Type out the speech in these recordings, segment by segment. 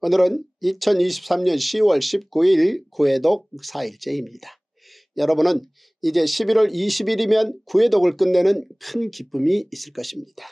오늘은 2023년 10월 19일 구해독 4일째입니다. 여러분은 이제 11월 20일이면 구해독을 끝내는 큰 기쁨이 있을 것입니다.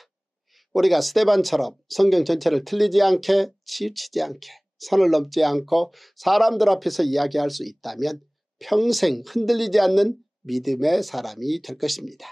우리가 스테반처럼 성경 전체를 틀리지 않게 치우치지 않게 선을 넘지 않고 사람들 앞에서 이야기할 수 있다면 평생 흔들리지 않는 믿음의 사람이 될 것입니다.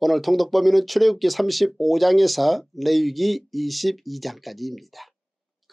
오늘 통독 범위는 출애굽기 35장에서 레위기 22장까지입니다.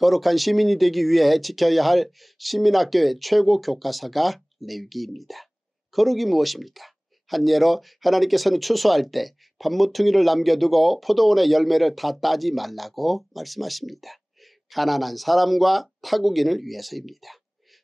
거룩한 시민이 되기 위해 지켜야 할 시민학교의 최고 교과서가 레위기입니다. 거룩이 무엇입니까? 한 예로 하나님께서는 추수할 때 반모퉁이를 남겨두고 포도원의 열매를 다 따지 말라고 말씀하십니다. 가난한 사람과 타국인을 위해서입니다.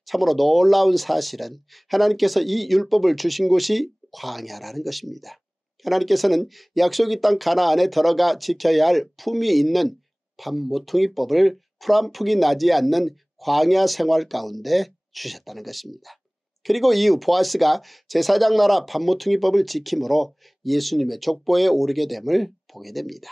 참으로 놀라운 사실은 하나님께서 이 율법을 주신 곳이 광야라는 것입니다. 하나님께서는 약속의 땅 가나안에 들어가 지켜야 할 품이 있는 반모퉁이법을 풀한풍이 나지 않는 광야 생활 가운데 주셨다는 것입니다. 그리고 이후 보아스가 제사장 나라 반모퉁이법을 지킴으로 예수님의 족보에 오르게 됨을 보게 됩니다.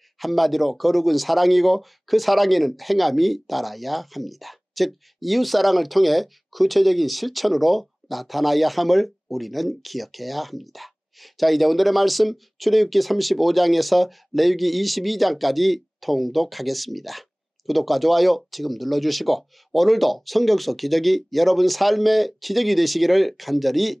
한마디로 거룩은 사랑이고 그 사랑에는 행함이 따라야 합니다. 즉 이웃사랑을 통해 구체적인 실천으로 나타나야 함을 우리는 기억해야 합니다. 자 이제 오늘의 말씀 출애굽기 35장에서 레위기 22장까지 통독하겠습니다. 구독과 좋아요 지금 눌러주시고 오늘도 성경 속 기적이 여러분 삶의 기적이 되시기를 간절히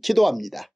기도합니다.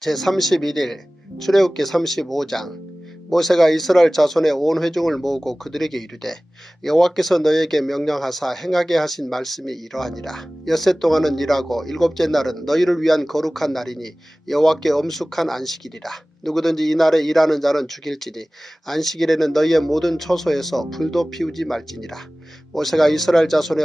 제31일 출애굽기 35장 모세가 이스라엘 자손의 온 회중을 모으고 그들에게 이르되 여호와께서 너에게 명령하사 행하게 하신 말씀이 이러하니라. 엿새 동안은 일하고 일곱째 날은 너희를 위한 거룩한 날이니 여호와께 엄숙한 안식일이라. 누구든지 이날에 일하는 자는 죽일지니 안식일에는 너희의 모든 처소에서 불도 피우지 말지니라. 모세가 이스라엘 자손의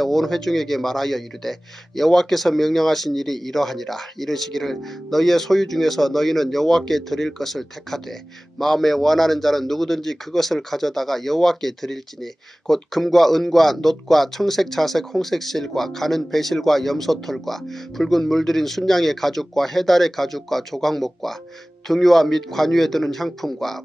온 회중에게 말하여 이르되 여호와께서 명령하신 일이 이러하니라. 이르시기를 너희의 소유 중에서 너희는 여호와께 드릴 것을 택하되 마음에 원하는 자는 누구든지 그것을 가져다가 여호와께 드릴지니 곧 금과 은과 놋과 청색 자색 홍색 실과 가는 배실과 염소털과 붉은 물들인 순양의 가죽과 해달의 가죽과 조각목과 등유와 및 관유에 드는 향품과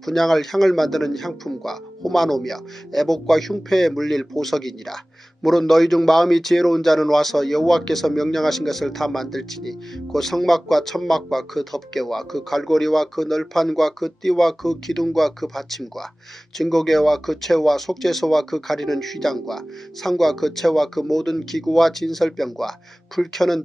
분양할 향을 만드는 향품과 호마노며 애복과 흉패에 물릴 보석이니라. 물은 너희 중 마음이 지혜로운 자는 와서 여호와께서 명령하신 것을 다 만들지니 그 성막과 천막과 그 덮개와 그 갈고리와 그 널판과 그 띠와 그 기둥과 그 받침과 증거계와 그 채와 속죄소와 그 가리는 휘장과 상과 그 채와 그 모든 기구와 진설병과 불 켜는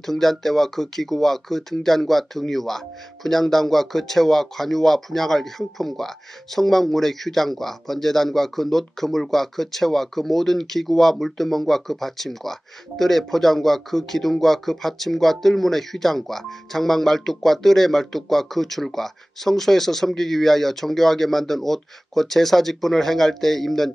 등잔대와 그 기구와 그 등잔과 등유와 분양단과 그 채와 관유와 분양할 형품과 성막문의 휴장과 번제단과 그 놋 그물과 그 채와 그 모든 기구와 물두멍 기둥과 그 받침과 뜰의 포장과 그 기둥과 그 받침과 뜰문의 휘장과 장막 말뚝과 뜰의 말뚝과 그 줄과 성소에서 섬기기 위하여 정교하게 만든 옷 곧 제사 직분을 행할 때 입는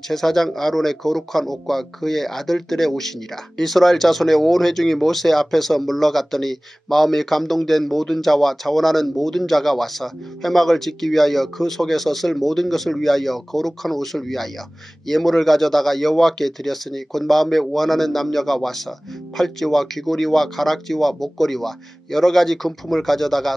제사장 아론의 거룩한 옷과 그의 아들들의 옷이니라. 이스라엘 자손의 온 회중이 모세 앞에서 물러갔더니 마음이 감동된 모든 자와 자원하는 모든 자가 와서 회막을 짓기 위하여 그 속에서 쓸 모든 것을 위하여 거룩한 옷을 위하여 예물을 가져다가 여호와께 드렸으니 곧 마음에 원하는 남녀가 와서 팔찌와 귀고리와 가락지와 목걸이와 여러가지 금품을 가져다가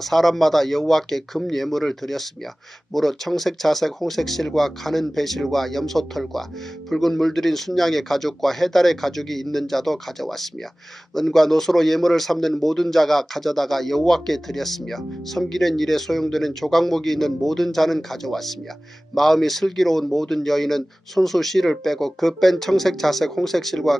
사람마다 여호와께 금 예물을 드렸으며 무릇 청색 자색 홍색 실과 가는 배실과 염소털과 붉은 물들인 순양의 가죽과 해달의 가죽이 있는 자도 가져왔으며 은과 노소로 예물을 삼는 모든 자가 가져다가 여호와께 드렸으며 섬기는 일에 소용되는 조각목이 있는 모든 자는 가져왔으며 마음이 슬기로운 모든 여인은 손수 실을 빼고 그 뺀 청색 자색 홍색 실과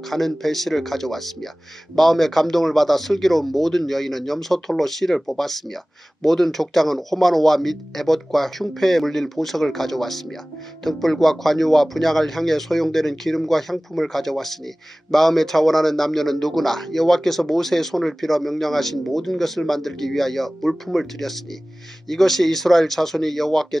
가는 배실을 가져왔으며 마음의 감동을 받아 슬기로운 모든 여인은 염소털로 실을 뽑았으며 모든 족장은 호마노와 및 에봇과 흉패에 물릴 보석을 가져왔으며 등불과 관유와 분양을 향해 소용되는 기름과 향품을 가져왔으니 마음에 자원하는 남녀는 누구나 여호와께서 모세의 손을 빌어 명령하신 모든 것을 만들기 위하여 물품을 드렸으니 이것이 이스라엘 자손이 여호와께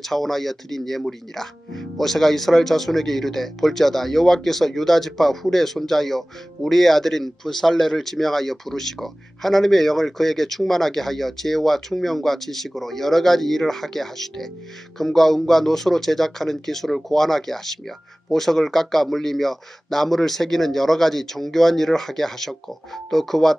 자원하여 드린 예물이니라. 모세가 이스라엘 자손에게 이르되 볼지어다 여호와께서 유다지파 훌의 손자 하여 우리의 아들인 부살레를 지명하여 부르시고 하나님의 영을 그에게 충만하게 하여 지혜와 총명과 지식으로 여러가지 일을 하게 하시되 금과 은과 노수로 제작하는 기술을 고안하게 하시며 보석을 깎아 물리며 나무를 새기는 여러가지 정교한 일을 하게 하셨고 또 그와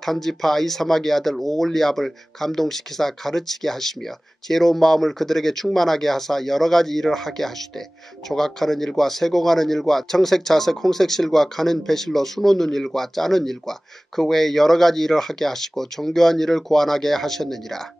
단지파 아이사막의 아들 오올리압을 감동시키사 가르치게 하시며 지혜로운 마음을 그들에게 충만하게 하사 여러가지 일을 하게 하시되 조각하는 일과 세공하는 일과 청색 자색 홍색 실과 가는 배실로 수놓는 일과 짜는 일과 그 외에 여러 가지 일을 하게 하시고 정교한 일을 고안하게 하셨느니라.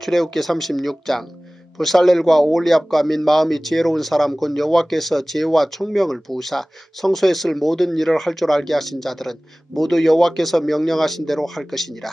출애굽기 36장 부살렐과 오올리압과 민 마음이 지혜로운 사람 곧 여호와께서 지혜와 총명을 부으사 성소에 쓸 모든 일을 할 줄 알게 하신 자들은 모두 여호와께서 명령하신 대로 할 것이니라.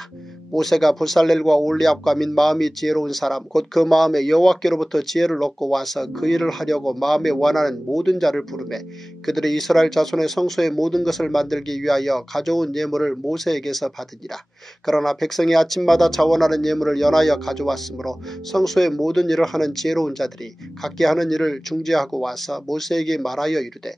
모세가 부살렐과 올리압과 민 마음이 지혜로운 사람 곧 그 마음에 여호와께로부터 지혜를 얻고 와서 그 일을 하려고 마음에 원하는 모든 자를 부르매 그들의 이스라엘 자손의 성소의 모든 것을 만들기 위하여 가져온 예물을 모세에게서 받으니라. 그러나 백성이 아침마다 자원하는 예물을 연하여 가져왔으므로 성소의 모든 일을 하는 지혜로운 자들이 각기 하는 일을 중지하고 와서 모세에게 말하여 이르되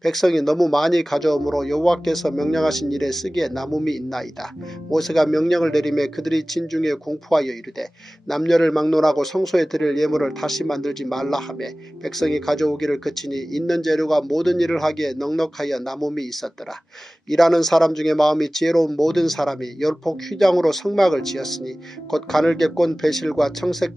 백성이 너무 많이 가져오므로 여호와께서 명령하신 일에 쓰기에 남음이 있나이다. 모세가 명령을 내림에 그들이 진중에 공포하여 이르되 남녀를 막론하고 성소에 드릴 예물을 다시 만들지 말라 하며 백성이 가져오기를 그치니 있는 재료가 모든 일을 하기에 넉넉하여 남음이 있었더라. 일하는 사람 중에 마음이 지혜로운 모든 사람이 열폭 휘장으로 성막을 지었으니 곧 가늘게 꼰 배실과 청색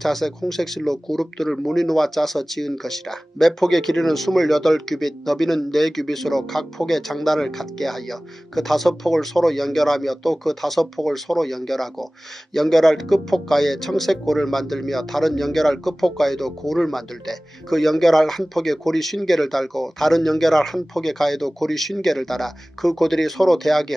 자색 홍색실로 그룹들을 무늬 놓아 짜서 지은 것이라. 매 폭의 길이는 28규빗 너비는 4규빗으로 각 폭의 장단을 갖게 하여 그 다섯 폭을 서로 연결하며 또 그 다섯 폭을 서로 연결하고 연결할 끝폭가에 청색 골을 만들며 다른 연결할 끝폭가에도 골을 만들되 그 연결할 한 폭에 고리 쉰개를 달고 다른 연결할 한 폭의 가에도 고리 쉰개를 달아 그 고들이 서로 대하게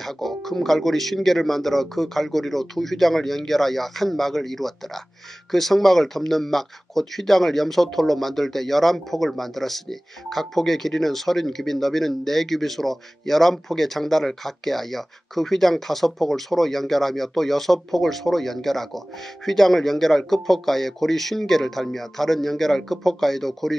하고 금 갈고리 쉰개를 만들어 그 갈고리로 두 휘장을 연결하여 한 막을 이루었더라. 그 성막을 덮는 막 곧 휘장을 염소톨로 만들 때 열한 폭을 만들었으니 각 폭의 길이는 서른 규빗 너비는 네 규빗으로 열한 폭의 장단을 갖게 하여 그 휘장 다섯 폭을 서로 연결하며 또 여섯 폭을 서로 연결하고 휘장을 연결할 끝폭가에 고리 쉰 개를 달며 다른 연결할 끝폭가에도 고리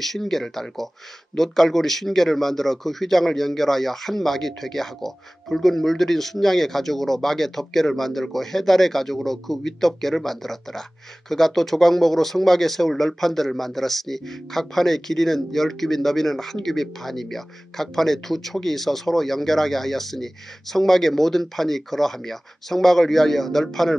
쉰 개를 달고 놋갈고리 쉰개를 만들어 그 휘장을 연결하여 한 막이 되게 하고 붉은 물들인 순양의 가죽으로 막의 덮개를 만들고 해달의 가죽으로 그 윗덮개를 만들었더라. 그가 또 조각목으로 성막에 세울 널판들을 만들었으니 각 판의 길이는 10규빗 너비는 한 규빗 반이며 각 판에 두 촉이 있어 서로 연결하게 하였으니 성막의 모든 판이 그러하며 성막을 위하여 널판을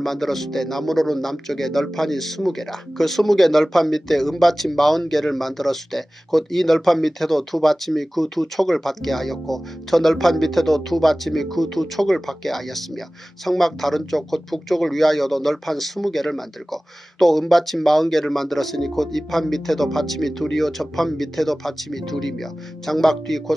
만들었을 때 나무로는 남쪽에 널판이 20개라. 그 20개 널판 밑에 은받침 40개를 만들었을 때 곧 이 널판 밑에 도 두 받침이 그 두 촉을 받게 하였고 저 널판 밑에도 두 받침이 그 두 촉을 받게 하였으며 성막 다른 쪽 곧 북쪽을 위하여도 널판 20개를 만들고 또 은받침 40개를 만들었으니 곧 이 판 밑에도 받침이 둘이요 저 판 밑에도 받침이 둘이며 장막 뒤 곧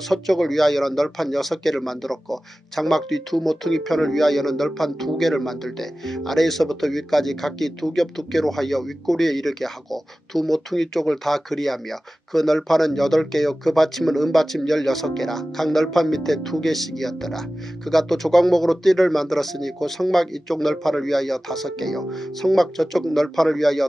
서쪽을 위하여는 널판 6개를 만들었고 장막 뒤 두 모퉁이 편을 위하여는 널판 2개를 만들되 아래에서부터 위까지 각기 두 겹 두께로 하여 윗꼬리에 이르게 하고 두 모퉁이 쪽을 다 그리하며 그 널판은 8개요 그 받침은 은받침 16개라 각 널판 밑에 두 개씩이었더라. 그가 또 조각목으로 띠를 만들었으니 그 성막 이쪽 널판을 위하여 다섯 개요 성막 저쪽 널판을 위하여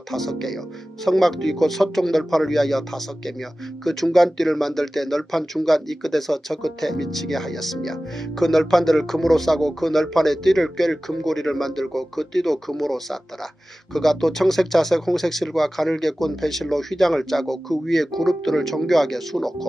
다섯 개요 성막 뒤곧 서쪽 널판을 위하여 다섯 개며 그 중간 띠를 만들 때 널판 중간 이 끝에서 저 끝에 미치게 하였으며 그 널판들을 금으로 싸고 그 널판에 띠를 꿰 금고리를 만들고 그 띠도 금으로 쌌더라. 그가 또 청색 자색 홍색 실과 가늘게 꼰 배실로 휘장을 짜고 그 위에 그룹들을 정교하게 수놓고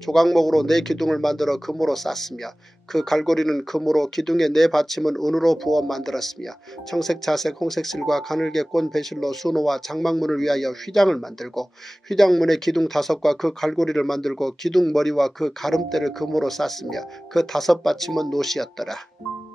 조각목으로 네 기둥을 만들어 금으로 쌌으며 그 갈고리는 금으로 기둥의 네 받침은 은으로 부어 만들었으며 청색 자색 홍색 실과 가늘게 꼰 배실로 수노와 장막문을 위하여 휘장을 만들고 휘장문의 기둥 다섯과 그 갈고리를 만들고 기둥 머리와 그 가름대를 금으로 쌌으며 그 다섯 받침은 노시였더라.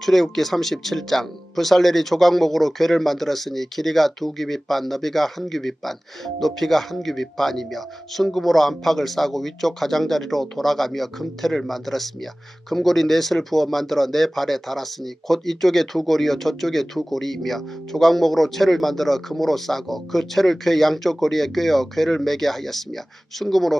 출애굽기 37장. 부살렐이 조각목으로 궤를 만들었으니 길이가 두 규빗 반 너비가 한 규빗 반 높이가 한 규빗 반이며 순금으로 안팎을 싸고 위쪽 가장자리로 돌아가며 금태를 만들었으며 금고리 넷을 부어 만들어 네 발에 달았으니 곧 이쪽에 두 고리여 저쪽에 두 고리이며 조각목으로 채를 만들어 금으로 싸고 그 채를 궤 양쪽 고리에 꿰어 궤를 매게 하였으며 순금으로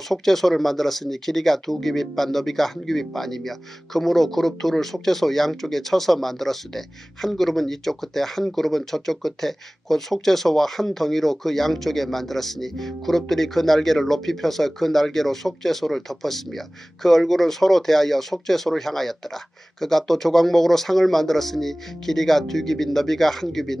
속죄소를 만들었으니 길이가 두 규빗 반 너비가 한 규빗 반이며 금으로 그룹 둘을 속죄소 양쪽에 쳐서 만들었으되 한 그룹은 이쪽 끝에 한 그룹은 저쪽 끝에 곧 속죄소와 한 덩이로 그 양쪽에 만들었으니 그룹들이 그 날개를 높이 펴서 그 날개로 속죄소를 덮었으며 그 얼굴은 서로 대하여 속죄소를 향하였더라. 그가 또 조각목으로 상을 만들었으니 길이가 두 규빗 너비가 한 규빗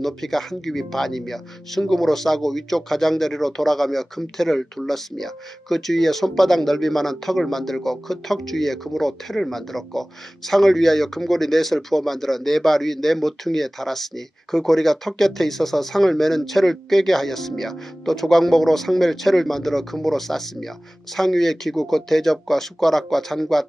높이가 한 규빗 반이며 순금으로 싸고 위쪽 가장자리로 돌아가며 금태를 둘렀으며 그 주위에 손바닥 넓이만한 턱을 만들고 그 턱 주위에 금으로 태를 만들었고 상을 위하여 금고리 넷을 부어 만 들어 네발위네 모퉁이에 달았으니 그 고리가 턱 곁에 있어서 상을 매는 채를 꿰게 하였으며 또 조각목으로 상멜 채를 만들어 금으로 쌌으며 상 위의 기구 곧 대접과 숟가락과 잔과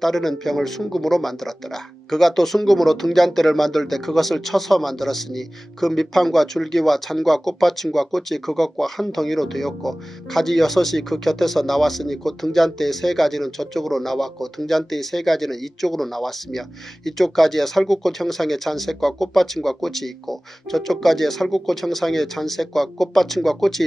따르는 병을 순금으로 만들었더라. 그가 또 순금으로 등잔대를 만들 때 그것을 쳐서 만들었으니 그 밑판과 줄기와 잔과 꽃받침과 꽃이 그것과 한 덩이로 되었고 가지 여섯이 그 곁에서 나왔으니 곧 등잔대의 세 가지는 저쪽으로 나왔고 등잔대의 세 가지는 이쪽으로 나왔으며 이쪽 가지에 살구꽃 형상의 잔색과 꽃받침과 꽃이 있고 저쪽 가지에 살구꽃 형상의 잔색과 꽃받침과 꽃이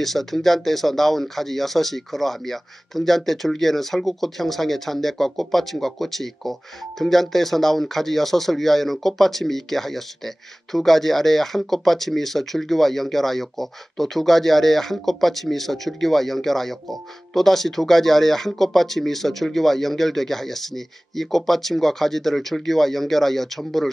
있어 등잔대에서 나온 가지 여섯이 그러하며 등잔대 줄기에는 살구꽃 형상의 잔넷과 꽃받침과 꽃이 있고 등잔대에서 나온 가지 가지 여섯을 위하여는 꽃받침이 있게 하였으되 두 가지 아래에 한 꽃받침이 있어 줄기와 연결하였고 또 두 가지 아래에 한 꽃받침이 있어 줄기와 연결하였고 또다시 두 가지 아래에 한 꽃받침이 있어 줄기와 연결되게 하였으니 이 꽃받침과 가지들을 줄기와 연결하여 전부를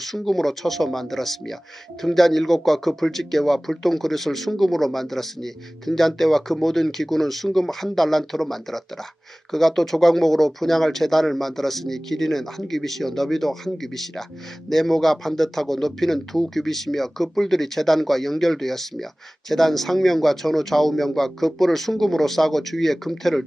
순금으로 쳐서 만들었으며 등잔 일곱과 그 불집게와 불똥 그릇을 순금으로 만들었으니 등잔대와 그 모든 기구는 순금 한 달란트로 만들었더라. 그가 또 조각목으로 분양할 재단을 만들었으니 길이는 한 규빗이요 너비도 한 규빗이 규빗이라 네모가 반듯하고 높이는 두 규빗이며 그 뿔들이 재단과 연결되었으며 재단 상면과 전후 좌우면과 그 뿔을 순금으로 싸고 주위에 금태를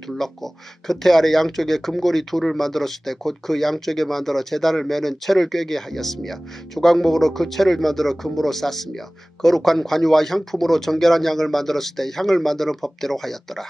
둘렀고 그태 아래 양쪽에 금고리 둘을 만들었을 때 곧 그 양쪽에 만들어 재단을 매는 채를 꿰게 하였으며 조각목으로 그 채를 만들어 금으로 쌌으며 거룩한 관유와 향품으로 정결한 향을 만들었을 때 향을 만드는 법대로 하였더라.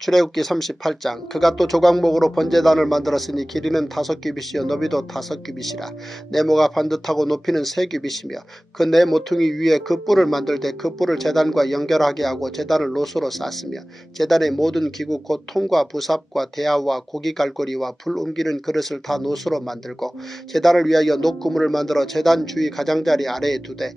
출애굽기 38장 그가 또 조각목으로 번제단을 만들었으니 길이는 다섯 규빗이요 너비도 다섯 규빗이라. 네모가 반듯하고 높이는 세 규빗이며 그 네 모퉁이 위에 그 뿔을 만들 때 그 뿔을 재단과 연결하게 하고 재단을 노수로 쌌으며 재단의 모든 기구 곧 통과 부삽과 대야와 고기 갈고리와 불 옮기는 그릇을 다 노수로 만들고 재단을 위하여 녹그물을 만들어 재단 주위 가장자리 아래에 두되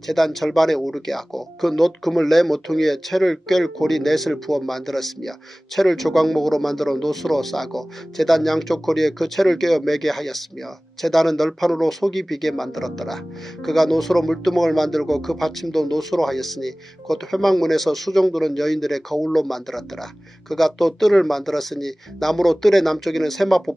재단 절반에 오르게 하고 그 놋그물 네 모퉁이에 채를 꿰 고리 넷을 부어 만들었으며 채를 조각목으로 만들어 노수로 싸고 재단 양쪽 거리에 그 채를 꿰어 매게 하였으며 재단은 널판으로 속이 비게 만들었더라. 그가 노수로 물두멍을 만들고 그 받침도 노수로 하였으니 곧 회막문에서 수종들은 여인들의 거울로 만들었더라. 그가 또 뜰을 만들었으니 나무로 뜰의 남쪽에는 세마포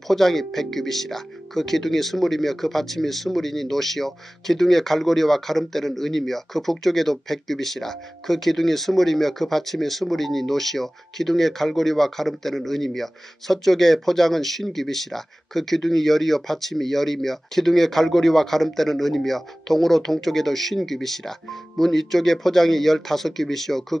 포장이 백규빗이라. 그 기둥이 스물이며 그 받침이 스물이니 놋이요 기둥의 갈고리와 가름대는 은이며 그 북쪽에도 백 규빗이라. 그 기둥이 스물이며 그 받침이 스물이니 놋이요 기둥의 갈고리와 가름대는 은이며 서쪽의 포장은 쉰 규빗이라. 그 기둥이 열이요 받침이 열이며 기둥의 갈고리와 가름대는 은이며 동으로 동쪽에도 쉰 규빗이라. 문 이쪽의 포장이 열다섯 규빗이요. 그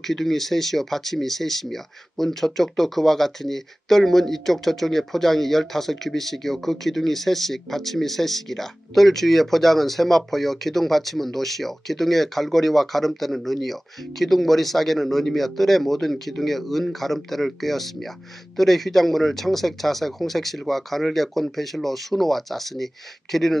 기둥이 셋이요. 받침이 셋이며 문 저쪽도 그와 같으니 뜰 문 이쪽 저쪽의 포장이 열다섯 규빗이요. 그 기둥이 셋씩 받침이 셋씩이라. 뜰 주위의 포장은 세마포요. 기둥 받침은 놋이요. 기둥의 갈고리와 가름대는 은이요. 기둥 머리싸개는 은이며 뜰의 모든 기둥에 은 가름대를 꿰었으며 뜰의 휘장문을 청색 자색 홍색실과 가늘게 꼰 배실로 수놓아 짰으니 길이는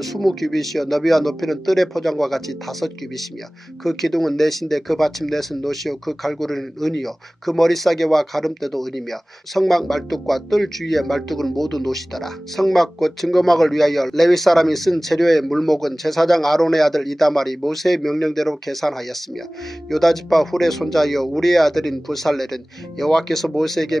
20규빗이요. 너비와 높이는 뜰의 포장과 같이 다섯 규빗이며 그 기둥은 넷인데 그 받침 넷은 노시요. 그 갈고리는 은이요. 그 머리싸개와 가름대도 은이며 성막 말뚝과 뜰 주위의 말뚝은 모두 노시더라. 성막 곧 증거막을 위하여 레위 사람이 쓴 재료의 물목은 제사장 아론의 아들 이다말이 모세의 명령대로 계산하였으며 요다지파 훌의 손자여 우리의 아들인 부살렐은 여호와께서 모세에게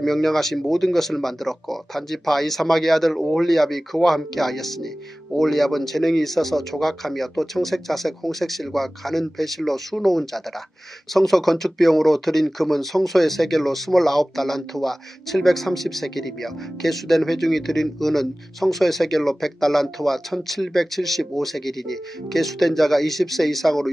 명령하신 모든 것을 만들었고 단지파 이사막의 아들 오홀리압이 그와 함께 하였으니 오올리압은 재능이 있어서 조각하며 또 청색 자색 홍색실과 가는 배실로 수놓은 자더라. 성소 건축 비용으로 들인 금은 성소의 세겔로 29달란트와 730세겔이며 개수된 회중이 들인 은은 성소의 세겔로 100달란트와 1775세겔이니 개수된 자가 20세 이상으로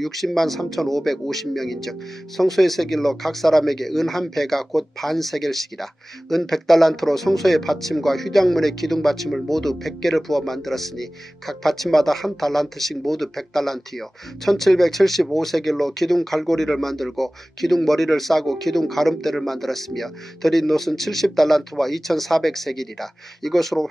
60만 3550명인즉 성소의 세겔로 각 사람에게 은 한 배가 곧 반 세겔씩이라. 은 100달란트로 성소의 받침과 휘장문의 기둥 받침을 모두 100개를 부어 만들었으니 각 받침마다 한 달란트씩 모두 100달란트요. 1775세겔로 기둥 갈고리를 만들고 기둥 머리를 싸고 기둥 가름대를 만들었으며 드린 놋은 70달란트와 2400세겔이라. 이것으로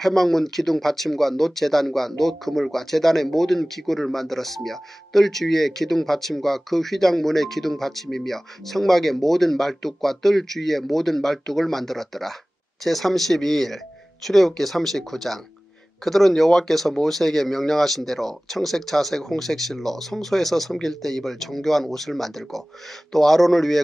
회막문 기둥 받침과 놋 재단과 놋 그물과 재단의 모든 기구를 만들었으며 뜰 주위의 기둥 받침과 그 휘장문의 기둥 받침이며 성막의 모든 말뚝과 뜰 주위의 모든 말뚝을 만들었더라. 제32일 출애굽기 39장 그들은 여호와께서 모세에게 명령하신 대로 청색 자색 홍색 실로 성소에서 섬길 때 입을 정교한 옷을 만들고 또 아론을 위해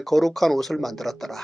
거룩한 옷을 만들었더라.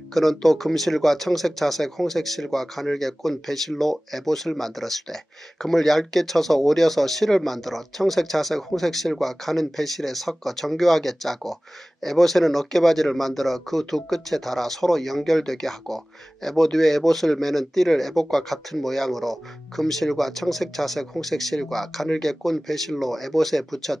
그는 또 금실과 청색 자색 홍색 실과 가늘게 꾼 배실로 에봇을 만들었으되 금을 얇게 쳐서 오려서 실을 만들어 청색 자색 홍색 실과 가는 배실에 섞어 정교하게 짜고 에봇에는 어깨바지를 만들어 그 두 끝에 달아 서로 연결되게 하고 에봇 위에 에봇을 매는 띠를 에봇과 같은 모양으로 금실과 청색 자색 홍색 실과 가늘게 꾼 배실로 에봇에 붙여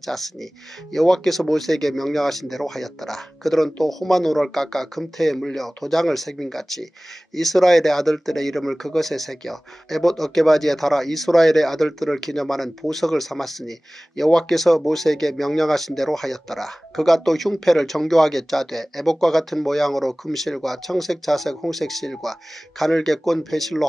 짰으니 여호와께서 모세에게 명령하신 대로 하였더라. 그들은 또 호마노를 깎아 금태에 물려 도장을 새김같이 이스라엘의 아들들의 이름을 그것에 새겨 에봇 어깨바지에 달아 이스라엘의 아들들을 기념하는 보석을 삼았으니 여호와께서 모세에게 명령하신 대로 하였더라. 그가 또 흉패를 정교하게 짜되 에봇과 같은 모양으로 금실과 청색 자색 홍색 실과 가늘게 꼰 배실로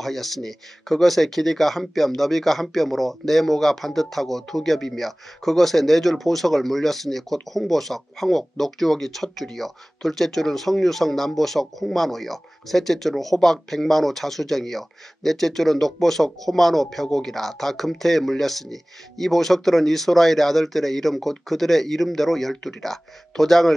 하였으니 그것의 길이가 한 뼘 너비가 한 뼘으로 네모가 반듯하고 두 겹이며 그것에 네 줄 보석을 물렸으니 곧 홍보석 황옥 녹주옥이 첫 줄이요 둘째 줄은 성류성 남보석 홍만호요 셋째 줄은 호박 백만호 자수정이요 넷째 줄은 녹보석 호만호 벽옥이라 다 금태에 물렸으니 이 보석들은 이스라엘의 아들들의 이름 곧 그들의 이름대로 열둘이라. 도장을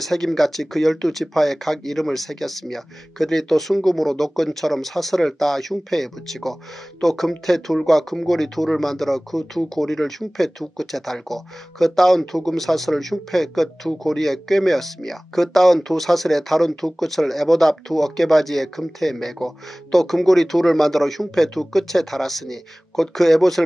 새김같이 그 열두 지파에 각 이름을 새겼으며 그들이 또 순금으로 노끈처럼 사슬을 땋아 흉패에 붙이고 또 금테 둘과 금고리 둘을 만들어 그 두 고리를 흉패 두 끝에 달고 그 땋은 두 금사슬을 흉패 끝 두 고리에 꿰매었으며 그 땋은 두 사슬의 다른 두 끝을 에봇 앞 두 어깨받이의 금테에 매고 또 금고리 둘을 만들어 흉패 두 끝에 달았으니 곧 그 에봇을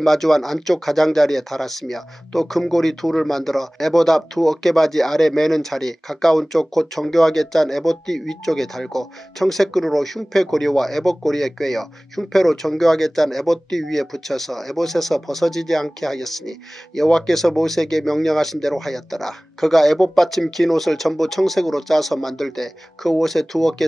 마주한 안쪽 가장자리에 달았으며 또 금고리 둘을 만들어 에봇 앞 두 어깨받이 아래 매는 자리 가까운 쪽 곧 정교하게 짠 에봇띠 위쪽에 달고 청색 끈으로 흉패고리와 에봇고리에 꿰어 흉패로 정교하게 짠 에봇띠 위에 붙여서 에봇에서 벗어지지 않게 하였으니 여호와께서 모세에게 명령하신 대로 하였더라. 그가 에봇 받침 긴 옷을 전부 청색으로 짜서 만들되 그 옷의 두 어깨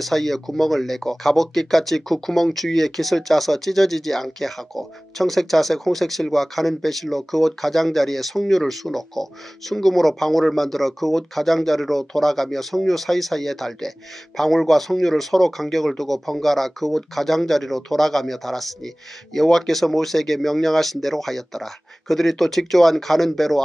사이에 구멍을 내고 갑옷깃같이 그 구멍 주위에 깃을 짜서 찢어지지 않게 하고 청색 자색 홍색 실과 가는 배실로 그 옷 가장자리에 석류를 수놓고 순금으로 방울을 만들어 그 옷 가장자리로 돌아가며 석류 사이사이에 달되 방울과 석류를 서로 간격을 두고 번갈아 그 옷 가장자리로 돌아가며 달았으니 여호와께서 모세에게 명령하신 대로 하였더라. 그들이 또 직조한 가는 배로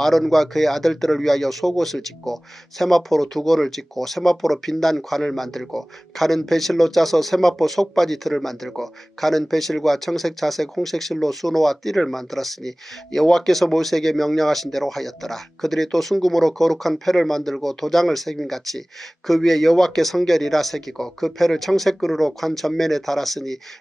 아론과 그의 아들들을 위하여 속옷을 짓고 세마포로 두고를 짓고 세마포로 빛난 관을 만들고 가는 배 실로 짜서 세마포 속바지틀을 만들고 가는 배실과 청색 자색 홍색 실로 수노와 띠를 만들었으니 여호와께서 모세에게 명령하신 대로 하였더라. 그들이 또 순금으로 거룩한 패를 만들고 도장을 새김같이 그 위에 여호와께 성결이라 새기고 그 패를 청색 그루로 관 전면에 달았으니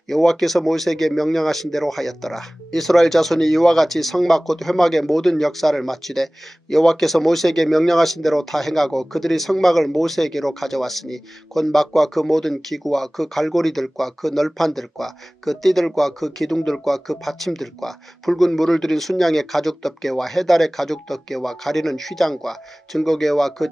여호와께서 모세에게 명령하신 대로 하였더라. 이스라엘 자손이 이와 같이 성막 곧 회막의 모든 역사를 마치되 여호와께서 모세에게 명령하신 대로 다 행하고 그들이 성막을 모세에게로 가져왔으니 곧 막과 그 모든 기구와 그 갈고리들과 그 널판들과 그 띠들과 그 기둥들과 그 받침들과 붉은 물을 들인 순양의 가죽덮개와 해달의 가죽덮개와 가리는 휘장과 증거계와 그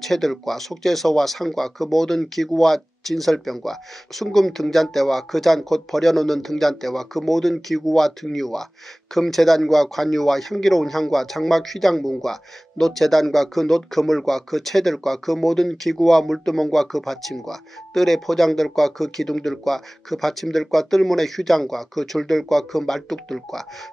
채들과 속죄서와 상과 그 모든 기구와 진설병과 순금 등잔대와 그 잔 곧 버려놓는 등잔대와 그 모든 기구와 등유와 금재단과 관유와 향기로운 향과 장막 휘장문과 놋재단과 그 놋 그물과 그 채들과 그 모든 기구와 물두멍과 그 받침과 뜰의 포장들과 그 기둥들과 그 받침들과 뜰문의 휘장과 그 줄들과 그 말뚝들과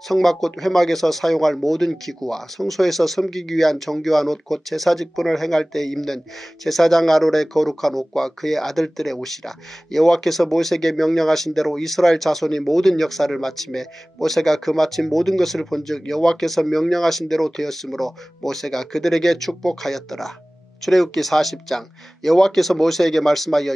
성막곧 회막에서 사용할 모든 기구와 성소에서 섬기기 위한 정교한 옷 곧 제사 직분을 행할 때 입는 제사장 아론의 거룩한 옷과 그의 아들들의 옷이라. 여호와께서 모세에게 명령하신 대로 이스라엘 자손이 모든 역사를 마침에 모세가 그 마침 모든 것을 본즉 여호와께서 명령하신 대로 되었으므로 모세가 그들에게 축복하였더라. 출애굽기 40장. 여호와께서 모세에게 말씀하여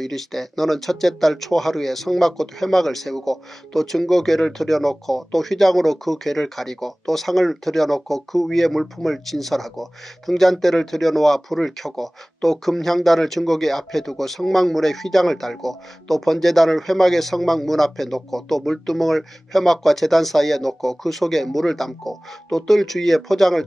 이르시되 너는 첫째 달 초하루에 성막곧 회막을 세우고 또 증거궤를 들여놓고 또 휘장으로 그 궤를 가리고 또 상을 들여놓고 그 위에 물품을 진설하고 등잔대를 들여놓아 불을 켜고 또 금향단을 증거궤 앞에 두고 성막문에 휘장을 달고 또 번제단을 회막의 성막문 앞에 놓고 또 물두멍을 회막과 제단 사이에 놓고 그 속에 물을 담고 또 뜰 주위에 포장을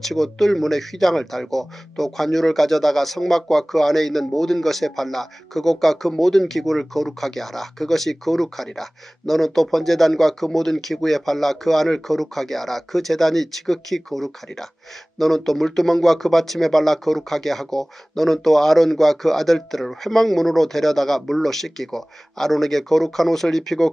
치고 뜰 문에 휘장을 달고 또 관유를 가져다가 성막 성막과 그 안에 있는 모든 것에 발라 그곳과 그 모든 기구를 거룩하게 하라. 그것이 거룩하리라. 너는 또 번제단과 그 모든 기구에 발라 그 안을 거룩하게 하라. 그 제단이 지극히 거룩하리라. 너는 또 물두멍과 그 받침에 발라 거룩하게 하고 너는 또 아론과 그 아들들을 회막문으로 데려다가 물로 씻기고 아론에게 거룩한 옷을 입히고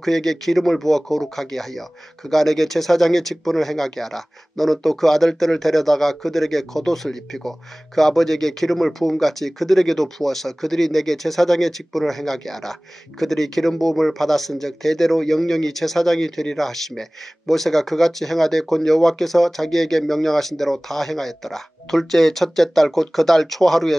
그에게 기름을 부어 거룩하게 하여 그가 내게 제사장의 직분을 행하게 하라. 너는 또 그 아들들을 데려다가 그들에게 겉옷을 입히고 그 아버지에게 기름을 부음같이 그들에게도 부어서 그들이 내게 제사장의 직분을 행하게 하라. 그들이 기름 부음을 받았은즉 대대로 영영이 제사장이 되리라 하시매 모세가 그같이 행하되 곧 여호와께서 자기에게 명령하신 대로 다 행하였더라. 둘째의 첫째 달 곧 그 달 초하루에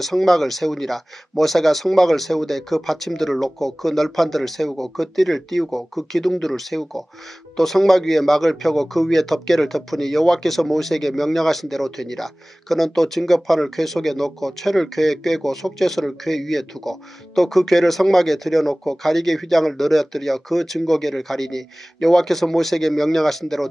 성막을 세우니라. 모세가 성막을 세우되 그 받침들을 놓고 그 널판들을 세우고 그 띠를 띄우고 그 기둥들을 세우고 또 성막 위에 막을 펴고 그 위에 덮개를 덮으니 여호와께서 모세에게 명령하신 대로 되니라. 그는 또 증거판을 궤 속에 놓고 채를 궤에 꿰고 속죄소를 궤 위에 두고 또 그 궤를 성막에 들여놓고 가리개 휘장을 늘어뜨려 그 증거궤를 가리니 여호와께서 모세에게 명령하신 대로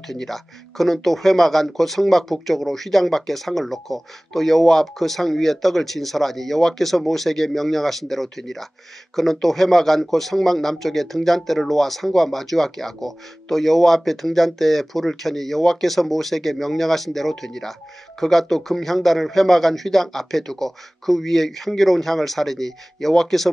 되니라. 그는 또 회막 안곧 성막 북쪽으로 휘장 밖에 상을 놓고 또 여호와 앞 그 상 위에 떡을 진설하니 여호와께서 모세에게 명령하신 대로 되니라. 그는 또 회막 안곧 성막 남쪽에 등잔대를 놓아 상과 마주하게 하고 또 여호와 앞에 등잔대에 불을 켜니 여호와께서 모세에게 명령하신 대로 되니라. 그가 또 금향단을 회막 안 휘장 앞에 두고 그 위에 향기로운 향을 사르니 여호와께서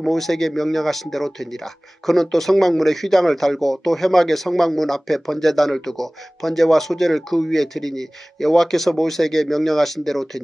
모세에게 명령하신 대로 되니라. 그는 또 성막문에 휘장을 달고 또 회막의 성막문 앞에 번제단을 두고 번제와 소제를 그 위에 드리니 여호와께서 모세에게 명령하신 대로 되니라.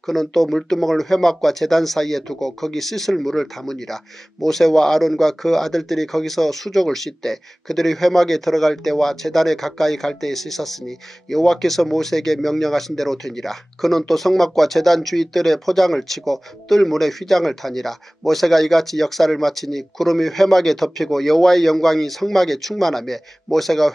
그는 또 물두멍을 회막과 제단 사이에 두고 거기 씻을 물을 담으니라. 모세와 아론과 그 아들들이 거기서 수족을 씻되 그들이 회막에 들어갈 때와 제단에 가까이 갈 때에 씻었으니 여호와께서 모세에게 명령하신 대로 되니라. 그는 또 성막과 제단 주위 뜰에 포장을 치고 뜰 문에 휘장을 다니라. 모세가 이같이 역사를 마치니 구름이 회막에 덮이고 여호와의 영광이 성막에 충만하며 모세가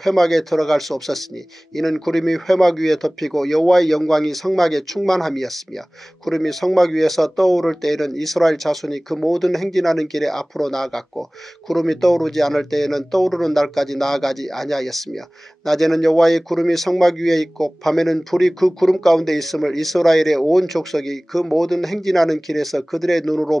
회막에 들어갈 수 없었으니 이는 구름이 회막 위에 덮이고 여호와의 영광이 성막에 충만함이 었으며 구름이 성막 위에서 떠오를 때에는 이스라엘 자손이 그 모든 행진하는 길에 앞으로 나아갔고 구름이 떠오르지 않을 때에는 떠오르는 날까지 나아가지 아니하였으며 낮에는 여호와의 구름이 성막 위에 있고 밤에는 불이 그 구름 가운데 있음을 이스라엘의 온 족속이 그 모든 행진하는 길에서 그들의 눈으로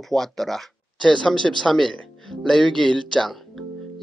보았더라. 제33일 레위기 1장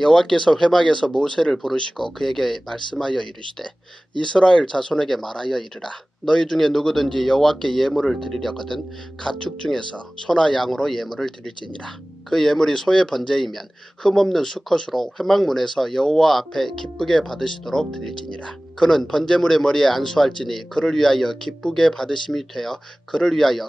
여호와께서 회막에서 모세를 부르시고 그에게 말씀하여 이르시되 이스라엘 자손에게 말하여 이르라. 너희 중에 누구든지 여호와께 예물을 드리려거든 가축 중에서 소나 양으로 예물을 드릴지니라. 그 예물이 소의 번제이면 흠없는 수컷으로 회막문에서 여호와 앞에 기쁘게 받으시도록 드릴지니라. 그는 번제물의 머리에 안수할지니 그를 위하여 기쁘게 받으심이 되어 그를 위하여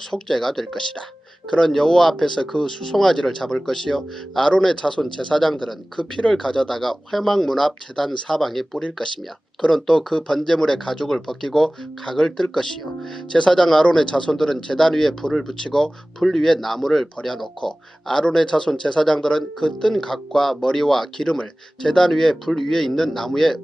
속죄가 될 것이라. 그런 여호와 앞에서 그 수송아지를 잡을 것이요. 아론의 자손 제사장들은 그 피를 가져다가 회막 문 앞 재단 사방에 뿌릴 것이며 그는 또 그 번제물의 가죽을 벗기고 각을 뜰 것이요. 제사장 아론의 자손들은 제단 위에 불을 붙이고 불 위에 나무를 버려놓고 아론의 자손 제사장들은 그 뜬 각과 머리와 기름을 제단 위에 불 위에 있는 나무에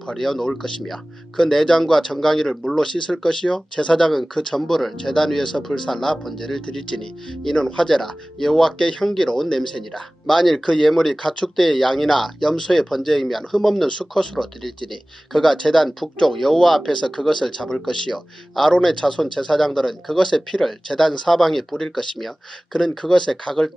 버려놓을 것이며 그 내장과 정강이를 물로 씻을 것이요. 제사장은 그 전부를 제단 위에서 불살라 번제를 드릴지니 이는 화제라 여호와께 향기로운 냄새니라. 만일 그 예물이 가축대의 양이나 염소의 번제이면 흠없는 수컷으로 드릴지니 그가 제단 제단 북쪽 여호와 앞에서 그것을 잡을 것이요. 아론의 자손 제사장들은 그것의 피를 제단 사방에 뿌릴 것이며 그는 그것에 각을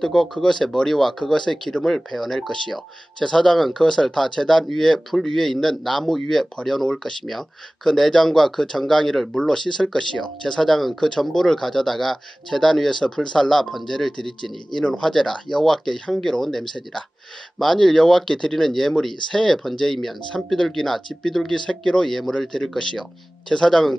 뜨고 그것의 머리와 그것의 기름을 베어낼 것이요. 제사장은 그것을 다 제단 위에 불 위에 있는 나무 위에 버려놓을 것이며 그 내장과 그 정강이를 물로 씻을 것이요. 제사장은 그 전부를 가져다가 제단 위에서 불살라 번제를 드릴지니 이는 화제라. 여호와께 향기로운 냄새니라. 만일 여호와께 드리는 예물이 새의 번제이면 산비둘기나 집비둘기 새끼 로 예물을 드릴 것이요 제사장은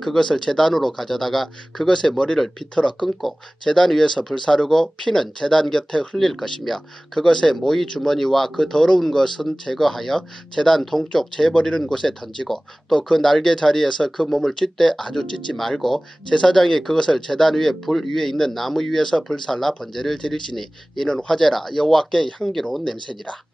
그것을 제단으로 가져다가 그것의 머리를 비틀어 끊고 제단 위에서 불사르고 피는 제단 곁에 흘릴 것이며 그것의 모이 주머니와 그 더러운 것은 제거하여 제단 동쪽 재버리는 곳에 던지고 또 그 날개 자리에서 그 몸을 찢되 아주 찢지 말고 제사장이 그것을 제단 위에 불 위에 있는 나무 위에서 불살라 번제를 드릴지니 이는 화제라 여호와께 향기로운 냄새니라.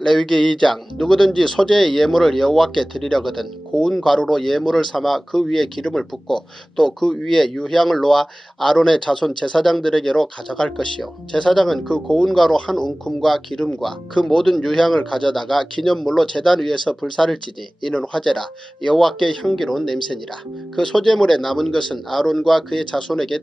레위기 2장 누구든지 소재의 예물을 여호와께 드리려거든 고운 가루로 예물을 삼아 그 위에 기름을 붓고 또 그 위에 유향을 놓아 아론의 자손 제사장들에게로 가져갈 것이요. 제사장은 그 고운 가루 한 웅큼과 기름과 그 모든 유향을 가져다가 기념물로 제단 위에서 불사를 지니 이는 화제라. 여호와께 향기로운 냄새니라. 그 소재물에 남은 것은 아론과 그의 자손에게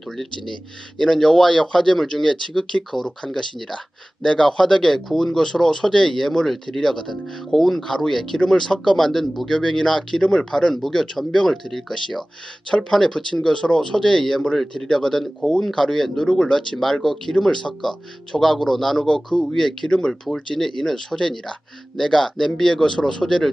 돌릴지니 이는 여호와의 화재물 중에 지극히 거룩한 것이니라. 내가 화덕에 구운 것으로 소재의 예물 예물을 드리려거든 고운 가루에 기름을 섞어 만든 무교병이나 기름을 바른 무교 전병을 드릴 것이요. 철판에 붙인 것으로 소재의 예물을 드리려거든 고운 가루에 누룩을 넣지 말고 기름을 섞어 조각으로 나누고 그 위에 기름을 부을지니 이는 소재니라. 내가 냄비의 것으로 소재를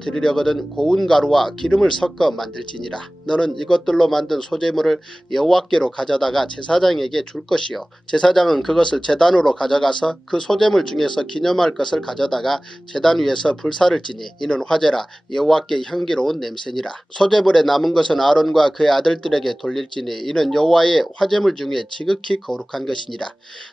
드리려거든 고운 가루와 기름을 섞어 만들지니라. 너는 이것들로 만든 소재물을 여호와께로 가져다가 제사장에게 줄 것이요. 제사장은 그것을 제단으로 가져가서 그 소재물 중에서 기념할 것을 가져다가 제단 위에서 불사를 지니 이는 화제라 여호와께 향기로운 냄새니라. 소재물에 남은 것은 아론과 그의 아들들에게 돌릴지니 이는 여호와의 화재물 중에 지극히 거룩한 것이니라.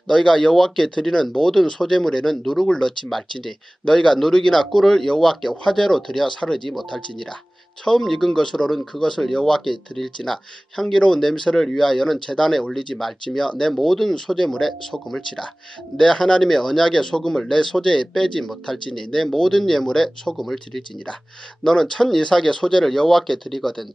너희가 여호와께 드리는 모든 소재물에는 누룩을 넣지 말지니 너희가 누룩이나 꿀을 여호와께 화재로 드려 사르지 못할지니라 처음 익은 것으로는 그것을 여호와께 드릴지나 향기로운 냄새를 위하여는 재단에 올리지 말지며 내 모든 소재물에 소금을 치라. 내 하나님의 언약의 소금을 내 소재에 빼지 못할지니 내 모든 예물에 소금을 드릴지니라. 너는 천 이삭의 소재를 여호와께 드리거든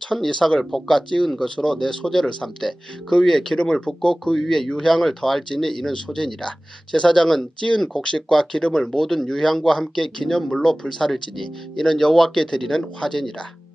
천 이삭을 볶아 찌은 것으로 내 소재를 삼되 그 위에 기름을 붓고 그 위에 유향을 더할지니 이는 소재니라. 제사장은 찌은 곡식과 기름을 모든 유향과 함께 기념물로 불사를 지니 이는 여호와께 드리는 화제니라.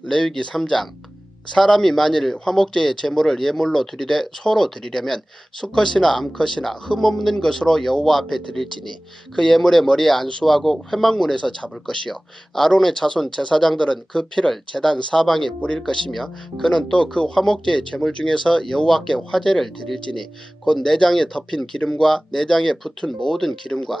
레위기 3장 사람이 만일 화목제의 제물을 예물로 드리되 소로 드리려면 수컷이나 암컷이나 흠없는 것으로 여호와 앞에 드릴지니 그 예물의 머리에 안수하고 회막문에서 잡을 것이요. 아론의 자손 제사장들은 그 피를 제단 사방에 뿌릴 것이며 그는 또 그 화목제의 제물 중에서 여호와께 화제를 드릴지니 곧 내장에 덮인 기름과 내장에 붙은 모든 기름과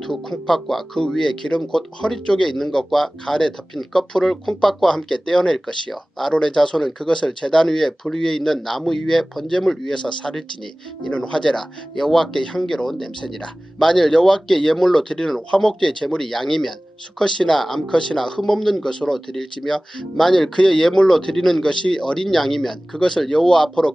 두 콩팥과 그 위에 기름 곧 허리 쪽에 있는 것과 간에 덮인 꺼풀을 콩팥과 함께 떼어낼 것이요. 아론의 자손은 그것을 재단 위에 불 위에 있는 나무 위에 번제물 위에서 살일지니 이는 화제라 여호와께 향기로운 냄새니라. 만일 여호와께 예물로 드리는 화목제 제물이 양이면 수컷이나 암컷이나 흠없는 것으로 드릴지며 만일 그의 예물로 드리는 것이 어린 양이면 그것을 여호와 앞으로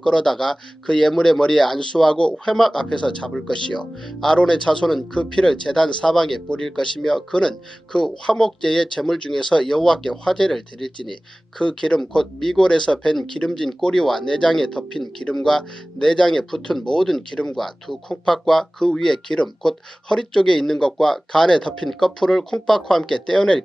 끌어다가 그 예물의 머리에 안수하고 회막 앞에서 잡을 것이요. 아론의 자손은 그 피를 제단 사방에 뿌릴 것이며 그는 그 화목제의 제물 중에서 여호와께 화제를 드릴지니 그 기름 곧 미골에서 밴 기름진 꼬리와 내장에 덮인 기름과 내장에 붙은 모든 기름과 두 콩팥과 그 위에 기름 곧 허리 쪽에 있는 것과 간에 덮인 꺼풀을 콩팥과 함께 떼어낼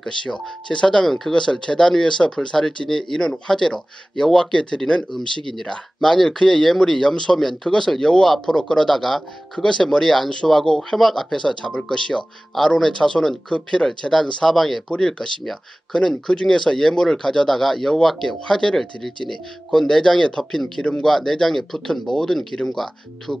것이요 제사장은 그것을 제단 위에서 불사를 지니 이는 화제로 여호와께 드리는 음식이니라. 만일 그의 예물이 염소면 그것을 여호와 앞으로 끌어다가 그것의 머리에 안수하고 회막 앞에서 잡을 것이요 아론의 자손은 그 피를 제단 사방에 뿌릴 것이며 그는 그 중에서 예물을 가져다가 여호와께 화제를 드릴지니 곧 내장에 덮인 기름과 내장에 붙은 모든 기름과 두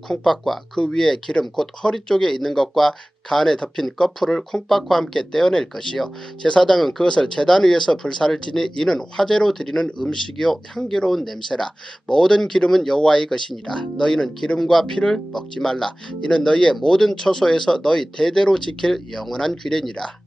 콩팥과 그 위에 기름 곧 허리 쪽에 있는 것과 간에 덮인 꺼풀을 콩밥과 함께 떼어낼 것이요. 제사장은 그것을 재단 위에서 불사를 지니 이는 화재로 드리는 음식이요 향기로운 냄새라. 모든 기름은 여호와의 것이니라. 너희는 기름과 피를 먹지 말라. 이는 너희의 모든 처소에서 너희 대대로 지킬 영원한 규례니라.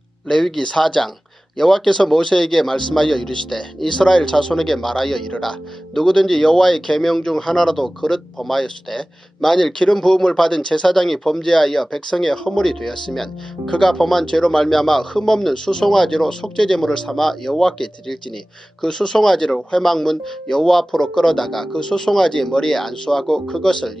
레위기 4장 여호와께서 모세에게 말씀하여 이르시되 이스라엘 자손에게 말하여 이르라. 누구든지 여호와의 계명 중 하나라도 그릇 범하였으되 만일 기름 부음을 받은 제사장이 범죄하여 백성의 허물이 되었으면 그가 범한 죄로 말미암아 흠없는 수송아지로 속죄제물을 삼아 여호와께 드릴지니 그 수송아지를 회막문 여호와 앞으로 끌어다가 그 수송아지의 머리에 안수하고 그것을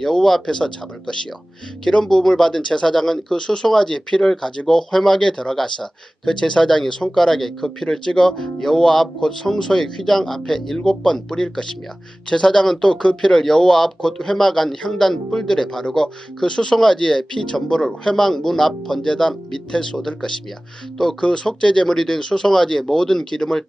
여호와 앞에서 잡을 것이요. 기름 부음을 받은 제사장은 그 수송아지의 피를 가지고 회막에 들어가서 그 제사장이 손가락에 그 피를 찍어 여호와 앞 곧 성소의 휘장 앞에 일곱 번 뿌릴 것이며 제사장은 또 그 피를 여호와 앞 곧 회막 안 향단 뿔들에 바르고 그 수송아지의 피 전부를 회막 문 앞 번제단 밑에 쏟을 것이며 또 그 속죄 제물이 된 수송아지의 모든 기름을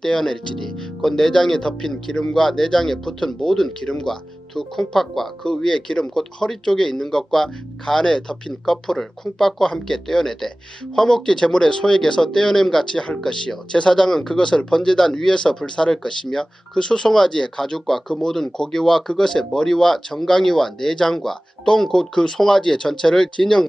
떼어낼지니 곧 내장에 덮인 기름과 내장에 붙은 모든 기름과 두 콩팥과 그 위에 기름 곧 허리 쪽에 있는 것과 간에 덮인 꺼풀을 콩팥과 함께 떼어내되 화목제 제물의 소에게서 떼어냄 같이 할 것이요 제사장은 그것을 번제단 위에서 불사를 것이며 그 수송아지의 가죽과 그 모든 고기와 그것의 머리와 정강이와 내장과 똥 곧 그 송아지의 전체를 진영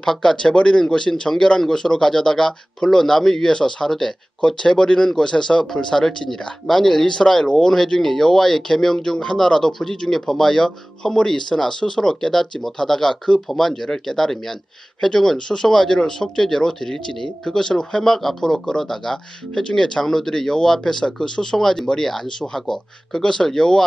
바깥 재버리는 곳인 정결한 곳으로 가져다가 불로 나무 위에서 사르되 곧 재버리는 곳에서 불사를 지니라. 만일 이스라엘 온 회중이 여호와의 계명 중 하나라도 부지 중에 범하여 허물이 있으나 스스로 깨닫지 못하다가 그 범한 죄를 깨달으면 회중은 수송아지를 속죄제로 드릴지니 그것을 회막 앞으로 끌어다가 회중의 장로들이 여호와 앞에서 그 수송아지 머리에 안수하고 그것을 여호와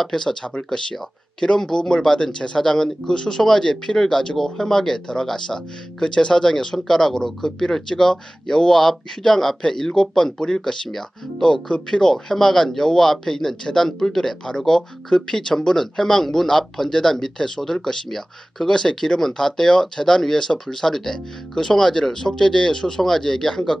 앞에서 잡을 것이요 기름 부음을 받은 제사장은 그 수송아지의 피를 가지고 회막에 들어가서 그 제사장의 손가락으로 그 피를 찍어 여호와 앞 휴장 앞에 일곱 번 뿌릴 것이며 또 그 피로 회막 안 여호와 앞에 있는 제단 뿔들에 바르고 그 피 전부는 회막 문 앞 번제단 밑에 쏟을 것이며 그것의 기름은 다 떼어 제단 위에서 불사르되 그 송아지를 속죄제의 수송아지에게 한 것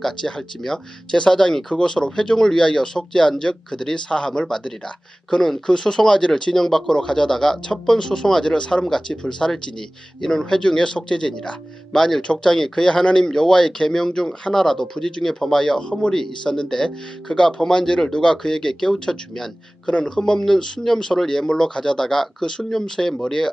같이 할지며 제사장이 그곳으로 회중을 위하여 속죄한 즉 그들이 사함을 받으리라. 그는 그 수송아지를 진영 밖으로 가져다가 첫번 수송아지를 사름같이 불사를지니 이는 회중의 속죄제니라. 만일 족장이 그의 하나님 여호와의 계명 중 하나라도 부지 중에 범하여 허물이 있었는데 그가 범한 죄를 누가 그에게 깨우쳐 주면 그는 흠없는 순념소를 예물로 가져다가 그 순념소의 머리에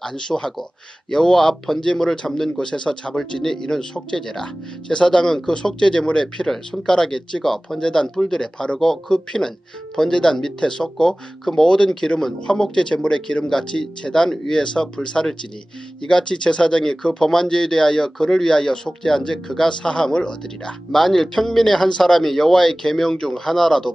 안수하고 여호와 앞 번제물을 잡는 곳에서 잡을지니 이는 속죄제라. 제사장은 그 속죄제물의 피를 손가락에 찍어 번제단 뿔들에 바르고 그 피는 번제단 밑에 쏟고 그 모든 기름은 화목제 제물의 기름같이 제단 위에서 불사를 지니 이같이 제사장이 그 범한 죄에 대하여 그를 위하여 속죄한 즉 그가 사함을 얻으리라. 만일 평민의 한 사람이 여호와의 계명 중 하나라도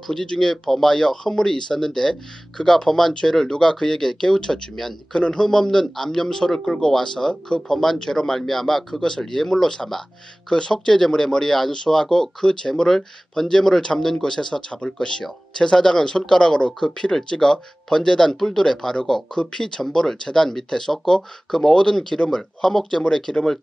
부지 중에 범하여 허물이 있었는데 그가 범한 죄를 누가 그에게 깨우쳐 주면 그는 흠없는 암염소를 끌고 와서 그 범한 죄로 말미암아 그것을 예물로 삼아 그 속죄 제물의 머리에 안수하고 그 제물을 번제물을 잡는 곳에서 잡을 것이요 제사장은 손가락으로 그 피를 찍어 번제단 뿔들에 바르고 그 피 전부를 제단 밑에 쏟고 그 모든 기름을 화목제물의 기름을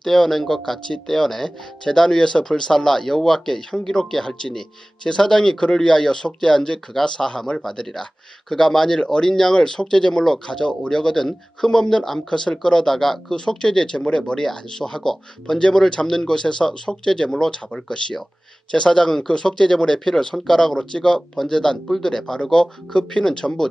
떼어낸 것 같이 떼어내 제단 위에서 불살라 여호와께 향기롭게 할지니 제사장이 그를 위하여 속죄한 즉 그가 사함을 받으리라. 그가 만일 어린 양을 속죄제물로 가져오려거든 흠없는 암컷을 끌어다가 그 속죄제 제물의 머리에 안수하고 번제물을 잡는 곳에서 속죄제물로 잡을 것이요 제사장은 그 속죄제물의 피를 손가락으로 찍어 번제단 뿔들에 바르고 그 피는 전부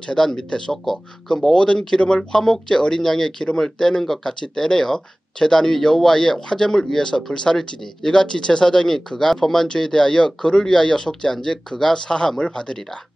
제단 밑에 쏟고 그 모든 기름을 화목제 어린 양의 기름을 떼는 것 같이 떼내어 제단 위 여호와의 화제물 위에서 불사를 지니 이같이 제사장이 그가 범한 죄에 대하여 그를 위하여 속죄한 즉 그가 사함을 받으리라.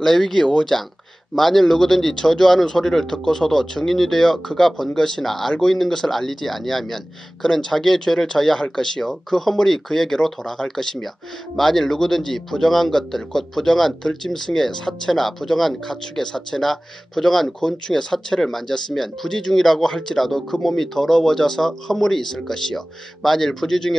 레위기 5장 만일 누구든지 저주하는 소리를 듣고서도 증인이 되어 그가 본 것이나 알고 있는 것을 알리지 아니하면 그는 자기의 죄를 져야 할 것이요 그 허물이 그에게로 돌아갈 것이며 만일 누구든지 부정한 것들 곧 부정한 들짐승의 사체나 부정한 가축의 사체나 부정한 곤충의 사체를 만졌으면 부지중이라고 할지라도 그 몸이 더러워져서 허물이 있을 것이요. 만일 부지중이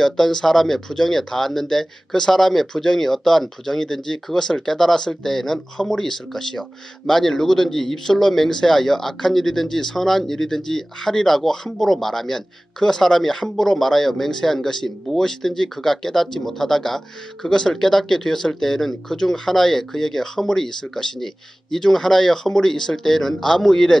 어떤 사람의 부정에 닿았는데 그 사람의 부정이 어떠한 부정이든지 그것을 깨달았을 때에는 허물이 있을 것이요. 만일 누구든지 입술로 맹세하여 악한 일이든지 선한 일이든지 하리라고 함부로 말하면 그 사람이 함부로 말하여 맹세한 것이 무엇이든지 그가 깨닫지 못하다가 그것을 깨닫게 되었을 때에는 그 중 하나에 그에게 허물이 있을 것이니 이 중 하나에 허물이 있을 때에는 아무 일에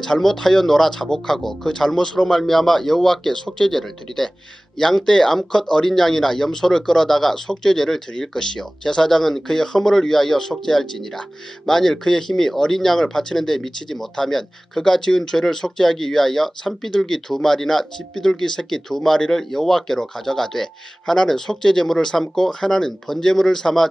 잘못하여 놀아 자복하고 그 잘못으로 말미암아 여호와께 속죄제를 드리되 양떼 암컷 어린 양이나 염소를 끌어다가 속죄제를 드릴 것이요. 제사장은 그의 허물을 위하여 속죄할지니라. 만일 그의 힘이 어린 양을 바치는 데 미치지 못하면 그가 지은 죄를 속죄하기 위하여 산비둘기 두 마리나 집비둘기 새끼 두 마리를 여호와께로 가져가되 하나는 속죄제물을 삼고 하나는 번제물을 삼아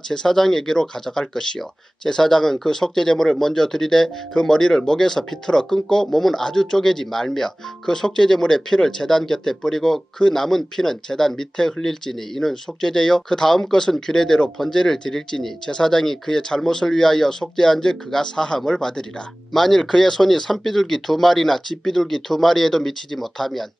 제사장에게로 가져갈 것이요. 제사장은 그 속죄제물을 먼저 드리되 그 머리를 목에서 비틀어 끊고 몸은 아주 쪼개지 말며 그 속죄제물의 피를 제단 곁에 뿌리고 그 남은 피는 제단 밑에 흘릴지니 이는 속죄제요 그 다음 것은 규례대로 번제를 드릴지니 제사장이 그의 잘못을 위하여 속죄한 즉 그가 사함을 받으리라. 만일 그의 손이 산비둘기 두 마리나 집비둘기 두 마리에도 미치지 못하면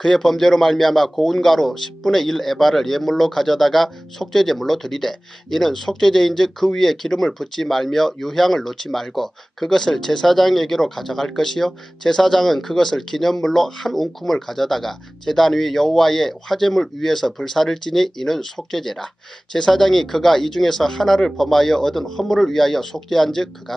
그의 범죄로 말미암아 고운 가루 10분의 1 에바를 예물로 가져다가 속죄제물로 드리되 이는 속죄제인즉 그 위에 기름을 붓지 말며 유향을 놓지 말고 그것을 제사장에게로 가져갈 것이요 제사장은 그것을 기념물로 한 웅큼을 가져다가 제단 위 여호와의 화제물 위에서 불사를 지니 이는 속죄제라. 제사장이 그가 이 중에서 하나를 범하여 얻은 허물을 위하여 속죄한 즉 그가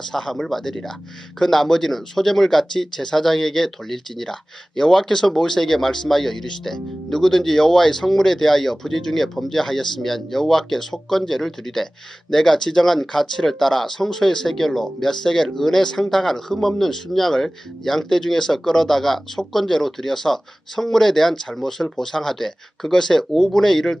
사함을 받으리라. 그 나머지는 소제물같이 제사장에게 돌릴지니라. 여호와께서 모세에게 말씀하 말씀하여 이르시되 누구든지 여호와의 성물에 대하여 부지 중에 범죄하였으면 여호와께 속건제를 드리되 내가 지정한 가치를 따라 성소의 세겔로 몇 세겔 은에 상당한 흠없는 순양을 양떼 중에서 끌어다가 속건제로 드려서 성물에 대한 잘못을 보상하되 그것의 5분의 1을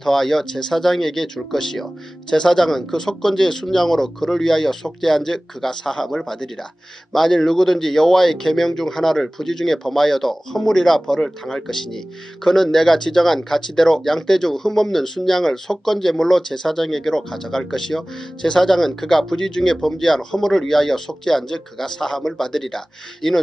더하여 제사장에게 줄 것이요 제사장은 그 속건제의 순양으로 그를 위하여 속죄한 즉 그가 사함을 받으리라. 만일 누구든지 여호와의 계명 중 하나를 부지 중에 범하여도 허물이라 벌을 당할 것이니 그는 내가 지정한 가치대로 양떼 중 흠없는 순양을 속건제물로 제사장에게로 가져갈 것이요 제사장은 그가 부지 중에 범죄한 허물을 위하여 속죄한 즉 그가 사함을 받으리라. 이는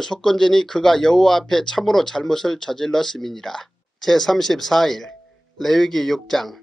속건제니 그가 여호와 앞에 참으로 잘못을 저질렀음이니라. 제34일 레위기 6장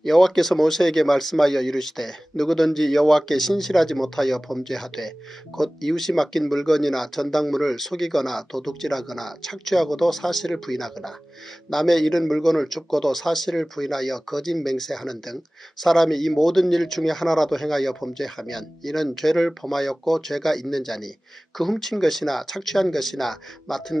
여호와께서 모세에게 말씀하여 이르시되 누구든지 여호와께 신실하지 못하여 범죄하되 곧 이웃이 맡긴 물건이나 전당물을 속이거나 도둑질하거나 착취하고도 사실을 부인하거나 남의 잃은 물건을 줍고도 사실을 부인하여 거짓 맹세하는 등 사람이 이 모든 일 중에 하나라도 행하여 범죄하면 이는 죄를 범하였고 죄가 있는 자니 그 훔친 것이나 착취한 것이나 맡은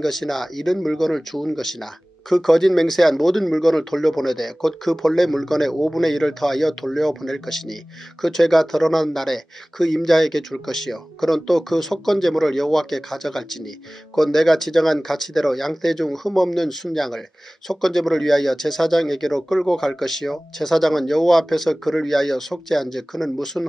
것이나 잃은 물건을 주운 것이나 그 거짓 맹세한 모든 물건을 돌려보내되 곧 그 본래 물건의 5분의 1을 더하여 돌려보낼 것이니 그 죄가 드러난 날에 그 임자에게 줄 것이요 그는 또 그 속건 제물을 여호와께 가져갈지니 곧 내가 지정한 가치대로 양떼 중 흠없는 순양을 속건 제물을 위하여 제사장에게로 끌고 갈 것이요 제사장은 여호와 앞에서 그를 위하여 속죄한 즉 그는 무슨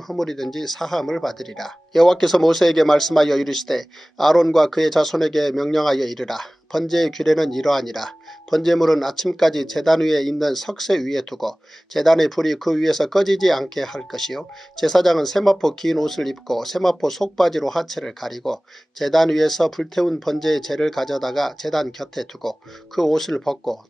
허물이든지 사함을 받으리라. 여호와께서 모세에게 말씀하여 이르시되 아론과 그의 자손에게 명령하여 이르라. 번제의 규례는 이러하니라. 번제물은 아침까지 재단 위에 있는 석쇠 위에 두고 재단의 불이 그 위에서 꺼지지 않게 할 것이요 제사장은 세마포 긴 옷을 입고 세마포 속바지로 하체를 가리고 재단 위에서 불태운 번제의 재를 가져다가 재단 곁에 두고 그 옷을 벗고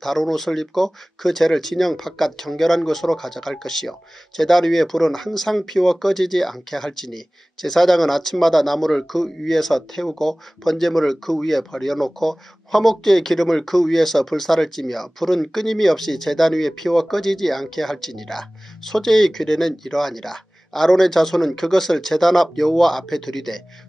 다른 옷을 입고 그 재를 진영 바깥 경결한 곳으로 가져갈 것이요 재단 위에 불은 항상 피워 꺼지지 않게 할지니 제사장은 아침마다 나무를 그 위에서 태우고 번제물을 그 위에 버려놓고 화목제의 기름을 그 위에서 불사를 찌며 불은 끊임이 없이 재단 위에 피워 꺼지지 않게 할지니라. 소재의 규례는 이러하니라. 아론의 자손은 그것을 제단 앞 여호와 앞에 들이되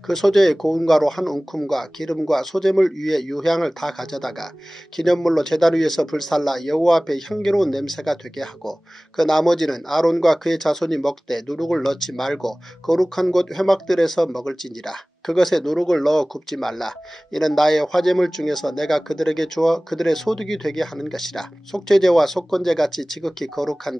그 소재의 고운가로 한 웅큼과 기름과 소재물 위에 유향을 다 가져다가 기념물로 제단 위에서 불살라 여호와 앞에 향기로운 냄새가 되게 하고 그 나머지는 아론과 그의 자손이 먹되 누룩을 넣지 말고 거룩한 곳 회막들에서 먹을지니라. 그것에 누룩을 넣어 굽지 말라. 이는 나의 화재물 중에서 내가 그들에게 주어 그들의 소득이 되게 하는 것이라. 속죄제와 속건제 같이 지극히 거룩한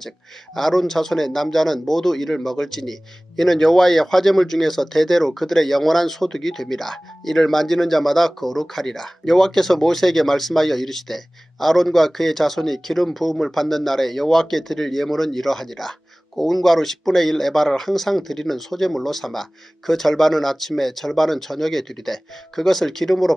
즉 아론 자손의 남자는 모두 이를 먹을지니 이는 여호와의 화재물 중에서 대대로 그들의 영원한 소득이 됨이라. 이를 만지는 자마다 거룩하리라. 여호와께서 모세에게 말씀하여 이르시되 아론과 그의 자손이 기름 부음을 받는 날에 여호와께 드릴 예물은 이러하니라. 고운과로 10분의 1 에바를 항상 드리는 소재물로 삼아 그 절반은 아침에 절반은 저녁에 드리되 그것을 기름으로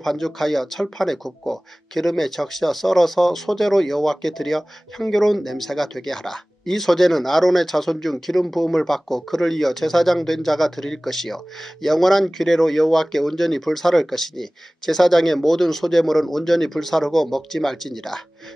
반죽하여 철판에 굽고 기름에 적셔 썰어서 소재로 여호와께 드려 향기로운 냄새가 되게 하라. 이 소재는 아론의 자손 중 기름 부음을 받고 그를 이어 제사장 된 자가 드릴 것이요 영원한 규례로 여호와께 온전히 불사를 것이니 제사장의 모든 소재물은 온전히 불사르고 먹지 말지니라.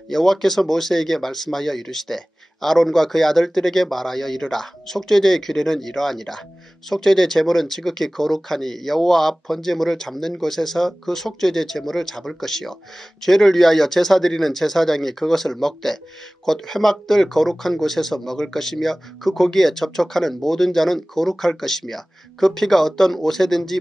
여호와께서 모세에게 말씀하여 이르시되 아론과 그의 아들들에게 말하여 이르라. 속죄제의 규례는 이러하니라. 속죄제 제물은 지극히 거룩하니 여호와 앞 번제물을 잡는 곳에서 그 속죄제 제물을 잡을 것이요. 죄를 위하여 제사드리는 제사장이 그것을 먹되 곧 회막들 거룩한 곳에서 먹을 것이며 그 고기에 접촉하는 모든 자는 거룩할 것이며 그 피가 어떤 옷에든지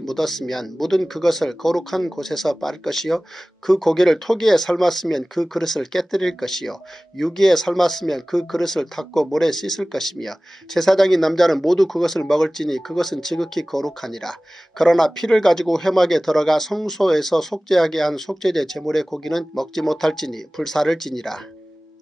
묻었으면 묻은 그것을 거룩한 곳에서 빨 것이요. 그 고기를 토기에 삶았으면 그 그릇을 깨뜨릴 것이요. 유기에 삶았으면 그 그릇 그것을 닦고 물에 씻을 것이며 제사장인 남자는 모두 그것을 먹을지니 그것은 지극히 거룩하니라. 그러나 피를 가지고 회막에 들어가 성소에서 속죄하게 한 속죄제 제물의 고기는 먹지 못할지니 불사를 지니라.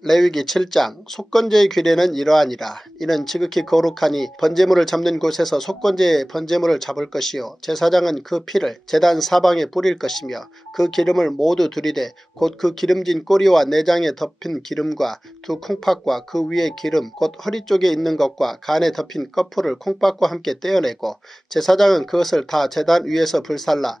레위기 7장 속건제의 규례는 이러하니라. 이는 지극히 거룩하니 번제물을 잡는 곳에서 속건제의 번제물을 잡을 것이요 제사장은 그 피를 제단 사방에 뿌릴 것이며 그 기름을 모두 들이되 곧 그 기름진 꼬리와 내장에 덮인 기름과 두 콩팥과 그 위에 기름 곧 허리 쪽에 있는 것과 간에 덮인 꺼풀을 콩팥과 함께 떼어내고 제사장은 그것을 다 제단 위에서 불살라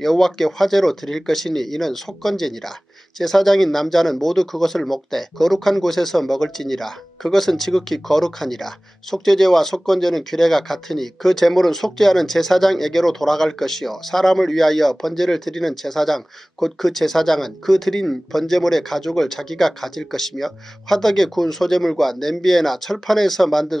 여호와께 화제로 드릴 것이니 이는 속건제니라. 제사장인 남자는 모두 그것을 먹되 거룩한 곳에서 먹을지니라. 그것은 지극히 거룩하니라. 속죄제와 속건제는 규례가 같으니 그 제물은 속죄하는 제사장에게로 돌아갈 것이요 사람을 위하여 번제를 드리는 제사장 곧 그 제사장은 그 드린 번제물의 가죽을 자기가 가질 것이며 화덕에 구운 소재물과 냄비에나 철판에서 만든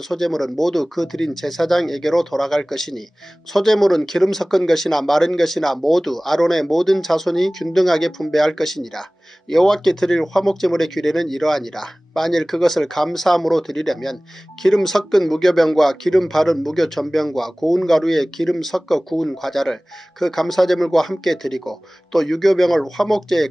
소재물은 모두 그 드린 제사장에게로 돌아갈 것이니 소재물은 기름 섞은 것이나 마른 것이나 모두 아론의 모든 자손이 균등하게 분배할 것이니라. 여호와께 드릴 화목제물의 규례는 이러하니라. 만일 그것을 감사함으로 드리려면 기름 섞은 무교병과 기름 바른 무교전병과 고운 가루에 기름 섞어 구운 과자를 그 감사제물과 함께 드리고 또 유교병을 화목제의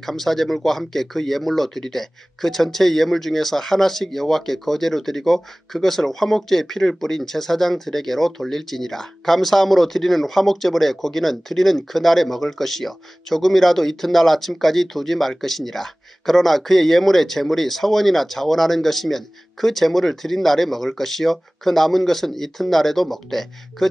감사제물과 함께 그 예물로 드리되 그 전체 예물 중에서 하나씩 여호와께 거제로 드리고 그것을 화목제의 피를 뿌린 제사장들에게로 돌릴지니라. 감사함으로 드리는 화목제물의 고기는 드리는 그날에 먹을 것이요 조금이라도 이튿날 아침까지 두지 말 것이니라. 그러나 그의 예물의 제물이 서원이나 자원하는 것이면 그 제물을 드린 날에 먹을 것이요 그 남은 것은 이튿날에도 먹되 그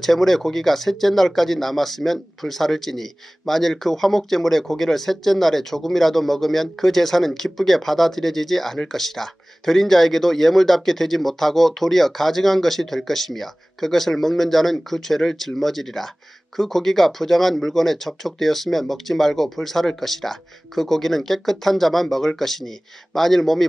제물의 고기가 셋째 날까지 남았으면 불사를 찌니 만일 그 화목제물의 고기를 셋째 날에 조금이라도 먹으면 그 제사는 기쁘게 받아들여지지 않을 것이라. 드린 자에게도 예물답게 되지 못하고 도리어 가증한 것이 될 것이며 그것을 먹는 자는 그 죄를 짊어지리라. 그 고기가 부정한 물건에 접촉되었으면 먹지 말고 불사를 것이라. 그 고기는 깨끗한 자만 먹을 것이니 만일 몸이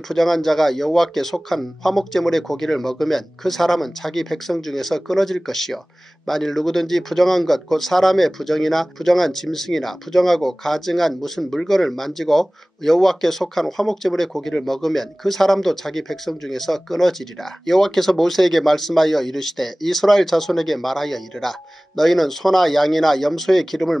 부정한 자가 여호와께 속한 화목제물의 고기를 먹으면 그 사람은 자기 백성 중에서 끊어질 것이요. 만일 누구든지 부정한 것 곧 사람의 부정이나 부정한 짐승이나 부정하고 가증한 무슨 물건을 만지고 여호와께 속한 화목제물의 고기를 먹으면 그 사람도 자기 백성 중에서 끊어지리라. 여호와께서 모세에게 말씀하여 이르시되 이스라엘 자손에게 말하여 이르라. 너희는 소나 양이나 염소의 기름을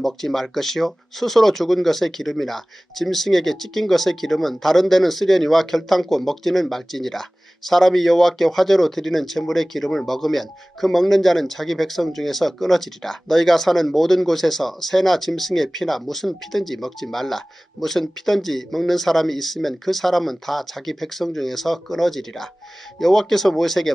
먹지 말 것이요 스스로 죽은 것의 기름이나 짐승에게 찢긴 것의 기름은 다른 데는 쓰려니와 결탄코 먹지는 말지니라. 사람이 여호와께 화제로 드리는 제물의 기름을 먹으면 그 먹는 자는 자기 백성 중에서 끊어지리라. 너희가 사는 모든 곳에서 새나 짐승의 피나 무슨 피든지 먹지 말라. 무슨 피든지 먹는 사람이 있으면 그 사람은 다 자기 백성 중에서 끊어지리라. 여호와께서 모세에게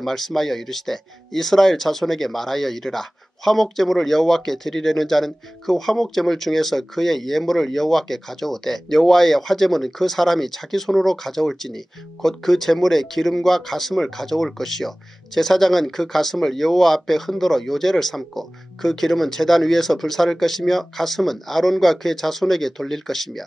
말씀하여 이르시되 이스라엘 자손에게 말하여 이르라. 화목제물을 여호와께 드리려는 자는 그 화목제물 중에서 그의 예물을 여호와께 가져오되 여호와의 화제물은 그 사람이 자기 손으로 가져올지니 곧 그 제물의 기름과 가슴을 가져올 것이요. 제사장은 그 가슴을 여호와 앞에 흔들어 요제를 삼고 그 기름은 제단 위에서 불사를 것이며 가슴은 아론과 그의 자손에게 돌릴 것이며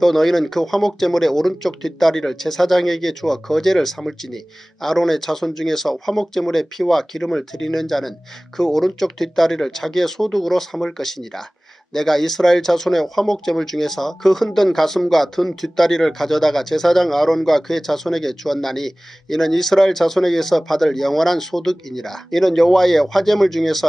또 너희는 그 화목제물의 오른쪽 뒷다리를 제사장에게 주어 거제를 삼을지니 아론의 자손 중에서 화목제물의 피와 기름을 드리는 자는 그 오른쪽 뒷다리를 자기의 소득으로 삼을 것이니라. 내가 이스라엘 자손의 화목제물 중에서 그 흔든 가슴과 든 뒷다리를 가져다가 제사장 아론과 그의 자손에게 주었나니 이는 이스라엘 자손에게서 받을 영원한 소득이니라. 이는 여호와의 화제물 중에서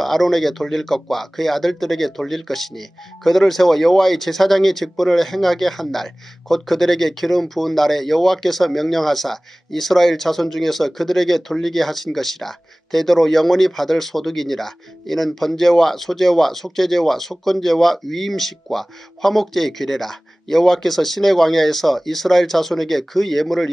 아론에게 돌릴 것과 그의 아들들에게 돌릴 것이니 그들을 세워 여호와의 제사장의 직분을 행하게 한 날 곧 그들에게 기름 부은 날에 여호와께서 명령하사 이스라엘 자손 중에서 그들에게 돌리게 하신 것이라. 대대로 영원히 받을 소득이니라. 이는 번제와 소제와 속죄제와 속건제와 위임식과 화목제의 규례라. 여호와께서 신의 광야에서 이스라엘 자손에게 그 예물을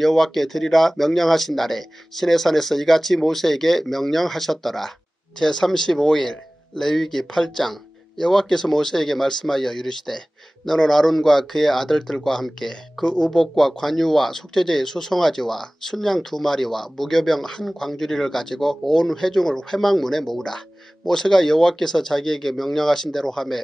여호와께 드리라 명령하신 날에 시내산에서 이같이 모세에게 명령하셨더라. 제35일 레위기 8장 여호와께서 모세에게 말씀하여 이르시되 너는 아론과 그의 아들들과 함께 그 우복과 관유와 속죄제의 수송아지와 순양 두 마리와 무교병 한 광주리를 가지고 온 회중을 회막문에 모으라. 모세가 여호와께서 자기에게 명령하신 대로 하며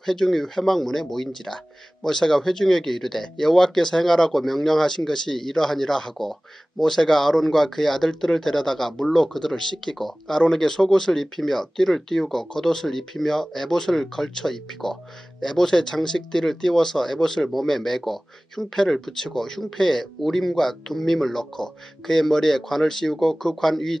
회중이 회막문에 모인지라. 모세가 회중에게 이르되 여호와께서 행하라고 명령하신 것이 이러하니라 하고 모세가 아론과 그의 아들들을 데려다가 물로 그들을 씻기고 아론에게 속옷을 입히며 띠를 띄우고 겉옷을 입히며 에봇을 걸쳐 입히고 에봇의 장식띠를 띄워서 에봇을 몸에 메고 흉패를 붙이고 흉패에 우림과 둠밈을 넣고 그의 머리에 관을 씌우고 그 관 위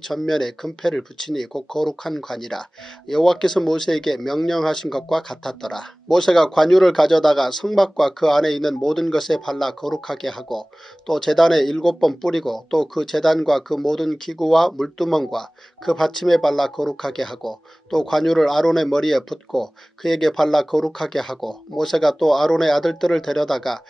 전면에 금패를 붙이니 곧 거룩한 관이라. 여호와께서 모세에게 명령하신 것과 같았더라. 모세가 관유를 가져다가 성막과 그 안에 있는 모든 것에 발라 거룩하게 하고 또 제단에 일곱 번 뿌리고 또그 제단과 그 모든 기구와 물두멍과 그 받침에 발라 거룩하게 하고 또 관유를 아론의 머리에 붓고 그에게 발라 거룩하게 하고 모세가 또 아론의 아들들을 데려다가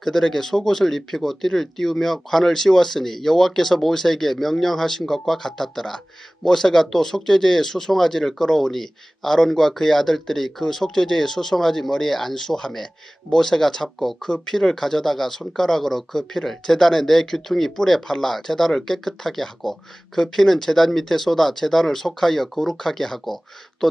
그들에게 속옷을 입히고 띠를 띄우며 관을 씌웠으니 여호와께서 모세에게 명령하신 것과 같았더라. 모세가 또 속죄제의 수송아지를 끌어오니 아론과 그의 아들들이 그 속죄제의 수송아지 머리에 안수하매 모세가 잡고 그 피를 가져다가 손가락으로 그 피를 재단의 네 귀퉁이 뿔에 발라 재단을 깨끗하게 하고 그 피는 재단 밑에 쏟아 재단을 속하여 거룩하게 하고 또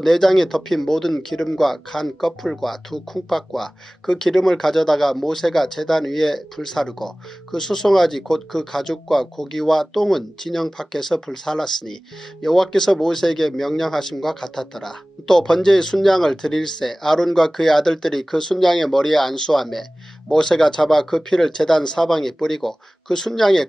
내장에 덮인 모든 기름과 간 꺼풀과 두 쿵박과 그 기름을 가져다가 모세가 재단 위에 불사르고 그 수송아지 곧 그 가죽과 고기와 똥은 진영 밖에서 불살랐으니 여호와께서 모세에게 명령하심과 같았더라. 또 번제의 순양을 드릴세 아론과 그의 아들들이 그 순양의 머리에 안수하며 모세가 잡아 그 피를 제단 사방에 뿌리고 그 순양의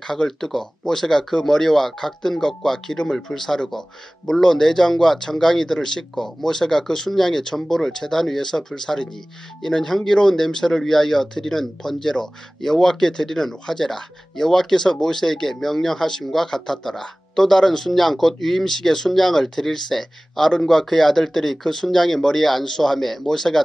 각을 뜨고 모세가 그 머리와 각든 것과 기름을 불사르고 물로 내장과 정강이들을 씻고 모세가 그 순양의 전부를 제단 위에서 불사르니 이는 향기로운 냄새를 위하여 드리는 번제로 여호와께 드리는 화제라 여호와께서 모세에게 명령하심과 같았더라. 또 다른 순양 곧 유임식의 순양을 드릴세 아론과 그의 아들들이 그 순양의 머리에 안수하며 모세가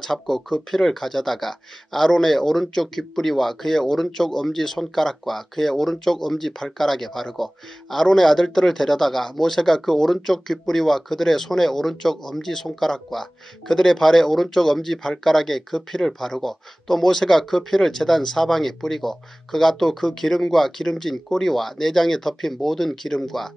잡고 그 피를 가져다가 아론의 오른쪽 귓뿌리와 그의 오른쪽 엄지손가락과 그의 오른쪽 엄지발가락에 바르고 아론의 아들들을 데려다가 모세가 그 오른쪽 귓뿌리와 그들의 손의 오른쪽 엄지손가락과 그들의 발의 오른쪽 엄지발가락에 그 피를 바르고 또 모세가 그 피를 재단 사방에 뿌리고 그가 또 그 기름과 기름진 꼬리와 내장에 덮인 모든 기름과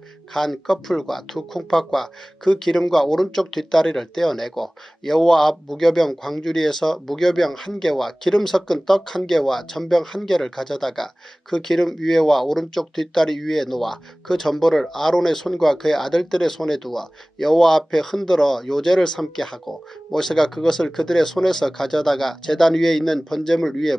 간 꺼풀과 두 콩팥과 그 기름과 오른쪽 뒷다리를 떼어내고 여호와 앞 무교병 광주리에서 무교병 한 개와 기름 섞은 떡 한 개와 전병 한 개를 가져다가 그 기름 위에와 오른쪽 뒷다리 위에 놓아 그 전보를 아론의 손과 그의 아들들의 손에 두어 여호와 앞에 흔들어 요제를 삼게 하고 모세가 그것을 그들의 손에서 가져다가 제단 위에 있는 번제물 위에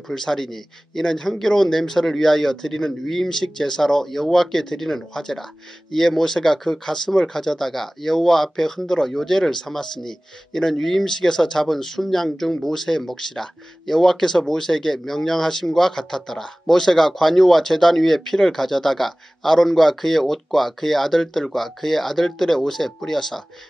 불살이니 이는 향기로운 냄새를 위하여 드리는 위임식 제사로 여호와께 드리는 화제라. 이에 모세가 그 가슴을 가져다가 여호와 앞에 흔들어 요제를 삼았으니 이는 위임식에서 잡은 순양 중 모세의 몫이라 여호와께서 모세에게 명령하심과 같았더라. 모세가 관유와 제단 위에 피를 가져다가 아론과 그의 옷과 그의 아들들과 그의 아들들의 옷에 뿌려서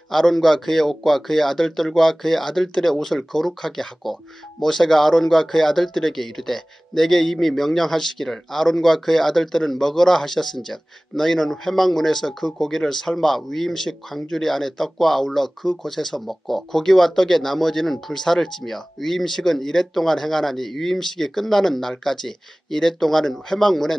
아론과 그의 옷과 그의 아들들과 그의 아들들의 옷을 거룩하게 하고 모세가 아론과 그의 아들들에게 이르되 내게 이미 명령하시기를 아론과 그의 아들들은 먹으라 하셨은즉 너희는 회막문에서 그 고기를 삶아 위임식 광주리 안에 떡과 아울러 그 곳에서 먹고 고기와 떡의 나머지는 불사를 찌며 위임식은 이래 동안 행하나니 위임식이 끝나는 날까지 이래 동안은 회막문에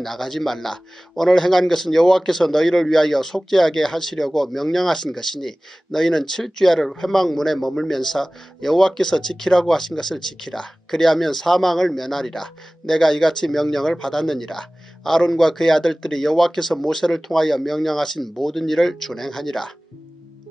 나가지 말라. 오늘 행한 것은 여호와께서 너희를 위하여 속죄하게 하시려고 명령하신 것이니 너희는 7주야를 회막문에 머물면서 여호와께서 지키라고 하신 것을 지키라. 그리하면 사망을 면하리라. 내가 이같이 명령을 받았느니라. 아론과 그의 아들들이 여호와께서 모세를 통하여 명령하신 모든 일을 준행하니라.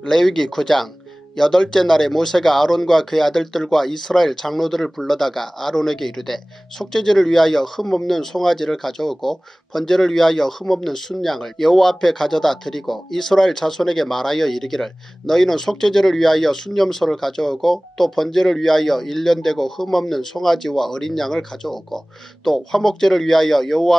레위기 9장 여덟째 날에 모세가 아론과 그의 아들들과 이스라엘 장로들을 불러다가 아론에게 이르되 속죄제를 위하여 흠없는 송아지를 가져오고 번제를 위하여 흠없는 순양을 여호와 앞에 가져다 드리고 이스라엘 자손에게 말하여 이르기를 너희는 속죄제를 위하여 순념소를 가져오고 또 번제를 위하여 일년되고 흠없는 송아지와 어린 양을 가져오고 또 화목제를 위하여 여호와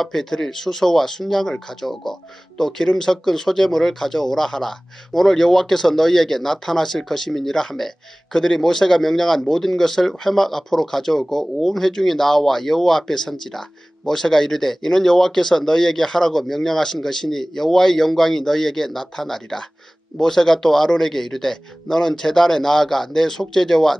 앞에 드릴 수소와 순양을 가져오고 또 기름 섞은 소재물을 가져오라 하라. 오늘 여호와께서 너희에게 나타나실 것 임이니라 하매 그들이 모세가 명령한 모든 것을 회막 앞으로 가져오고 온 회중이 나와 여호와 앞에 선지라. 모세가 이르되 이는 여호와께서 너희에게 하라고 명령하신 것이니 여호와의 영광이 너희에게 나타나리라. 모세가 또 아론에게 이르되 너는 제단에 나아가 내 속죄제와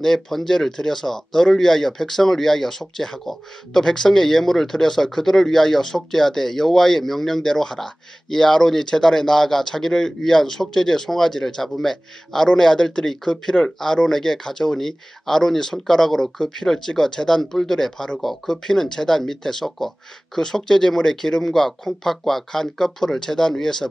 내 번제를 드려서 너를 위하여 백성을 위하여 속죄하고 또 백성의 예물을 드려서 그들을 위하여 속죄하되 여호와의 명령대로 하라. 이 아론이 제단에 나아가 자기를 위한 속죄제 송아지를 잡음에 아론의 아들들이 그 피를 아론에게 가져오니 아론이 손가락으로 그 피를 찍어 제단 뿔들에 바르고 그 피는 제단 밑에 쏟고 그 속죄제물의 기름과 콩팥과 간 꺼풀을 제단 위에서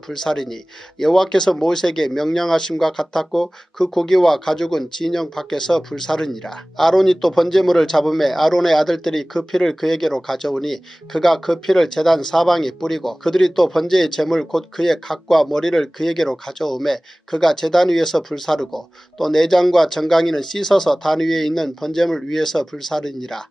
불사리니 여호와께서 모세에게 명령하심과 같았고 그 고기와 가죽은 진영 밖에서 불사르니라. 아론이 또 번제물을 잡음에 아론의 아들들이 그 피를 그에게로 가져오니 그가 그 피를 재단 사방에 뿌리고 그들이 또 번제의 제물 곧 그의 각과 머리를 그에게로 가져오매 그가 재단 위에서 불사르고 또 내장과 정강이는 씻어서 단 위에 있는 번제물 위에서 불사르니라.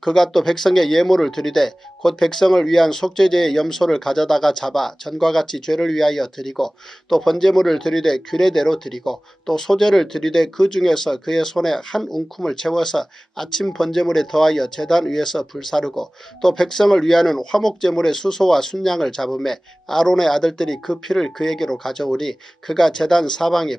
그가 또 백성의 예물을 드리되 곧 백성을 위한 속죄제의 염소를 가져다가 잡아 전과 같이 죄를 위하여 드리고 또 번제물을 드리되 규례대로 드리고 또 소재를 드리되 그 중에서 그의 손에 한 웅큼을 채워서 아침 번제물에 더하여 재단 위에서 불사르고 또 백성을 위하는 화목제물의 수소와 순양을 잡음에 아론의 아들들이 그 피를 그에게로 가져오니 그가 재단 사방에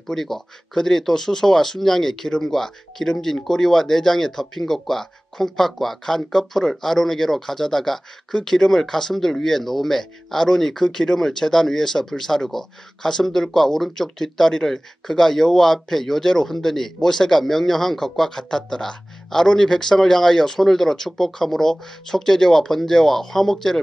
뿌리고 그들이 또 수소와 순양의 기름과 기름진 꼬리와 내장에 덮인 것과 콩팥과 간 꺼풀을 아론에게로 가져다가 그 기름을 가슴들 위에 놓음에 아론이 그 기름을 재단 위에서 불사르고 가슴들과 오른쪽 뒷 뒷다리를 그가 여호와 앞에 요제로 흔드니 모세가 명령한 것과 같았더라. 아론이 백성을 향하여 손을 들어 축복함으로 속죄제와 번제와 화목제를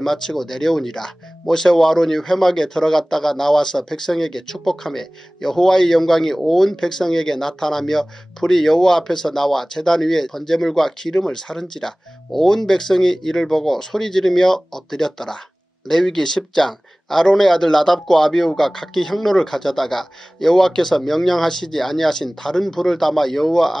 마치고 내려오니라. 모세와 아론이 회막에 들어갔다가 나와서 백성에게 축복하며 여호와의 영광이 온 백성에게 나타나며 불이 여호와 앞에서 나와 제단 위에 번제물과 기름을 사른지라 온 백성이 이를 보고 소리 지르며 엎드렸더라. 레위기 10장 아론의 아들 나답과 아비우가 각기 향로를 가져다가 여호와께서 명령하시지 아니하신 다른 불을 담아 여호와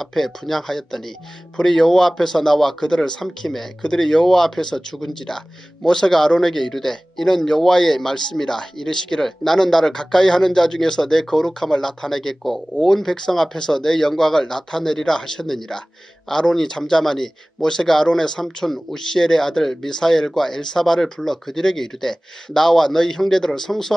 앞에 분양하였더니 불이 여호와 앞에서 나와 그들을 삼킴에 그들이 여호와 앞에서 죽은지라. 모세가 아론에게 이르되 이는 여호와의 말씀이라 이르시기를 나는 나를 가까이 하는 자 중에서 내 거룩함을 나타내겠고 온 백성 앞에서 내 영광을 나타내리라 하셨느니라. 아론이 잠잠하니 모세가 아론의 삼촌 우시엘의 아들 미사엘과 엘사바를 불러 그들에게 이르되 나와 너희 형제들을 성소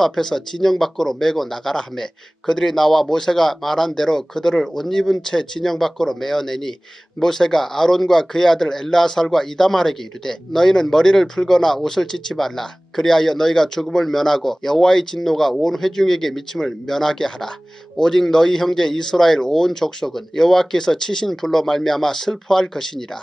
앞에서 진영 밖으로 메고 나가라 하며 그들이 나와 모세가 말한 대로 그들을 옷 입은 채 진영 밖으로 메어내니 모세가 아론과 그의 아들 엘라살과 이다말에게 이르되 너희는 머리를 풀거나 옷을 찢지 말라. 그리하여 너희가 죽음을 면하고 여호와의 진노가 온 회중에게 미침을 면하게 하라. 오직 너희 형제 이스라엘 온 족속은 여호와께서 치신 불로 말미암아 슬퍼할 것이니라.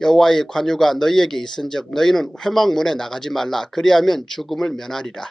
여호와의 관유가 너희에게 있은즉 너희는 회막문에 나가지 말라. 그리하면 죽음을 면하리라.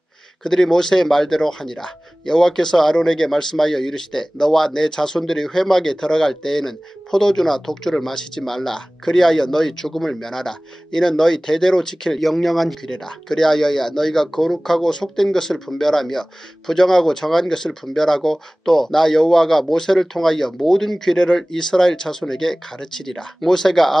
그들이 모세의 말대로 하니라. 여호와께서 아론에게 말씀하여 이르시되 너와 내 자손들이 회막에 들어갈 때에는 포도주나 독주를 마시지 말라. 그리하여 너희 죽음을 면하라. 이는 너희 대대로 지킬 영영한 규례라. 그리하여야 너희가 거룩하고 속된 것을 분별하며 부정하고 정한 것을 분별하고 또 나 여호와가 모세를 통하여 모든 규례를 이스라엘 자손에게 가르치리라. 모세가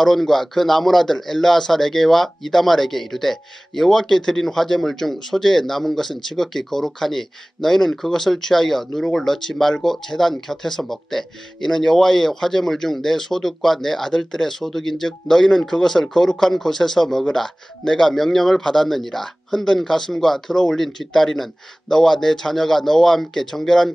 아론과 그 나무나들 엘라살에게와 이다말에게 이르되 여호와께 드린 화제물 중 소재에 남은 것은 지극히 거룩하니 너희는 그것을 취하여 누룩을 넣지 말고 재단 곁에서 먹되 이는 여호와의 화제물 중 내 소득과 내 아들들의 소득인즉 너희는 그것을 거룩한 곳에서 먹으라 내가 명령을 받았느니라 흔든 가슴과 들어올린 뒷다리는 너와 내 자녀가 너와 함께 정결한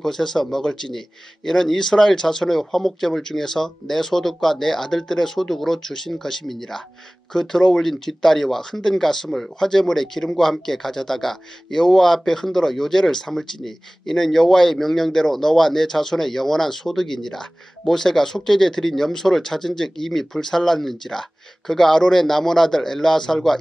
곳에서 먹을지니 이는 이스라엘 자손의 화목제물 중에서 내 소득과 내 아들들의 소득으로 주신 것임이니라. 그 들어올린 뒷다리와 흔든 가슴을 화제물의 기름과 함께 가져다가 여호와 앞에 흔들어 요제를 삼을지니 이는 여호와의 명령대로 너와 내 자손의 영원한 소득이니라. 모세가 속죄제 드린 염소를 찾은즉 이미 불살랐는지라. 그가 아론의 남은 아들 엘라살과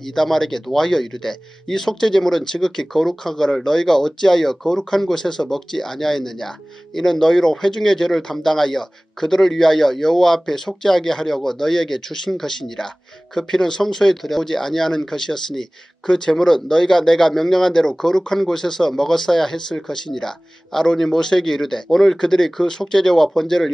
이다말에게 노하여 이르되 이 속죄제물은 지극히 거룩한 것을 너희가 어찌하여 거룩한 곳에서 먹지 아니하였느냐. 이는 너희로 회중의 죄를 담당하여 그들을 위하여 여호와 앞에 속죄하게 하려고 너희에게 주신 것이니라. 그 피는 성소에 들여오지 아니하는 것이었으니 그 제물은 너희가 내가 명령한 대로 거룩한 곳에서 먹었어야 했을 것이니라. 아론이 모세에게 이르되 오늘 그들이 그 속죄제와 번제를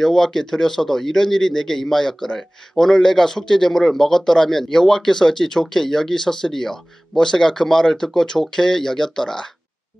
여호와께 드렸어도 이런 일이 내게 임하였거늘 오늘 내가 속죄제물을 먹었더라면 여호와께서 어찌 좋게 여기셨으리요. 모세가 그 말을 듣고 좋게 여겼더라.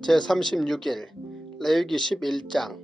제36일 레위기 11장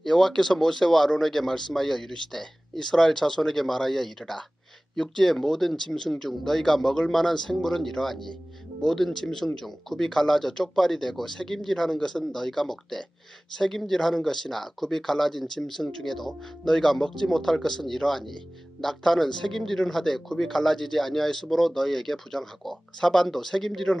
여호와께서 모세와 아론에게 말씀하여 이르시되 이스라엘 자손에게 말하여 이르라. 육지의 모든 짐승 중 너희가 먹을 만한 생물은 이러하니 모든 짐승 중 굽이 갈라져 쪽발이 되고 새김질하는 것은 너희가 먹되 새김질하는 것이나 굽이 갈라진 짐승 중에도 너희가 먹지 못할 것은 이러하니 낙타는 새김질은 하되 굽이 갈라지지 아니하였으므로 너희에게 부정하고 사반도 새김질은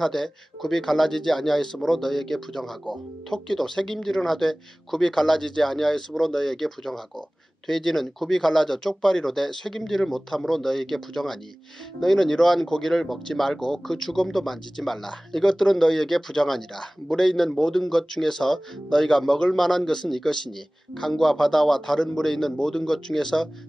하되 굽이 갈라지지 아니하였으므로 너희에게 부정하고 토끼도 새김질은 하되 굽이 갈라지지 아니하였으므로 너희에게 부정하고 돼지는 굽이 갈라져 쪽발이로 돼 쇠김질을 못함으로 너희에게 부정하니 너희는 이러한 고기를 먹지 말고 그 죽음도 만지지 말라. 이것들은 너희에게 부정하니라. 물에 있는 모든 것 중에서 너희가 먹을 만한 것은 이것이니 강과 바다와 다른 물에 있는 모든 것 중에서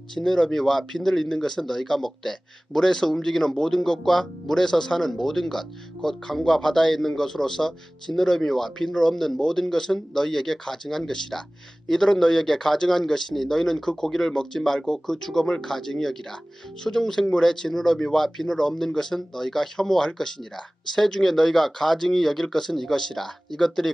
지느러미와 비늘 있는 것은 너희가 먹되 물에서 움직이는 모든 것과 물에서 사는 모든 것 곧 강과 바다에 있는 것으로서 지느러미와 비늘 없는 모든 것은 너희에게 가증한 것이라. 이들은 너희에게 가증한 것이니 너희는 그 고기를 먹지 말고 그 죽음을 가증히 여기라. 수중생물의 지느러미와 비늘 없는 것은 너희가 혐오할 것이니라. 새 중에 너희가 가증히 여길 것은 이것이라. 이것들이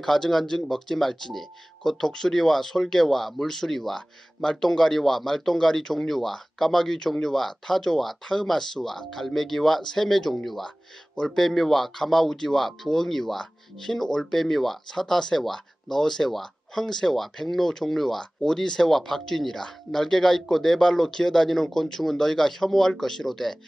가증한 즉 먹지 말지니 곧 독수리와 솔개와 물수리와 말똥가리와 말똥가리 종류와 까마귀 종류와 타조와 타흐마스와 갈매기와 새매 종류와 올빼미와 가마우지와 부엉이와 흰 올빼미와 사다새와 너새와 황새와 백로 종류와 오디새와 박쥐니라. 날개가 있고 네 발로 기어다니는 곤충은 너희가 혐오할 것이로되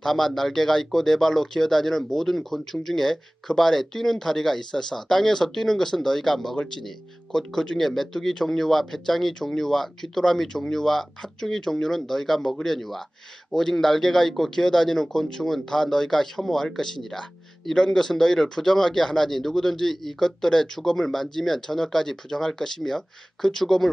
다만 날개가 있고 네 발로 기어다니는 모든 곤충 중에 그 발에 뛰는 다리가 있어서 땅에서 뛰는 것은 너희가 먹을지니 곧 그 중에 메뚜기 종류와 배짱이 종류와 귀뚜라미 종류와 팥중이 종류는 너희가 먹으려니와 오직 날개가 있고 기어다니는 곤충은 다 너희가 혐오할 것이니라. 이런 것은 너희를 부정하게 하나니 누구든지 이것들의 죽음을 만지면 저녁까지 부정할 것이며 그 죽음을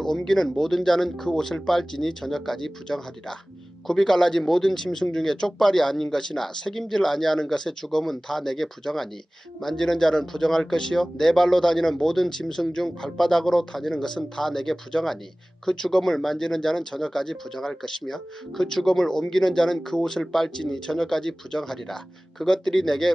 옮기는 모든 자는 그 옷을 빨지니 저녁까지 부정하리라. 굽이 갈라진 모든 짐승 중에 쪽발이 아닌 것이나 책임질 아니하는 것의 죽음은 다 내게 부정하니 만지는 자는 부정할 것이요 네 발로 다니는 모든 짐승 중 발바닥으로 다니는 것은 다 내게 부정하니 그 죽음을 만지는 자는 저녁까지 부정할 것이며 그 죽음을 옮기는 자는 그 옷을 빨지니 저녁까지 부정하리라. 그것들이 내게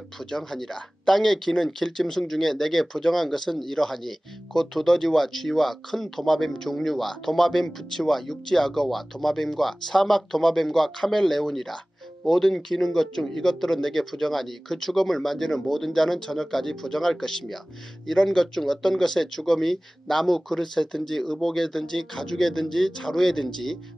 부정하니라. 땅에 기는 길짐승 중에 내게 부정한 것은 이러하니 곧 두더지와 쥐와 큰 도마뱀 종류와 도마뱀 부치와 육지악어와 도마뱀과 사막 도마뱀과 카멜레온이라. 모든 기는 것 중 이것들은 내게 부정하니 그 죽음을 만지는 모든 자는 저녁까지 부정할 것이며 이런 것 중 어떤 것의 죽음이 나무 그릇에든지 의복에든지 가죽에든지 자루에든지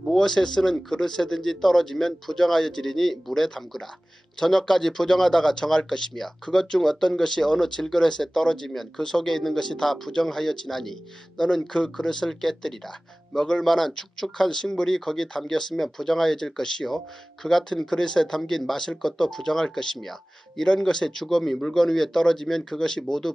무엇에 쓰는 그릇에든지 떨어지면 부정하여지리니 물에 담그라. 저녁까지 부정하다가 정할 것이며 그것 중 어떤 것이 어느 질그릇에 떨어지면 그 속에 있는 것이 다 부정하여 지나니 너는 그 그릇을 깨뜨리라. 먹을 만한 축축한 식물이 거기 담겼으면 부정하여질 것이요 그 같은 그릇에 담긴 마실 것도 부정할 것이며 이런 것의 죽음이 물건 위에 떨어지면 그것이 모두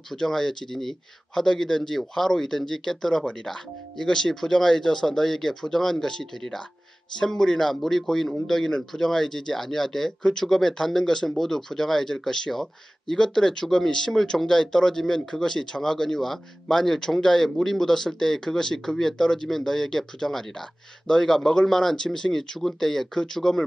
부정하여지리니 화덕이든지 화로이든지 깨뜨려 버리라. 이것이 부정하여져서 너에게 부정한 것이 되리라. 샘물이나 물이 고인 웅덩이는 부정하여지지 아니하되 그 죽음에 닿는 것은 모두 부정하여질 것이요 이것들의 죽음이 심을 종자에 떨어지면 그것이 정하거니와 만일 종자에 물이 묻었을 때에 그것이 그 위에 떨어지면 너희에게 부정하리라. 너희가 먹을 만한 짐승이 죽은 때에 그 죽음을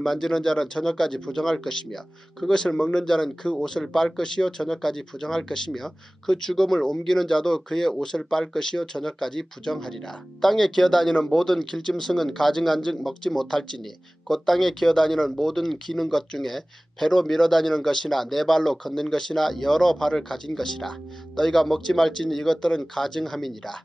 만지는 자는 저녁까지 부정할 것이며 그것을 먹는 자는 그 옷을 빨 것이요 저녁까지 부정할 것이며 그 죽음을 옮기는 자도 그의 옷을 빨 것이요 저녁까지 부정하리라. 땅에 기어다니는 모든 길짐승은 가증한즉 먹지 못할지니 곧 땅에 기어다니는 모든 기는 것 중에 배로 밀어다니는 것이나 네 발로 걷는 것이나 여러 발을 가진 것이라. 너희가 먹지 말지니 이것들은 가증함이니라.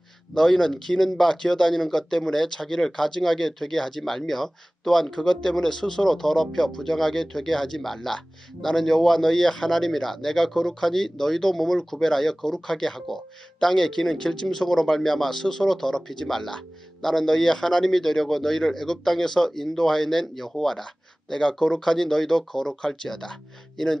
너희는 기는 바 기어다니는 것 때문에 자기를 가증하게 되게 하지 말며 또한 그것 때문에 스스로 더럽혀 부정하게 되게 하지 말라. 나는 여호와 너희의 하나님이라 내가 거룩하니 너희도 몸을 구별하여 거룩하게 하고 땅에 기는 길짐승으로 말미암아 스스로 더럽히지 말라. 나는 너희의 하나님이 되려고 너희를 애굽 땅에서 인도하여 낸 여호와라. 내가 거룩하니 너희도 거룩할지어다. 이는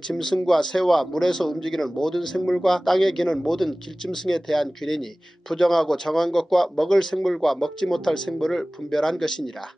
짐승과 새와 물에서 움직이는 모든 생물과 땅에 기는 모든 길짐승에 대한 규례니 부정하고 정한 것과 먹을 생물과 먹지 못할 생물을 분별한 것이니라.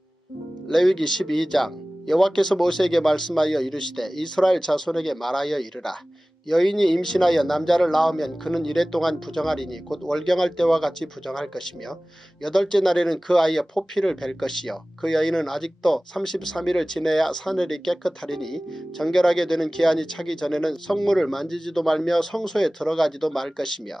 레위기 12장 여호와께서 모세에게 말씀하여 이르시되 이스라엘 자손에게 말하여 이르라. 여인이 임신하여 남자를 낳으면 그는 이래 동안 부정하리니 곧 월경할 때와 같이 부정할 것이며 여덟째 날에는 그 아이의 포피를 뵐 것이요 그 여인은 아직도 33일을 지내야 사늘이 깨끗하리니 정결하게 되는 기한이 차기 전에는 성물을 만지지도 말며 성소에 들어가지도 말 것이며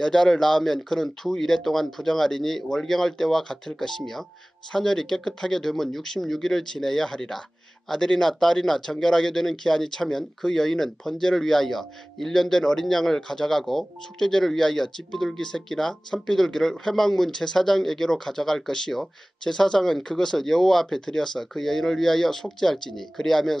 여자를 낳으면 그는 두 일에 동안 부정하리니 월경할 때와 같을 것이며 사늘이 깨끗하게 되면 66일을 지내야 하리라. 아들이나 딸이나 정결하게 되는 기한이 차면 그 여인은 번제를 위하여 1년 된 어린 양을 가져가고 속죄제를 위하여 찌비둘기 새끼나 산비둘기를 회막문 제사장에게로 가져갈 것이요 제사장은 그것을 여호와 앞에 들여서 그 여인을 위하여 속죄할지니 그리하면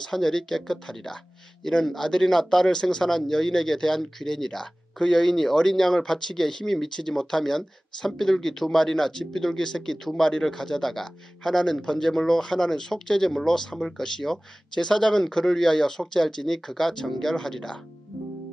사녀리 깨끗하리라. 이는 아들이나 딸을 생산한 여인에게 대한 규례니라. 그 여인이 어린 양을 바치기에 힘이 미치지 못하면 산비둘기 두 마리나 집비둘기 새끼 두 마리를 가져다가 하나는 번제물로 하나는 속죄제물로 삼을 것이요 제사장은 그를 위하여 속죄할지니 그가 정결하리라.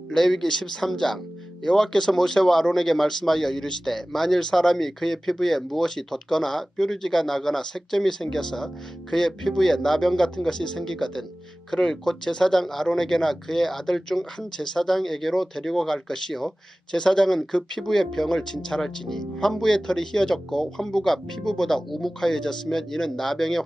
레위기 13장 여호와께서 모세와 아론에게 말씀하여 이르시되 만일 사람이 그의 피부에 무엇이 돋거나 뾰루지가 나거나 색점이 생겨서 그의 피부에 나병 같은 것이 생기거든 그를 곧 제사장 아론에게나 그의 아들 중 한 제사장에게로 데리고 갈 것이요 제사장은 그 피부의 병을 진찰할지니 환부의 털이 휘어졌고 환부가 피부보다 우묵하여졌으면 이는 나병의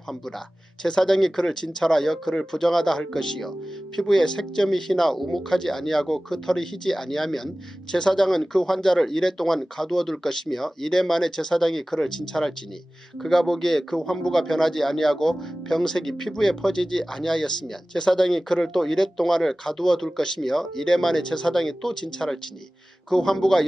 환부라. 제사장이 그를 진찰하여 그를 부정하다 할 것이요 피부에 색점이 희나 우묵하지 아니하고 그 털이 희지 아니하면 제사장은 그 환자를 이래 동안 가두어둘 것이며 이래 만에 제사장이 그를 진찰할지니 그가 보기에 그 환부가 변하지 아니하고 병색이 피부에 퍼지지 아니하였으면 제사장이 그를 또 이래 동안을 가두어둘 것이며 이래 만에 제사장이 또 진찰할지니 그 환부가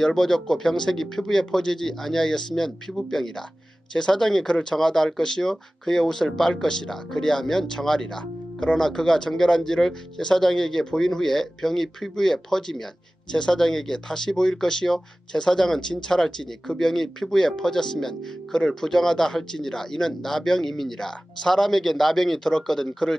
열버졌고 병색이 피부에 퍼지지 아니하였으면 피부병이라. 제사장이 그를 정하다 할 것이요 그의 옷을 빨 것이라. 그리하면 정하리라. 그러나 그가 정결한지를 제사장에게 보인 후에 병이 피부에 퍼지면 제사장에게 다시 보일 것이요 제사장은 진찰할지니 그 병이 피부에 퍼졌으면 그를 부정하다 할지니라 이는 나병임이니라. 사람에게 나병이 들었거든 그를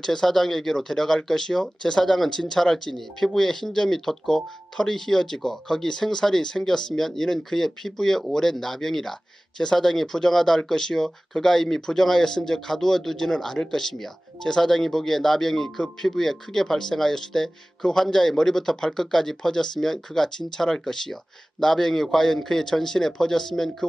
제사장에게로 데려갈 것이요 제사장은 진찰할지니 피부에 흰점이 돋고 털이 휘어지고 거기 생살이 생겼으면 이는 그의 피부에 오랜 나병이라. 제사장이 부정하다 할 것이요 그가 이미 부정하였은즉 가두어 두지는 않을 것이며 제사장이 보기에 나병이 그 피부에 크게 발생하였으되 그 환자의 머리부터 발끝까지 퍼졌으면 그가 진찰할 것이요 나병이 과연 그의 전신에 퍼졌으면 그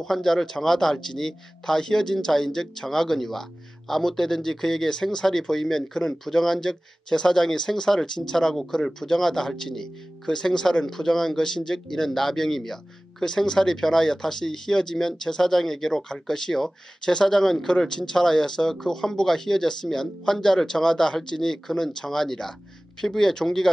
환자를 정하다 할지니 다 휘어진 자인즉 정하거니와 아무 때든지 그에게 생살이 보이면 그는 부정한즉 제사장이 생살을 진찰하고 그를 부정하다 할지니 그 생살은 부정한 것인즉 이는 나병이며 그 생살이 변하여 다시 휘어지면 제사장에게로 갈 것이요 제사장은 그를 진찰하여서 그 환부가 휘어졌으면 환자를 정하다 할지니 그는 정하니라. 피부에 종기가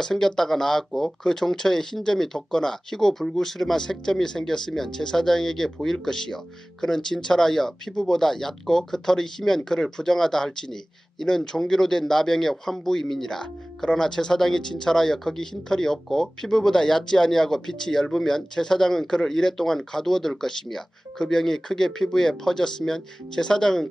생겼다가 나았고 그 종처에 흰점이 돋거나 희고 불구스름한 색점이 생겼으면 제사장에게 보일 것이요. 그는 진찰하여 피부보다 얕고 그 털이 희면 그를 부정하다 할지니 이는 종기로 된 나병의 환부임이니라. 그러나 제사장이 진찰하여 거기 흰털이 없고 피부보다 얕지 아니하고 빛이 엷으면 제사장은 그를 이랫동안 가두어둘 것이며 그 병이 크게 피부에 퍼졌으면 제사장은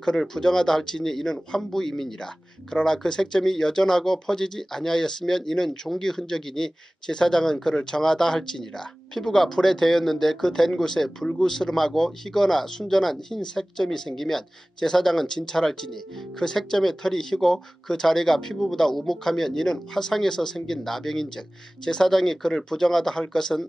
그를 부정하다 할지니 이는 환부임이니라. 그러나 그 색점이 여전하고 퍼지지 아니하였으면 이는 종기 흔적이니 제사장은 그를 정하다 할지니라. 피부가 불에 대었는데 그 된 곳에 불구스름하고 희거나 순전한 흰 색점이 생기면 제사장은 진찰할지니 그 색점의 털이 희고 그 자리가 피부보다 우묵하면 이는 화상에서 생긴 나병인즉 제사장이 그를 부정하다 할 것은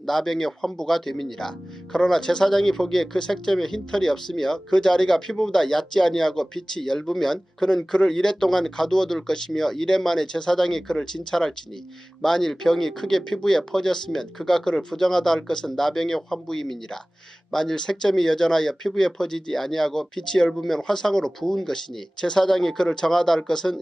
나병의 환부가 됨이니라. 그러나 제사장이 보기에 그 색점에 흰 털이 없으며 그 자리가 피부보다 얕지 아니하고 빛이 엷으면 그는 그를 이랫동안 가두어둘 것이며 이래만에 제사장이 그를 진찰할지니 만일 병이 크게 피부에 퍼졌으면 그가 그를 부정하다 할 것은 나병의 환부임이니라. 만일 색점이 여전하여 피부에 퍼지지 아니하고 빛이 엷으면 화상으로 부은 것이니 제사장이 그를 정하다 할 것은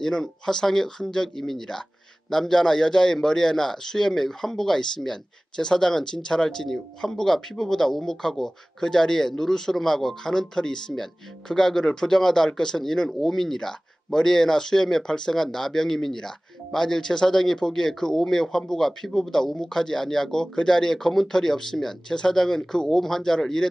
이는 화상의 흔적임이니라. 남자나 여자의 머리에나 수염에 환부가 있으면 제사장은 진찰할지니 환부가 피부보다 우묵하고 그 자리에 누르스름하고 가는 털이 있으면 그가 그를 부정하다 할 것은 이는 오민이라. 머리에나 수염에 발생한 나병임이니라. 만일 제사장이 보기에 그 옴의 환부가 피부보다 우묵하지 아니하고 그 자리에 검은 털이 없으면 제사장은 그옴 환자를 이래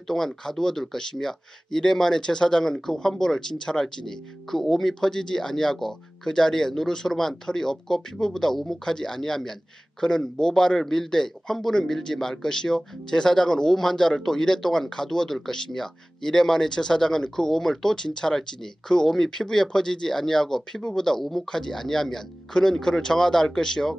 동안 가두어 둘 것이며 이래 만에 제사장은 그 환부를 진찰할지니 그 옴이 퍼지지 아니하고 그 자리에 누르스름한 털이 없고 피부보다 우묵하지 아니하면 그는 모발을 밀되 환부는 밀지 말 것이요 제사장은 옴 환자를 또 이래 동안 가두어 둘 것이며 이래 만에 제사장은 그 옴을 또 진찰할지니 그 옴이 피부에 퍼지지 아니하고 피부보다 우묵하지 아니하면 그는 그를 정하다 할 것이요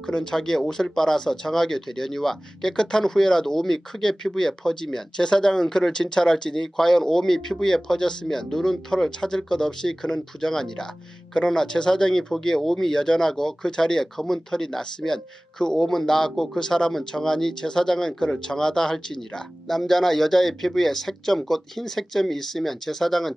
그는 자기의 옷을 빨아서 정하게 되려니와 깨끗한 후에라도 옴이 크게 피부에 퍼지면 제사장은 그를 진찰할지니 과연 옴이 피부에 퍼졌으면 누른 털을 찾을 것 없이 그는 부정하니라. 그러나 제사장 이 보기에 옴이 여전하고 그 자리에 검은 털이 났으면 그 옴은 나았고 그 사람은 정하니 제사장은 그를 정하다 할지니라. 남자나 여자의 피부에 색점 곧 흰 색점이 있으면 제사장은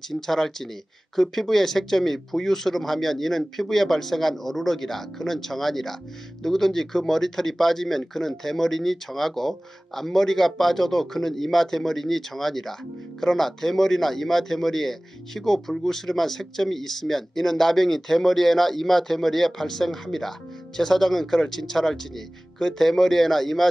진찰할지니 그 피부의 색점이 부유스름하면 이는 피부에 발생한 어루럭이라 그는 정하니라. 누구든지 그 머리털이 빠지면 그는 대머리니 정하고 앞머리가 빠져도 그는 이마 대머리니 정하니라. 그러나 대머리나 이마 대머리에 희고 불구스름한 색점이 있으면 이는 나병이 대머리에나 이마 대머리에 발생함이라. 제사장은 그를 진찰할지니 그 대머리에나 이마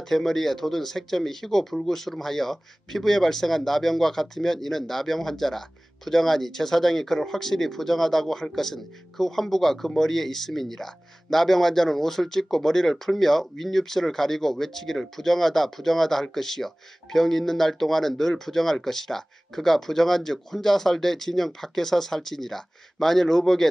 대머리에 돋은 색점이 희고 불구스름하여 피부에 발생한 나병과 같으면 이는 나병 환자라. 부정하니 제사장이 그를 확실히 부정하다고 할 것은 그 환부가 그 머리에 있음이니라. 나병 환자는 옷을 찢고 머리를 풀며 윗입술을 가리고 외치기를 부정하다 부정하다 할 것이요 병이 있는 날 동안은 늘 부정할 것이라. 그가 부정한 즉 혼자 살되 진영 밖에서 살지니라. 만일 의복에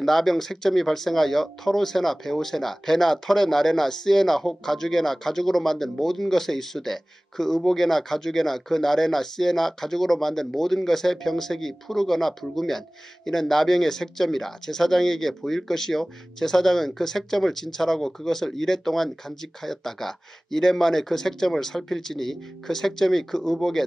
나병 색점이 발생하여 털옷에나 배옷에나 배나 털의 날에나 쓰에나 혹 가죽에나 가죽으로 만든 모든 것에 있으되 그 의복에나 가죽에나 그 날에나 쓰에나 가죽으로 만든 모든 것에 병색이 푸르거나 붉으면 이는 나병의 색점이라 제사장에게 보일 것이요 제사장은 그 색점을 진찰하고 그것을 이래 동안 간직하였다가 이래 만에 그 색점을 살필지니 그 색점이 그 의복에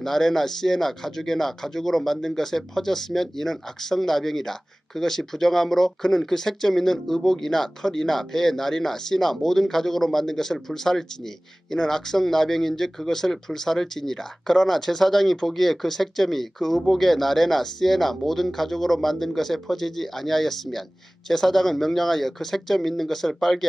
나래나 씨에나 가죽에나 가죽으로 만든 것에 퍼졌으면 이는 악성나병이라 그것이 부정하므로 그는 그 색점 있는 의복이나 털이나 배의 날이나 씨나 모든 가죽으로 만든 것을 불사를지니 이는 악성 나병인즉 그것을 불사를지니라. 그러나 제사장이 보기에 그 색점이 그 의복의 날에나 씨에나 모든 가죽으로 만든 것에 퍼지지 아니하였으면 제사장은 명령하여 그 색점 있는 것을 빨게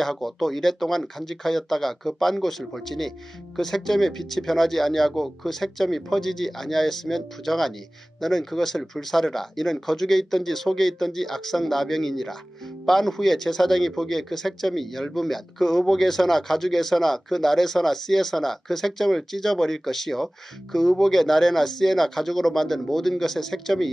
하고 또 이랫동안 간직하였다가 그 빤 곳을 볼지니 그 색점의 빛이 변하지 아니하고 그 색점이 퍼지지 아니하였으면 부정하니 너는 그것을 불사르라. 이는 거죽에 있든지 속에 있든지 악성나병이니라. 빤 후에 제사장이 보기에 그 색점이 엷으면 그 의복에서나 가죽에서나 그 날에서나 씨에서나 그 색점을 찢어버릴 것이요 그 의복의 날에나 씨에나 가죽으로 만든 모든 것의 색점이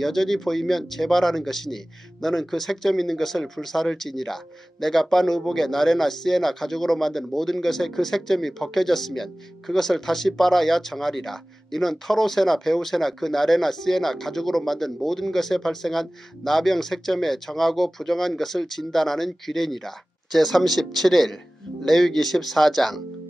여전히 보이면 재발하는 것이니 너는 그 색점 있는 것을 불사를 지니라. 내가 빤 의복의 날에나 씨에나 가죽으로 만든 모든 것의 그 색점이 벗겨졌으면 그것을 다시 빨아야 정하리라. 이는 털옷에나 배옷에나 그 날에나 씨에나 가죽으로 만든 모든 것에 발생한 나병 색점에 정하고 부정한 것을 진단하는 규례니라. 제37일 레위기 14장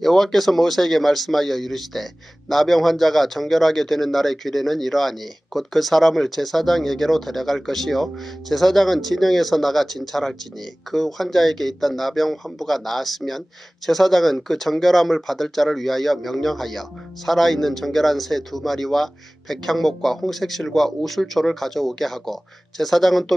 여호와께서 모세에게 말씀하여 이르시되 나병 환자가 정결하게 되는 날의 규례는 이러하니 곧 그 사람을 제사장에게로 데려갈 것이요 제사장은 진영에서 나가 진찰할지니 그 환자에게 있던 나병 환부가 나았으면 제사장은 그 정결함을 받을 자를 위하여 명령하여 살아있는 정결한 새 두 마리와 백향목과 홍색실과 우술초를 가져오게 하고 제사장은 또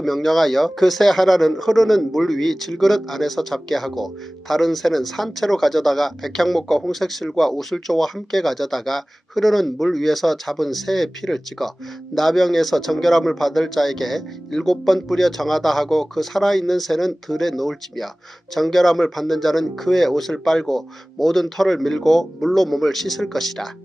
명령하여 그 새 하나는 흐르는 물 위 질그릇 안에서 잡게 하고 다른 새는 산채로 가져다가 백향 목과 홍색실과 우술초와 함께 가져다가 흐르는 물 위에서 잡은 새의 피를 찍어 나병에서 정결함을 받을 자에게 일곱 번 뿌려 정하다 하고 그 살아있는 새는 들에 놓을지며 정결함을 받는 자는 그의 옷을 빨고 모든 털을 밀고 물로 몸을 씻을 것이라.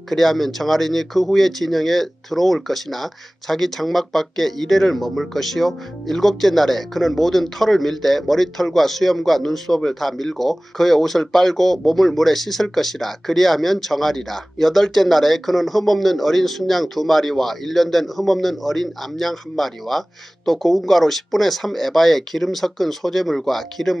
그리하면 정아린이 그 후에 진영에 들어올 것이나 자기 장막 밖에 이래를 머물 것이요. 일곱째 날에 그는 모든 털을 밀되 머리털과 수염과 눈썹을 다 밀고 그의 옷을 빨고 몸을 물에 씻을 것이라. 그리하면 정하리라. 여덟째 날에 그는 흠없는 어린 순양 두 마리와 일년된 흠없는 어린 암양 한 마리와 또 고운가루 10분의 3 에바의 기름 섞은 소재물과 기름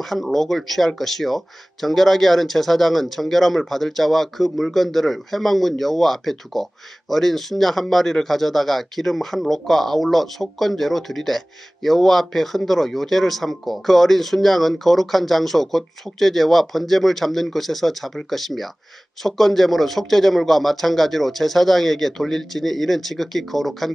한 록을 취할 것이요. 정결하게 하는 제사장은 정결함을 받을 자와 그 물건들을 회막문 여 여호와 앞에 두고 어린 순양 한 마리를 가져다가 기름 한 록과 아울러 속건제로 들이되 여호와 앞에 흔들어 요제를 삼고 그 어린 순양은 거룩한 장소 곧 속죄제와 번제물 잡는 곳에서 잡을 것이며 속건제물은 속죄제물과 마찬가지로 제사장에게 돌릴지니 이는 지극히 거룩한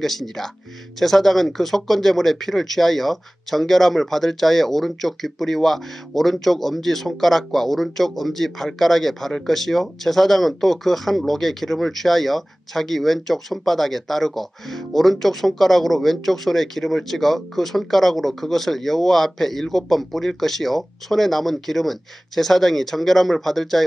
것이니라. 제사장은 그 속건제물의 피를 취하여 정결함을 받을 자의 오른쪽 귓뿌리와 오른쪽 엄지 손가락과 오른쪽 엄지 발가락에 바를 것이요 제사장은 또 그 한 록의 기름을 취하여 자기 왼쪽 손바닥에 따르고 오른쪽 손가락으로 왼쪽 손에 기름을 찍어 그 손가락으로 그것을 여호와 앞에 일곱 번 뿌릴 것이요 손에 남은 기름은 제사장이 정결함을 받을 자의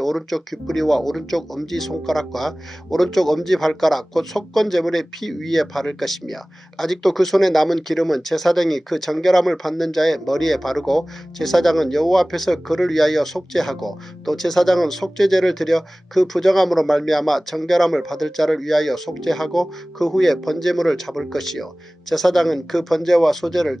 오른쪽 귓뿌리와 오른쪽 엄지 손가락과 오른쪽 엄지 발가락 곧 속건 제물의 피 위에 바를 것이며 아직도 그 손에 남은 기름은 제사장이 그 정결함을 받는 자의 머리에 바르고 제사장은 여호와 앞에서 그를 위하여 속죄하고 또 제사장은 속죄제를 드려 그 부정함으로 말미암아 정결함 사함을 받을 자를 위하여 속죄하고 그 후에 번제물을 잡을 것이요 제사장은 그 번제와 소제를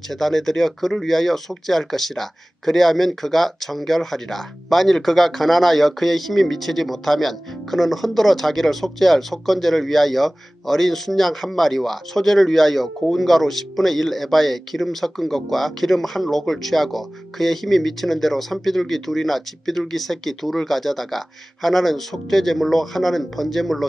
제단에 드려 그를 위하여 속죄할 것이라 그리하면 그가 정결하리라. 만일 그가 가난하여 그의 힘이 미치지 못하면 그는 흔들어 자기를 속죄할 속 건제를 위하여 어린 순양 한 마리와 소제를 위하여 고운 가루 10분의 1 에바에 기름 섞은 것과 기름 한 록을 취하고 그의 힘이 미치는 대로 산비둘기 둘이나 집비둘기 새끼 둘을 가져다가 하나는 속죄제물로 하나는 번제물로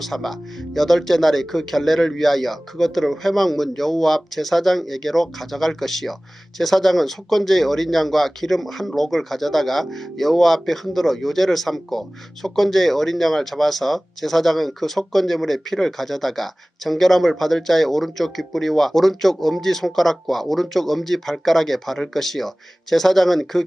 삼아 여덟째 날에 그 결례를 위하여 그것들을 회막문 여호와 앞 제사장에게로 가져갈 것이요. 제사장은 속건제의 어린 양과 기름 한 록을 가져다가 여호와 앞에 흔들어 요제를 삼고 속건제의 어린 양을 잡아서 제사장은 그 속건제물 의 피를 가져다가 정결함을 받을 자의 오른쪽 귓뿌리와 오른쪽 엄지손가락과 오른쪽 엄지발가락에 바를 것이요. 제사장은 그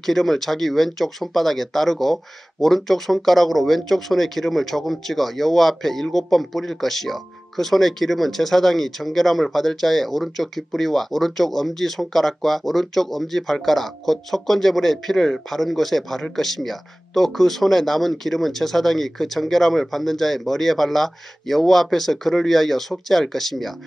기름을 자기 왼쪽 손바닥에 따르고 오른쪽 손가락으로 왼쪽 손에 기름을 조금 찍어 여호와 앞에 일곱 번 뿌릴 것이요. 그 손의 기름은 제사장이 정결함을 받을 자의 오른쪽 귓부리와 오른쪽 엄지손가락과 오른쪽 엄지발가락 곧 속건제물의 피를 바른 곳에 바를 것이며 또 그 손에 남은 기름은 제사장이 그 정결함을 받는 자의 머리에 발라 여호와 앞에서 그를 위하여 속죄할 것이며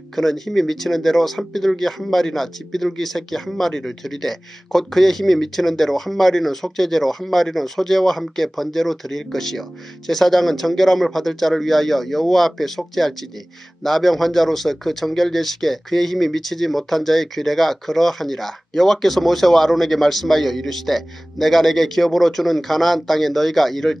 그는 힘이 미치는 대로 산비둘기 한 마리나 집비둘기 새끼 한 마리를 드리되 곧 그의 힘이 미치는 대로 한 마리는 속죄제로 한 마리는 소제와 함께 번제로 드릴 것이요 제사장은 정결함을 받을 자를 위하여 여호와 앞에 속죄할지니 나병 환자로서 그 정결 예식에 그의 힘이 미치지 못한 자의 규례가 그러하니라. 여호와께서 모세와 아론에게 말씀하여 이르시되 내가 내게 기업으로 주는 가나안 땅에 너희가 이를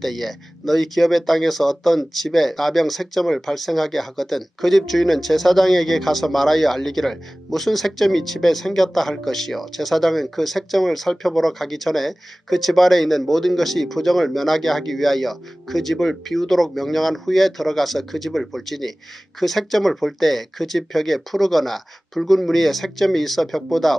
때에 너희 기업의 땅에서 어떤 집에 나병 색점을 발생하게 하거든 그 집 주인은 제사장에게 가서 말하여 알리기를 무슨 색점이 집에 생겼다 할 것이요? 제사장은 그 색점을 살펴보러 가기 전에 그 집안에 있는 모든 것이 부정을 면하게 하기 위하여 그 집을 비우도록 명령한 후에 들어가서 그 집을 볼지니 그 색점을 볼 때 그 집 벽에 푸르거나 붉은 무늬의 색점이 있어 벽보다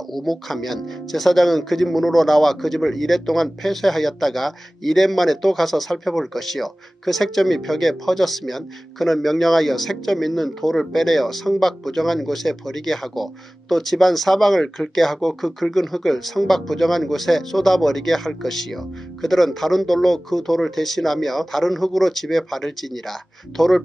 오목하면 제사장은 그 집 문으로 나와 그 집을 이래 동안 폐쇄하였다가 이래 만에 또 가서 살펴볼 것이 요. 그 색점이 벽에 퍼졌으면 그는 명령하여 색점 있는 돌을 빼내어 성박 부정한 곳에 버리게 하고 또 집안 사방을 긁게 하고 그 긁은 흙을 성박 부정한 곳에 쏟아버리게 할 것이요. 그들은 다른 돌로 그 돌을 대신하며 다른 흙으로 집에 바를지니라. 돌을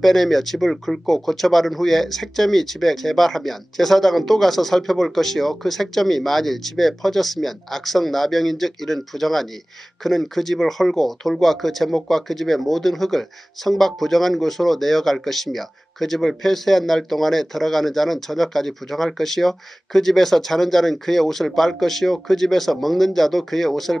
빼내며 집을 긁고 고쳐 바른 후에 색점이 집에 재발하면 제사장은 또 가서 살펴볼 것이요. 그 색점이 만일 집에 퍼졌으면 악성 나병인즉 이는 부정하니 그는 그 집을 헐고 돌과 그 제목과 그 집의 모든 흙을 성박 부정한 곳으로 내어갈 것이며 그 집을 폐쇄한 날 동안에 들어가는 자는 저녁까지 부정할 것이요 그 집에서 자는 자는 그의 옷을 빨 것이요 그 집에서 먹는 자도 그의 옷을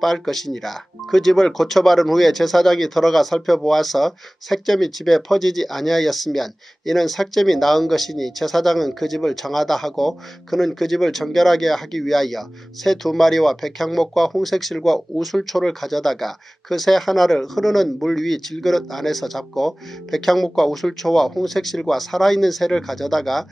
빨 것이니라. 그 집을 고쳐 바른 후에 제사장이 들어가 살펴보아서 색점이 집에 퍼지지 아니하였으면 이는 색점이 나은 것이니 제사장은 그 집을 정하다 하고 그는 그 집을 정결하게 하기 위하여 새 두 마리와 백향목과 홍색실과 우술초를 가져다가 그 새 하나를 흐르는 물 위 질그릇 안에서 잡고 백향목과 우술초와 홍색실 과 살아있는 새를 가져다가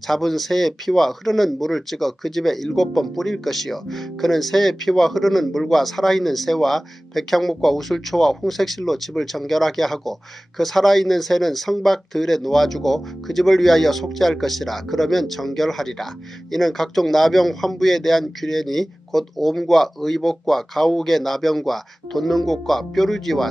잡은 새의 피와 흐르는 물을 찍어 그 집에 일곱 번 뿌릴 것이요 그는 새의 피와 흐르는 물과 살아있는 새와 백향목과 우술초와 홍색실로 집을 정결하게 하고 그 살아있는 새는 성박 들에 놓아주고 그 집을 위하여 속죄할 것이라 그러면 정결하리라. 이는 각종 나병 환부에 대한 규례니 곧 옴과 의복과 가옥의 나병과 돋는 곳과 뾰루지와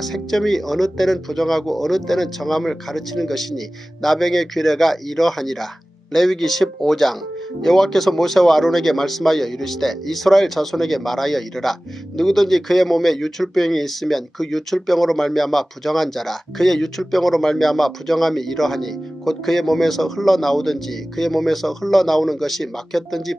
색점이 어느 때는 부정하고 어느 때는 정함을 가르치는 것이니 나병의 규례가 이러하니라. 레위기 15장 여호와께서 모세와 아론에게 말씀하여 이르시되 이스라엘 자손에게 말하여 이르라. 누구든지 그의 몸에 유출병이 있으면 그 유출병으로 말미암아 부정한 자라. 그의 유출병으로 말미암아 부정함이 이러하니 곧 그의 몸에서 흘러나오든지 그의 몸에서 흘러나오는 것이 막혔든지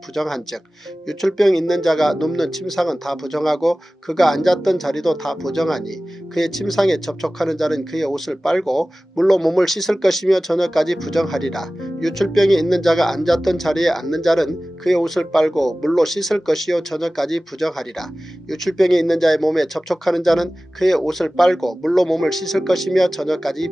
부정한즉 유출병 있는 자가 눕는 침상은 다 부정하고 그가 앉았던 자리도 다 부정하니 그의 침상에 접촉하는 자는 그의 옷을 빨고 물로 몸을 씻을 것이며 저녁까지 부정하리라. 유출병이 있는 자가 앉았던 자리에 앉는 자는 그의 옷을 빨고 물로 씻을 것이요 저녁까지 부정하리라. 유출병이 있는 자의 몸에 접촉하는 자는 그의 옷을 빨고 물로 몸을 씻을 것이며 저녁까지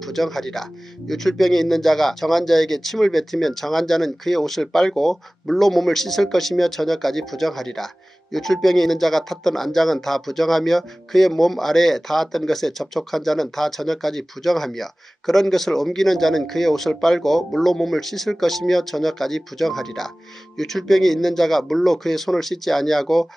부정하리라. 유출병이 있는 자가 정한 자에게 침을 뱉으면 정한 자는 그의 옷을 빨고 물로 몸을 씻을 것이며 저녁까지 부정하리라. 유출병이 있는 자가 탔던 안장은 다 부정하며 그의 몸 아래에 닿았던 것에 접촉한 자는 다 저녁까지 부정하며 그런 것을 옮기는 자는 그의 옷을 빨고 물로 몸을 씻을 것이며 저녁까지 부정하리라. 유출병이 있는 자가 물로 그의 손을 씻지 아니하고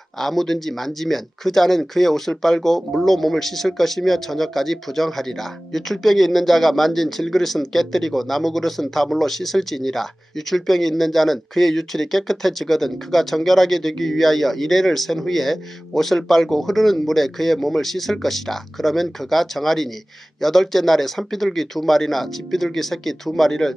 아무든지 만지면 그 자는 그의 옷을 빨고 물로 몸을 씻을 것이며 저녁까지 부정하리라. 유출병이 있는 자가 만진 질그릇은 깨뜨리고 나무 그릇은 다 물로 씻을지니라. 유출병이 있는 자는 그의 유출이 깨끗해지거든 그가 정결하게 되기 위하여 이래 세례를 센 후에 옷을 빨고 흐르는 물에 그의 몸을 씻을 것이라. 그러면 그가 정하리니 여덟째 날에 산비둘기 두 마리나 집비둘기 새끼 두 마리를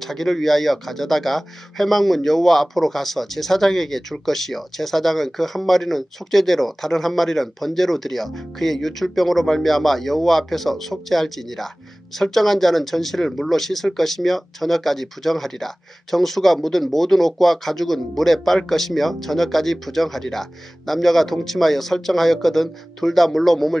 자기를 위하여 가져다가 회망문 여호와 앞으로 가서 제사장에게 줄 것이요 제사장은 그 한 마리는 속죄제로 다른 한 마리는 번제로 드려 그의 유출병으로 말미암아 여호와 앞에서 속죄할지니라. 설정한 자는 전시를 물로 씻을 것이며 저녁까지 부정하리라. 정수가 묻은 모든 옷과 가죽은 물에 빨 것이며 저녁까지 부정하리라. 남녀가 동침하여 설정하였거든 둘 다 물로 몸을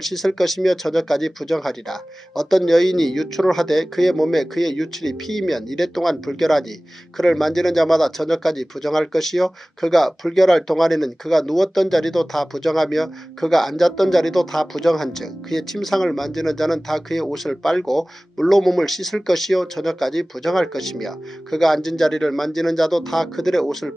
씻을 것이며 저녁까지 부정하리라. 어떤 여인이 유출을 하되 그의 몸에 그의 유출이 피이면 이래 동안 불결하니 그를 만지는 자마다 저녁까지 부정할 것이요 그가 불결할 동안에는 그가 누웠던 자리도 다 부정하며 그가 앉았던 자리도 다 부정한즉 그의 침상을 만지는 자는 다 그의 옷을 빨고 물로 몸을 씻을 것이요 저녁까지 부정할 것이며 그가 앉은 자리를 만지는 자도 다 그들의 옷을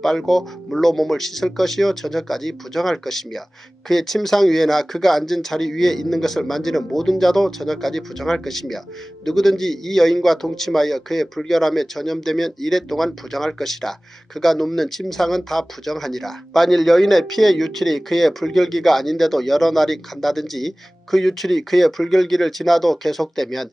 빨고 물로 몸을 씻을 것이요 저녁까지 부정할 것이며 그의 침상 위에나 그가 앉은 자리 위에 있는 것을 만지는 모든 자도 저녁까지 부정할 것이며 누구든지 이 여인과 동침하여 그의 불결함에 전염되면 이래 동안 부정할 것이라 그가 눕는 침상은 다 부정하니라. 만일 여인의 피의 유출이 그의 불결기가 아닌데도 여러 날이 간다든지 그 유출이 그의 불결기를 지나도 계속되면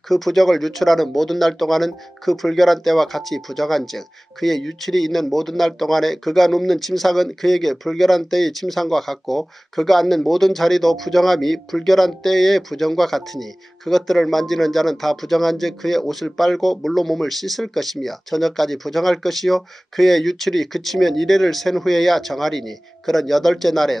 그 부적을 유출하는 모든 날 동안은 그 불결한 때와 같이 부정한즉 그의 유출이 있는 모든 날 동안에 그가 눕는 침상은 그에게 불결한 때의 침상과 같고 그가 앉는 모든 자리도 부정함이 불결한 때의 부정과 같으니 그것들을 만지는 자는 다 부정한즉 그의 옷을 빨고 물로 몸을 씻을 것이며 저녁까지 부정할 것이요 그의 유출이 그치면 이래를 센 후에야 정하리니 그런 여덟째 날에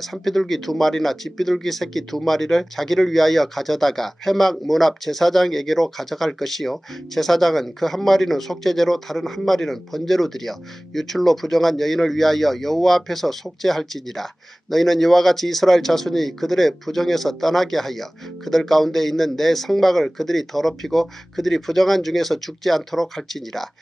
산비둘기 두 마리나 집비둘기 새끼 두 마리를 자기를 위하여 가져다가 회막 문 앞 제사장에게로 가져갈 것이요 제사장은 그 한 마리는 속죄제로 다른 한 마리는 번제로 드려 유출로 부정한 여인을 위하여 여호와 앞에서 속죄할지니라. 너희는 이와 같이 이스라엘 자손이 그들의 부정에서 떠나게 하여 그들 가운데 있는 내 성막을 그들이 더럽히고 그들이 부정한 중에서 죽지 않도록 할지니라.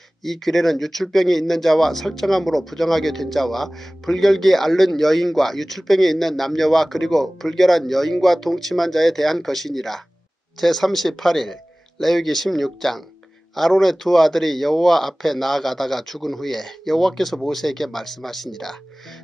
이 규례는 유출병이 있는 자와 설정함으로 부정하게 된 자와 불결기에 앓는 여인과 유출병이 있는 남녀와 그리고 불결한 여인과 동침한 자에 대한 것이니라. 제38일 레위기 16장 아론의 두 아들이 여호와 앞에 나아가다가 죽은 후에 여호와께서 모세에게 말씀하시니라.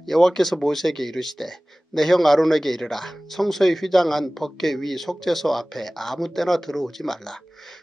여호와께서 모세에게 이르시되 내 형 아론에게 이르라. 성소의 휘장한 법궤 위 속죄소 앞에 아무 때나 들어오지 말라.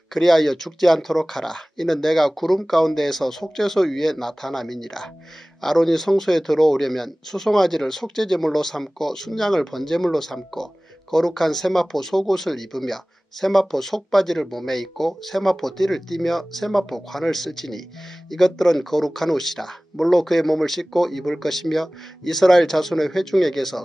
그리하여 죽지 않도록 하라. 이는 내가 구름 가운데에서 속죄소 위에 나타남이니라. 아론이 성소에 들어오려면 수송아지를 속죄제물로 삼고 순양을 번제물로 삼고 거룩한 세마포 속옷을 입으며 세마포 속바지를 몸에 입고 세마포 띠를 띠며 세마포 관을 쓸지니 이것들은 거룩한 옷이라. 물로 그의 몸을 씻고 입을 것이며 이스라엘 자손의 회중에게서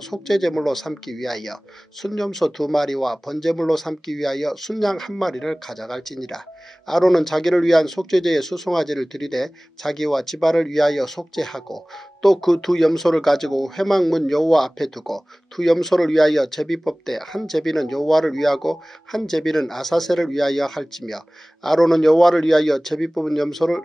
속죄제물로 삼기 위하여 순념소 두 마리와 번제물로 삼기 위하여 순양 한 마리를 가져갈지니라. 아론은 자기를 위한 속죄제의 수송아지를 들이대 자기와 집안을 위하여 속죄하고 또 그 두 염소를 가지고 회막문 여호와 앞에 두고 두 염소를 위하여 제비 뽑되 한 제비는 여호와를 위하고 한 제비는 아사셀을 위하여 할지며 아론은 여호와를 위하여 제비 뽑은 염소를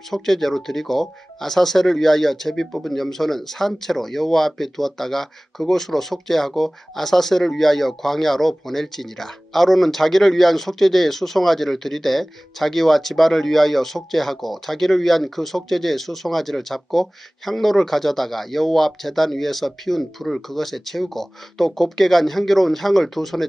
속죄제로 드리고 아사셀을 위하여 제비 뽑은 염소는 산채로 여호와 앞에 두었다가 그곳으로 속죄하고 아사셀을 위하여 광야로 보낼지니라. 아론은 자기를 위한 속죄제의 수송아지를 드리되 자기와 집안을 위하여 속죄하고 자기를 위한 그 속죄제의 수송아지를 잡고 향로를 가져다가 여호와 앞 제단 위에서 피운 불을 그것에 채우고 또 곱게 간 향기로운 향을 두 손에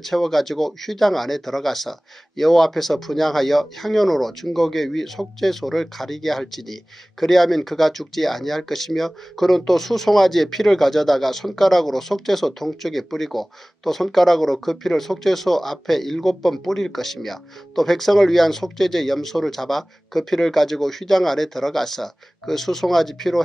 채워가지고 휘장 안에 들어가서 여호와 앞에서 분양하여 향연으로 증거계 위 속죄소를 가리게 할지니 그리하면 그가 죽지 아니할 것이며 그는 또 수송아지의 피를 가져다가 손가락으로 속죄소 동쪽에 뿌리고 또 손가락으로 그 피를 속죄소 앞에 일곱 번 뿌릴 것이며 또 백성을 위한 속죄제 염소를 잡아 그 피를 가지고 휘장 안에 들어가서 그 수송아지 피로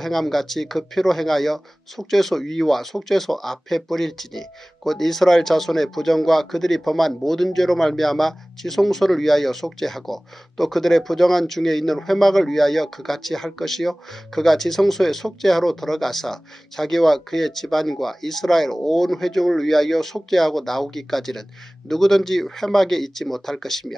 행함같이 그 피로 행하여 속죄소 위와 속죄소 앞에 뿌릴지니 곧 이스라엘 자손의 부정과 그들이 범한 모든 죄로 말미암아 지송소를 위하여 속죄하고 또 그들의 부정한 중에 있는 회막을 위하여 그같이 할 것이요. 그가 지성소에 속죄하러 들어가서 자기와 그의 집안과 이스라엘 온 회중을 위하여 속죄하고 나오기까지는 누구든지 회막에 있지 못할 것이며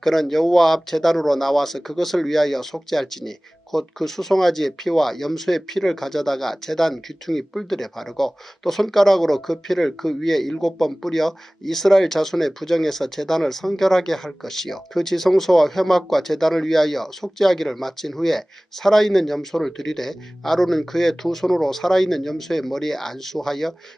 그는 여호와 앞 제단으로 나와서 그것을 위하여 속죄할지니 곧 그 수송아지의 피와 염소의 피를 가져다가 제단 귀퉁이 뿔들에 바르고 또 손가락으로 그 피를 그 위에 일곱 번 뿌려 이스라엘 자손의 부정에서 제단을 성결하게 할 것이요. 그 지성소와 회막과 제단을 위하여 속죄하기를 마친 후에 살아있는 염소를 들이되 아론은 그의 두 손으로 살아있는 염소의 머리에 안수하여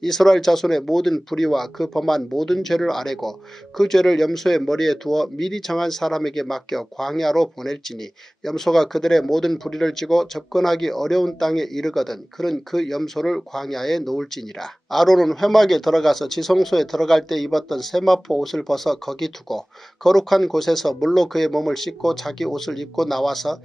이스라엘 자손의 모든 불의와 그 범한 모든 죄를 아뢰고 그 죄를 염소의 머리에 두어 미리 정한 사람에게 맡겨 광야로 보낼지니 염소가 그들의 모든 큰 부리를 쥐고 접근하기 어려운 땅에 이르거든 그는 그 염소를 광야에 놓을지니라. 아론은 회막에 들어가서 지성소에 들어갈 때 입었던 세마포 옷을 벗어 거기 두고 거룩한 곳에서 물로 그의 몸을 씻고 자기 옷을 입고 나와서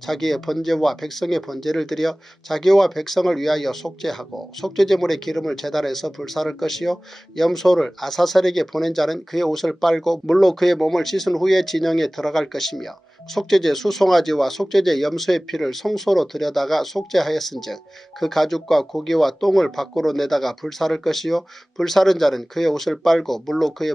자기의 번제와 백성의 번제를 드려 자기와 백성을 위하여 속죄하고 속죄제물의 기름을 제단해서 불사를 것이요 염소를 아사살에게 보낸 자는 그의 옷을 빨고 물로 그의 몸을 씻은 후에 진영에 들어갈 것이며 속죄제 수송아지와 속죄제 염소의 피를 성소로 들여다가 속죄하였은즉 그 가죽과 고기와 똥을 밖으로 내다가 불사를 것이요 불사른 자는 그의 옷을 빨고 물로 그의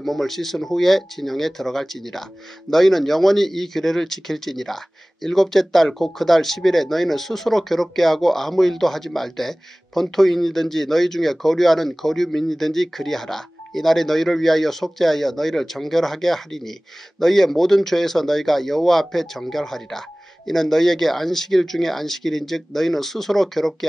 몸을 씻은 후에 진영에 들어갈지니라. 너희는 영원히 이 규례를 지킬지니라. 일곱째 달 곧 그 달 10일에 너희는 스스로 괴롭게 하고 아무 일도 하지 말되 본토인이든지 너희 중에 거류하는 거류민이든지 그리하라. 이날에 너희를 위하여 속죄하여 너희를 정결하게 하리니 너희의 모든 죄에서 너희가 여호와 앞에 정결하리라. 이는 너희에게 안식일 중에 안식일인즉 너희는 스스로 괴롭게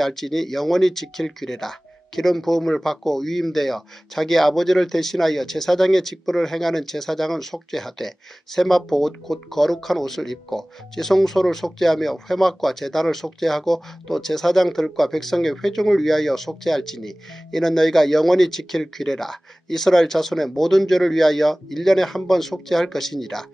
할지니 영원히 지킬 규례라. 기름 부음을 받고 위임되어 자기 아버지를 대신하여 제사장의 직분을 행하는 제사장은 속죄하되 세마포 옷 곧 거룩한 옷을 입고 지성소를 속죄하며 회막과 제단을 속죄하고 또 제사장들과 백성의 회중을 위하여 속죄할지니 이는 너희가 영원히 지킬 규례라. 이스라엘 자손의 모든 죄를 위하여 1년에 한 번 속죄할 것이니라.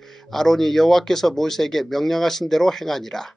아론이 여호와께서 모세에게 명령하신 대로 행하니라.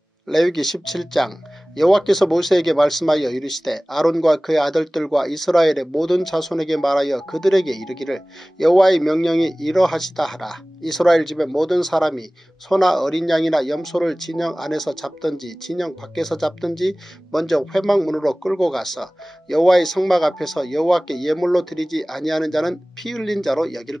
레위기 17장 여호와께서 모세에게 말씀하여 이르시되 아론과 그의 아들들과 이스라엘의 모든 자손에게 말하여 그들에게 이르기를 여호와의 명령이 이러하시다 하라. 이스라엘 집의 모든 사람이 소나 어린 양이나 염소를 진영 안에서 잡든지 진영 밖에서 잡든지 먼저 회막문으로 끌고 가서 여호와의 성막 앞에서 여호와께 예물로 드리지 아니하는 자는 피 흘린 자로 여길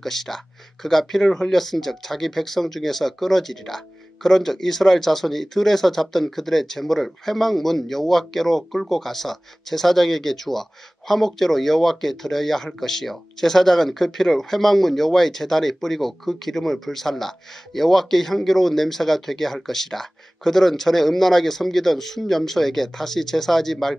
것이라. 그가 피를 흘렸은즉 자기 백성 중에서 끊어지리라. 그런즉 이스라엘 자손이 들에서 잡던 그들의 재물을 회막문 여호와께로 끌고 가서 제사장에게 주어 화목제로 여호와께 드려야 할 것이요 제사장은 그 피를 회막문 여호와의 제단에 뿌리고 그 기름을 불살라 여호와께 향기로운 냄새가 되게 할 것이라. 그들은 전에 음란하게 섬기던 순염소에게 다시 제사하지 말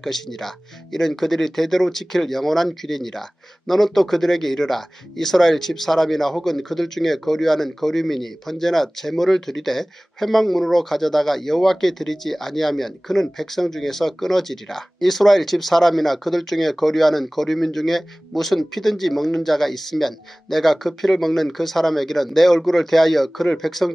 것이니라. 이는 그들이 대대로 지킬 영원한 규례니라. 너는 또 그들에게 이르라. 이스라엘 집 사람이나 혹은 그들 중에 거류하는 거류민이 번제나 제물을 드리되 회막문으로 가져다가 여호와께 드리지 아니하면 그는 백성 중에서 끊어지리라. 이스라엘 집 사람이나 그들 중에 거류하는 거류민 중에 무슨 피든지 먹는 자가 있으면 내가 그 피를 먹는 그 사람에게는 내 얼굴을 대하여 그를 백성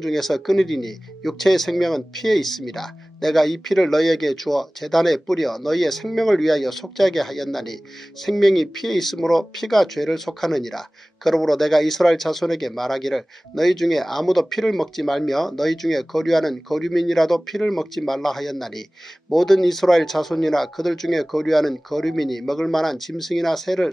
중에서 끊으리니 육체의 생명은 피에 있습니다. 내가 이 피를 너희에게 주어 재단에 뿌려 너희의 생명을 위하여 속죄하게 하였나니 생명이 피에 있으므로 피가 죄를 속하느니라. 그러므로 내가 이스라엘 자손에게 말하기를 너희 중에 아무도 피를 먹지 말며 너희 중에 거류하는 거류민이라도 피를 먹지 말라 하였나니 모든 이스라엘 자손이나 그들 중에 거류하는 거류민이 먹을 만한 짐승이나 새를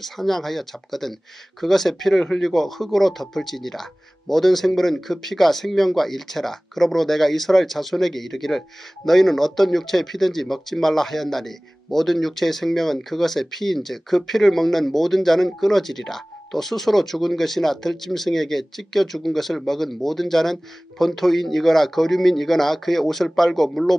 사냥하여 잡거든 그것의 피를 흘리고 흙으로 덮을지니라. 모든 생물은 그 피가 생명과 일체라. 그러므로 내가 이스라엘 자손에게 이르기를 너희는 어떤 육체의 피든지 먹지 말라 하였나니 모든 육체의 생명은 그것의 피인즉 그 피를 먹는 모든 자는 끊어지리라. 또 스스로 죽은 것이나 들짐승에게 찢겨 죽은 것을 먹은 모든 자는 본토인이거나 거류민이거나 그의 옷을 빨고 물로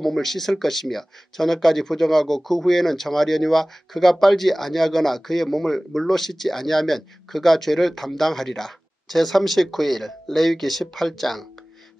몸을 씻을 것이며 저녁까지 부정하고 그 후에는 정하려니와 그가 빨지 아니하거나 그의 몸을 물로 씻지 아니하면 그가 죄를 담당하리라. 제39일 레위기 18장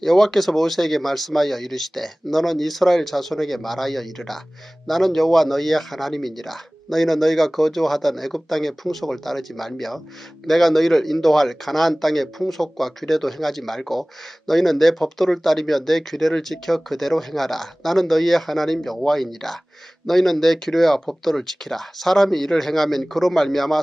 여호와께서 모세에게 말씀하여 이르시되 너는 이스라엘 자손에게 말하여 이르라. 나는 여호와 너희의 하나님이니라. 너희는 너희가 거주하던 애굽 땅의 풍속을 따르지 말며 내가 너희를 인도할 가나안 땅의 풍속과 규례도 행하지 말고 너희는 내 법도를 따르며 내 규례를 지켜 그대로 행하라. 나는 너희의 하나님 여호와이니라. 너희는 내 규례와 법도를 지키라. 사람이 이를 행하면 그로 말미암아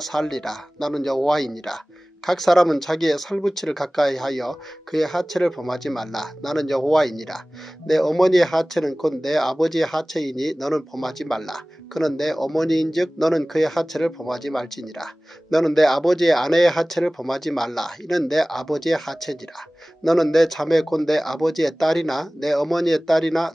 살리라. 나는 여호와이니라. 각 사람은 자기의 살부치를 가까이 하여 그의 하체를 범하지 말라. 나는 여호와이니라. 내 어머니의 하체는 곧 내 아버지의 하체이니 너는 범하지 말라. 그는 내 어머니인즉 너는 그의 하체를 범하지 말지니라. 너는 내 아버지의 아내의 하체를 범하지 말라. 이는 내 아버지의 하체니라. 너는 내 자매 곧내 아버지의 딸이나 내 어머니의 딸이나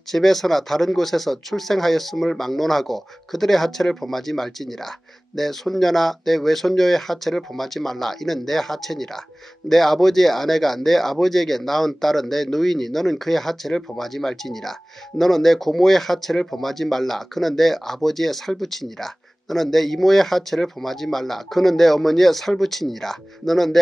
집에서나 다른 곳에서 출생하였음을 막론하고 그들의 하체를 범하지 말지니라. 내 손녀나 내 외손녀의 하체를 범하지 말라. 이는 내 하체니라. 내 아버지의 아내가 내 아버지에게 낳은 딸은 내 누이니 너는 그의 하체를 범하지 말지니라. 너는 내 고모의 하체를 범하지 말라. 그는 내 아버지의 살부치니라. 너는 내 이모의 하체를 범하지 말라. 그는 내 어머니의 살부친이라. 너는 내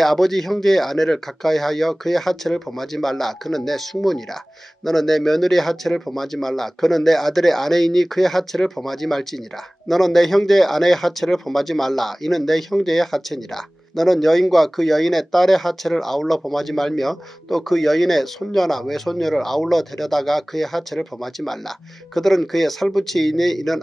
아버지 형제의 아내를 가까이하여 그의 하체를 범하지 말라. 그는 내 숙모니라. 너는 내 며느리의 하체를 범하지 말라. 그는 내 아들의 아내이니 그의 하체를 범하지 말지니라. 너는 내 형제의 아내의 하체를 범하지 말라. 이는 내 형제의 하체니라. 너는 여인과 그 여인의 딸의 하체를 아울러 범하지 말며 또 그 여인의 손녀나 외손녀를 아울러 데려다가 그의 하체를 범하지 말라. 그들은 그의 살부치이니 이는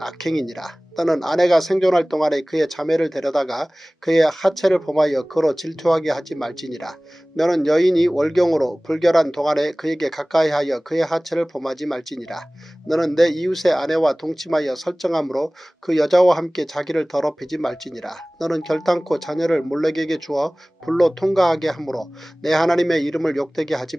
악행이니라. 또는 아내가 생존할 동안에 그의 자매를 데려다가 그의 하체를 범하여 그로 질투하게 하지 말지니라. 너는 여인이 월경으로 불결한 동안에 그에게 가까이하여 그의 하체를 범하지 말지니라. 너는 내 이웃의 아내와 동침하여 설정함으로 그 여자와 함께 자기를 더럽히지 말지니라. 너는 결탄코 자녀를 몰렉에게 주어 불로 통과하게 하므로 내 하나님의 이름을 욕되게 하지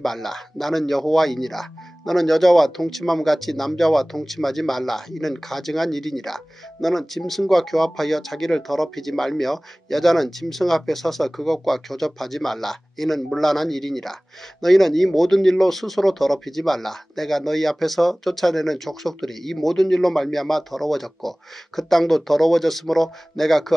말라. 나는 여호와이니라. 너는 여자와 동침함 같이 남자와 동침하지 말라. 이는 가증한 일이니라. 너는 짐승과 교합하여 자기를 더럽히지 말며 여자는 짐승 앞에 서서 그것과 교접하지 말라. 이는 물란한 일이니라. 너희는 이 모든 일로 스스로 더럽히지 말라. 내가 너희 앞에서 쫓아내는 족속들이 이 모든 일로 말미암아 더러워졌고 그 땅도 더러워졌으므로 내가 그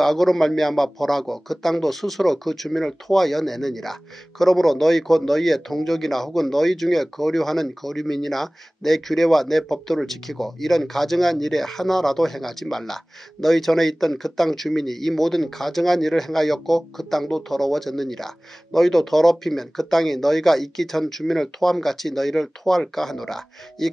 악으로 말미암아 벌하고 그 땅도 스스로 그 주민을 토하여 내느니라. 그러므로 너희 곧 너희의 동족이나 혹은 너희 중에 거류하는 거류민 시민이나 내 규례와 내 법도를 지키고 이런 가증한 일에 하나라도 행하지 말라. 너희 전에 있던 그 땅 주민이 이 모든 가증한 일을 행하였고 그 땅도 더러워졌느니라. 너희도 더럽히면 그 땅이 너희가 있기 전 주민을 토함같이 너희를 토할까 하노라. 이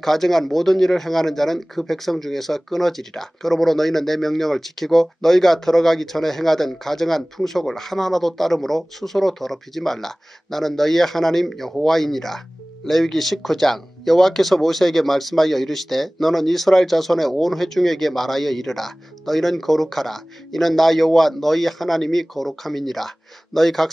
가증한 모든 일을 행하는 자는 그 백성 중에서 끊어지리라. 그러므로 너희는 내 명령을 지키고 너희가 들어가기 전에 행하던 가증한 풍속을 하나라도 따름으로 스스로 더럽히지 말라. 나는 너희의 하나님 여호와이니라. 레위기 19장 여호와께서 모세에게 말씀하여 이르시되 너는 이스라엘 자손의 온 회중에게 말하여 이르라. 너희는 거룩하라. 이는 나 여호와 너희 하나님이 거룩함이니라. 너희 각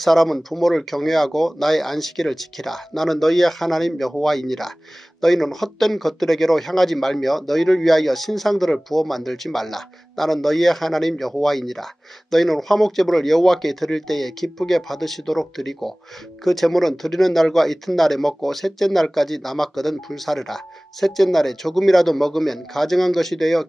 사람은 부모를 경외하고 나의 안식일을 지키라. 나는 너희의 하나님 여호와이니라. 너희는 헛된 것들에게로 향하지 말며 너희를 위하여 신상들을 부어 만들지 말라. 나는 너희의 하나님 여호와이니라. 너희는 화목제물을 여호와께 드릴 때에 기쁘게 받으시도록 드리고 그 제물은 드리는 날과 이튿날에 먹고 셋째 날까지 남았거든 불사르라. 셋째 날에 조금이라도 먹으면 가증한 것이 되어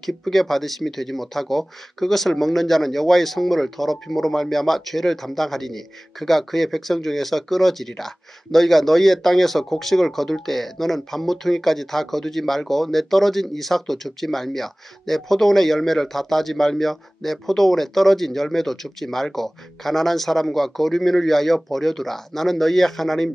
기쁘게 받으심이 되지 못하고 그것을 먹는 자는 여호와의 성물을 더럽힘으로 말미암아 죄를 담당하리니 그가 그의 백성 중에서 끊어지리라. 너희가 너희의 땅에서 곡식을 거둘 때에 너는 밤무퉁이까지 다 거두지 말고 내 떨어진 이삭도 줍지 말며 내 포도원의 열매를 다 따지 말며 내 포도원에 떨어진 열매도 줍지 말고 가난한 사람과 거류민을 위하여 버려두라. 나는 너희의 하나님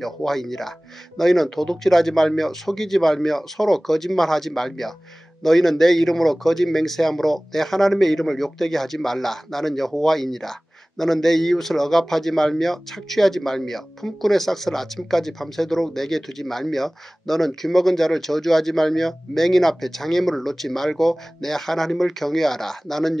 여호와이니라. 너희는 도둑질하지 말며 속이지 말며 서로 거짓말하지 말며 너희는 내 이름으로 거짓 맹세함으로 내 하나님의 이름을 욕되게 하지 말라. 나는 여호와이니라. 너는 내 이웃을 억압하지 말며 착취하지 말며 품꾼의 싹스를 아침까지 밤새도록 내게 두지 말며 너는 귀먹은 자를 저주하지 말며 맹인 앞에 장애물을 놓지 말고 내 하나님을 경외하라. 나는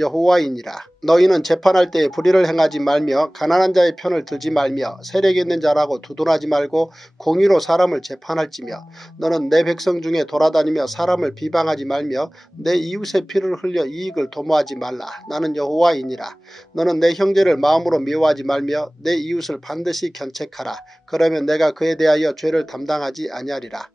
여호와이니라. 너희는 재판할 때에 불의를 행하지 말며 가난한 자의 편을 들지 말며 세력 있는 자라고 두둔하지 말고 공의로 사람을 재판할지며 너는 내 백성 중에 돌아다니며 사람을 비방하지 말며 내 이웃의 피를 흘려 이익을 도모하지 말라. 나는 여호와이니라. 너는 내 형제를 마음으로 미워하지 말며 내 이웃을 반드시 견책하라. 그러면 내가 그에 대하여 죄를 담당하지 아니하리라.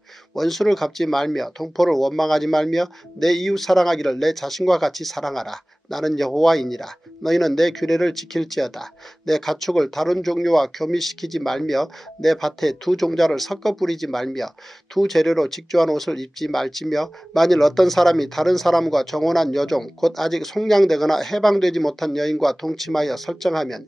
원수를 갚지 말며 동포를 원망하지 말며 내 이웃 사랑하기를 내 자신과 같이 사랑하라. 나는 여호와이니라. 너희는 내 규례를 지킬지어다. 내 가축을 다른 종류와 교미시키지 말며 내 밭에 두 종자를 섞어 뿌리지 말며 두 재료로 직조한 옷을 입지 말지며 만일 어떤 사람이 다른 사람과 정혼한 여종 곧 아직 속량되거나 해방되지 못한 여인과 동침하여 설정하면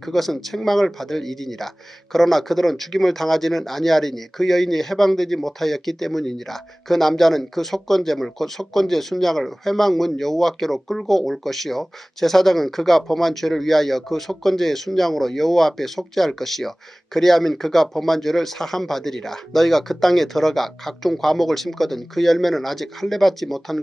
그것은 책망을 받을 일이니라. 그러나 그들은 죽임을 당하지는 아니하리니 그 여인이 해방되지 못하였기 때문 이니라. 그 남자는 그 속건제물 곧 속건제 순양을 회망문 여호와께로 끌고 올 것이요 제사장은 그가 범한 죄를 위하여 그 속건제의 순양으로 여호와 앞에 속죄할 것이요 그리하면 그가 범한 죄를 사함받으리라. 너희가 그 땅에 들어가 각종 과목을 심거든 그 열매는 아직 할례받지 못한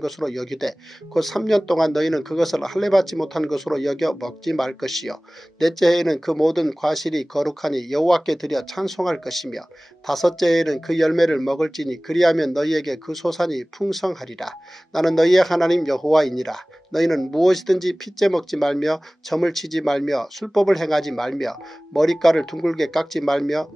것으로 여기되 곧 3년 동안 너희는 그것을 할례받지 못한 것으로 여겨 먹지 말 것이요 넷째 해에는 그 모든 과실이 거룩하니 여호와께 드려 찬송할 것이며 다섯째 해에는 그 열매를 먹을지니 그리하면 그리하면 너희에게 그 소산이 풍성하리라. 나는 너희의 하나님 여호와이니라. 너희는 무엇이든지 핏째 먹지 말며 점을 치지 말며 술법을 행하지 말며 머리카락을 둥글게 깎지 말며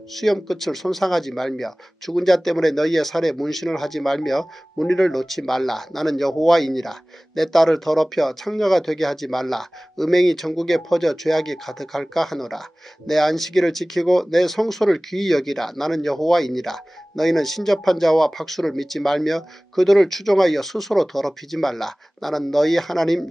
수염 끝을 손상하지 말며 죽은 자 때문에 너희의 살에 문신을 하지 말며 무늬를 놓지 말라. 나는 여호와이니라. 내 딸을 더럽혀 창녀가 되게 하지 말라. 음행이 전국에 퍼져 죄악이 가득할까 하노라. 내 안식일을 지키고 내 성소를 귀히 여기라. 나는 여호와이니라. 너희는 신접한 자와 박수를 믿지 말며 그들을 추종하여 스스로 더럽히지 말라. 나는 너희 하나님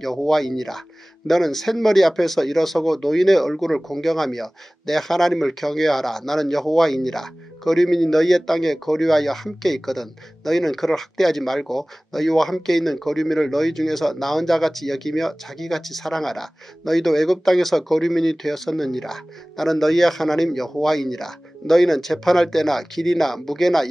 여호와이니라. 너는 셋머리 앞에서 일어서고 노인의 얼굴을 공경하며 내 하나님을 경외하라. 나는 여호와이니라. 거류민이 너희의 땅에 거류하여 함께 있거든 너희는 그를 학대하지 말고 너희와 함께 있는 거류민을 너희 중에서 나은 자같이 여기며 자기같이 사랑하라. 너희도 애굽 땅에서 거류민이 되었었느니라. 나는 너희의 하나님 여호와이니라. 너희는 재판할 때나 길이나 무게나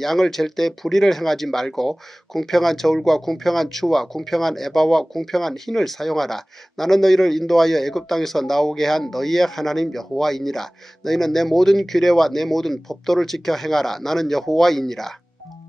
양을 잴 때 불의를 행하지 말고 공평한 저울과 공평한 추와 공평한 에바와 공평한 흰을 사용하라. 나는 너희를 인도하여 애굽 땅에서 나오게 한 너희의 하나님 여호와이니라. 너희는 내 모든 규례와 내 모든 법도를 지켜 행하라. 나는 여호와이니라.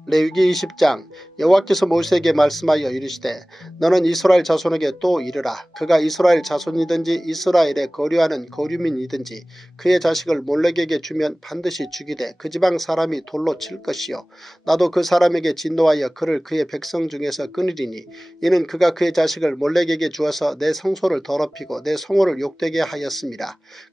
레위기 20장 여호와께서 모세에게 말씀하여 이르시되 너는 이스라엘 자손에게 또 이르라. 그가 이스라엘 자손이든지 이스라엘에 거류하는 거류민이든지 그의 자식을 몰렉에게 주면 반드시 죽이되 그 지방 사람이 돌로 칠 것이요. 나도 그 사람에게 진노하여 그를 그의 백성 중에서 끊으리니 이는 그가 그의 자식을 몰렉에게 주어서 내 성소를 더럽히고 내 성호를 욕되게 하였습니다.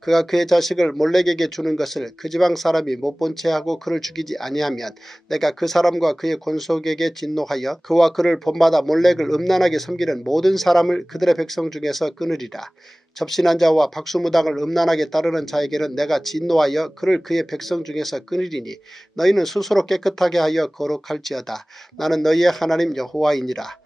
그가 그의 자식을 몰렉에게 주는 것을 그 지방 사람이 못 본 채 하고 그를 죽이지 아니하면 내가 그 사람과 사람과 그의 권속에게 진노하여 그와 그를 본받아 몰렉을 음란하게 섬기는 모든 사람을 그들의 백성 중에서 끊으리라. 접신한 자와 박수무당을 음란하게 따르는 자에게는 내가 진노하여 그를 그의 백성 중에서 끊으리니 너희는 스스로 깨끗하게 하여 거룩할지어다. 나는 너희의 하나님 여호와이니라.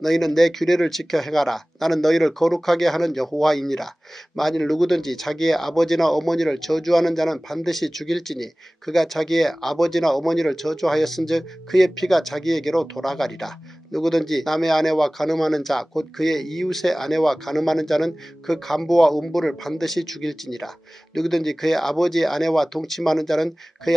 너희는 내 규례를 지켜 행하라. 나는 너희를 거룩하게 하는 여호와이니라. 만일 누구든지 자기의 아버지나 어머니를 저주하는 자는 반드시 죽일지니 그가 자기의 아버지나 어머니를 저주하였은즉 그의 피가 자기에게로 돌아가리라. 누구든지 남의 아내와 가늠하는 자 곧 그의 이웃의 아내와 가늠하는 자는 그 간부와 음부를 반드시 죽일지니라. 누구든지 그의 아버지의 아내와 동침하는 자는 그의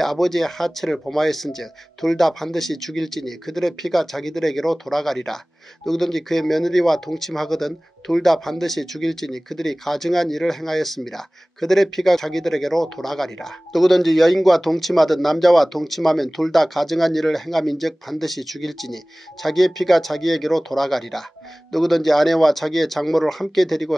아버지의 하체를 범하였은즉 둘 다 반드시 죽일지니 그들의 피가 자기들에게로 돌아가리라. 누구든지 그의 며느리와 동침하거든 둘 다 반드시 죽일지니 그들이 가증한 일을 행하였습니다. 그들의 피가 자기들에게로 돌아가리라. 누구든지 여인과 동침하든 남자와 동침하면 둘 다 가증한 일을 행함인즉 반드시 죽일지니 자기의 피가 자기에게로 돌아가리라. 누구든지 아내와 자기의 장모를 함께 데리고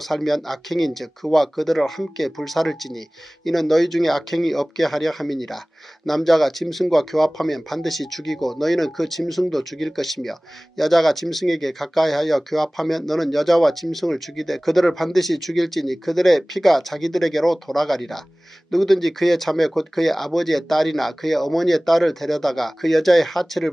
살면 악행인즉 그와 그들을 함께 불사를지니 이는 너희 중에 악행이 없게 하려 함이니라. 남자가 짐승과 교합하면 반드시 죽이고 너희는 그 짐승도 죽일 것이며 여자가 짐승에게 가까이하여 교합하면 너는 여자와 짐승 을 죽이되 그들을 반드시 죽일지니 그들의 피가 자기들에게로 돌아가리라. 누구든지 그의 자매 곧 그의 아버지의 딸이나 그의 어머니의 딸을 데려다가 그 여자의 하체를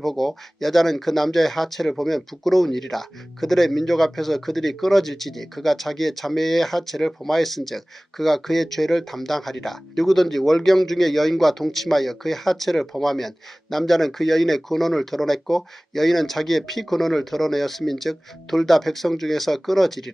보고 여자는 그 남자의 하체를 보면 부끄러운 일이라. 그들의 민족 앞에서 그들이 끊어질지니 그가 자기의 자매의 하체를 범하였은즉 그가 그의 죄를 담당하리라. 누구든지 월경 중에 여인과 동침하여 그의 하체를 범하면 남자는 그 여인의 근원을 드러냈고 여인은 자기의 피 근원을 드러내었음인즉 둘 다 백성 중에서 끊어지리라.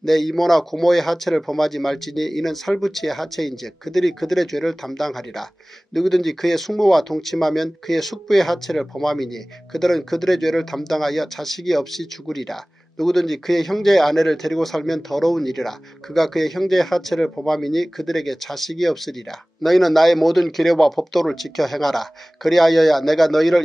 내 이모나 고모의 하체를 범하지 말지니 이는 살부치의 하체인즉 그들이 그들의 죄를 담당하리라. 누구든지 그의 숙모와 동침하면 그의 숙부의 하체를 범함이니 그들은 그들의 죄를 담당하여 자식이 없이 죽으리라. 누구든지 그의 형제의 아내를 데리고 살면 더러운 일이라. 그가 그의 형제의 하체를 범함이니 그들에게 자식이 없으리라. 너희는 나의 모든 규례와 법도를 지켜 행하라. 그리하여야 내가 너희를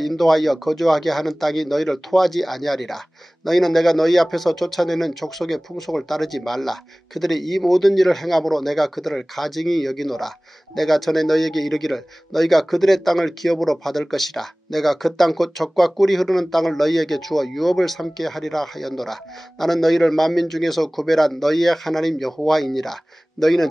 인도하여 거주하게 하는 땅이 너희를 토하지 아니하리라. 너희는 내가 너희 앞에서 쫓아내는 족속의 풍속을 따르지 말라. 그들이 이 모든 일을 행함으로 내가 그들을 가증히 여기노라. 내가 전에 너희에게 이르기를 너희가 그들의 땅을 기업으로 받을 것이라. 내가 그 땅 곧 적과 꿀이 흐르는 땅을 너희에게 주어 유업을 삼게 하리라 하였노라. 나는 너희를 만민 중에서 구별한 너희의 하나님 여호와이니라. 너희는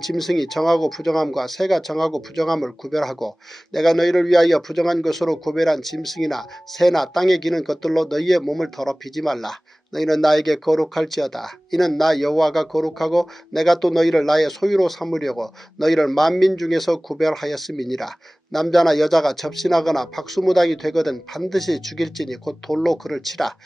짐승이 정하고 부정함과 새가 정하고 부정함을 구별하고 내가 너희를 위하여 부정한 것으로 구별한 짐승이나 새나 땅에 기는 것들로 너희의 몸을 더럽히지 말라. 너희는 나에게 거룩할지어다. 이는 나 여호와가 거룩하고 내가 또 너희를 나의 소유로 삼으려고 너희를 만민 중에서 구별하였음이니라. 남자나 여자가 접신하거나 박수무당이 되거든 반드시 죽일지니 곧 돌로 그를 치라.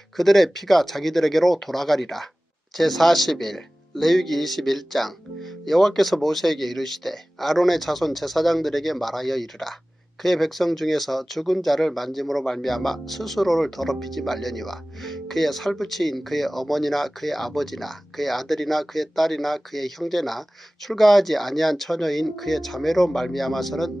그들의 피가 자기들에게로 돌아가리라. 제40일 레위기 21장 여호와께서 모세에게 이르시되 아론의 자손 제사장들에게 말하여 이르라. 그의 백성 중에서 죽은 자를 만짐으로 말미암아 스스로를 더럽히지 말려니와 그의 살부치인 그의 어머니나 그의 아버지나 그의 아들이나 그의 딸이나 그의 형제나 출가하지 아니한 처녀인 그의 자매로 말미암아서는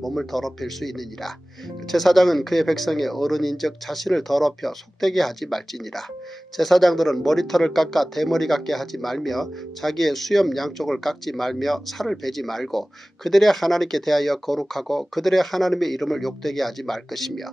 몸을 더럽힐 수 있느니라. 제사장은 그의 백성의 어른인즉 자신을 더럽혀 속되게 하지 말지니라. 제사장들은 머리털을 깎아 대머리 같게 하지 말며 자기의 수염 양쪽을 깎지 말며 살을 베지 말고 그들의 하나님께 대하여 거룩하고 그들의 하나님의 이름을 욕되게 하지 말 것이며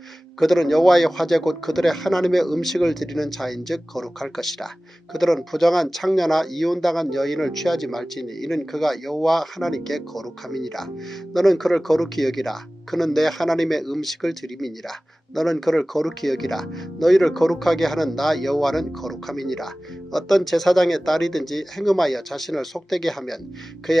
그들은 여호와의 화제 곧 그들의 하나님의 음식을 드리는 자인즉 거룩할 것이라. 그들은 부정한 창녀나 이혼당한 여인을 취하지 말지니 이는 그가 여호와 하나님께 거룩함이니라. 너는 그를 거룩히 여기라. 그는 내 하나님의 음식을 드림이니라. 너는 그를 거룩히 여기라. 너희를 거룩하게 하는 나 여호와는 거룩함이니라. 어떤 제사장의 딸이든지 행음하여 자신을 속되게 하면 그의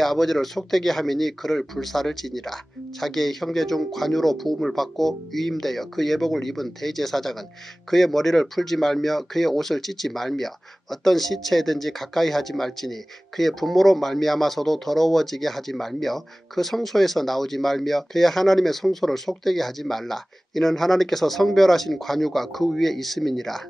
아버지를 속되게 하미니 그를 불사를 지니라. 자기의 형제 중 관유로 부음을 받고 위임되어 그 예복을 입은 대제사장은 그의 머리를 풀지 말며 그의 옷을 찢지 말며 어떤 시체에든지 가까이 하지 말지니 그의 부모로 말미암아서도 더러워지게 하지 말며 그 성소에서 나오지 말며 그의 하나님의 성소를 속되게 하지 말라. 이는 하나님께서 성별하신 관유가 그 위에 있음이니라.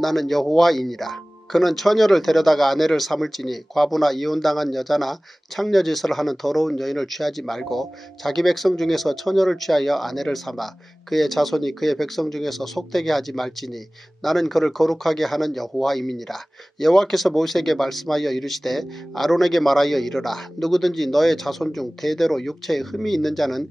나는 여호와이니라. 그는 처녀를 데려다가 아내를 삼을지니 과부나 이혼당한 여자나 창녀짓을 하는 더러운 여인을 취하지 말고 자기 백성 중에서 처녀를 취하여 아내를 삼아 그의 자손이 그의 백성 중에서 속되게 하지 말지니 나는 그를 거룩하게 하는 여호와임이니라. 여호와께서 모세에게 말씀하여 이르시되 아론에게 말하여 이르라. 누구든지 너의 자손 중 대대로 육체에 흠이 있는 자는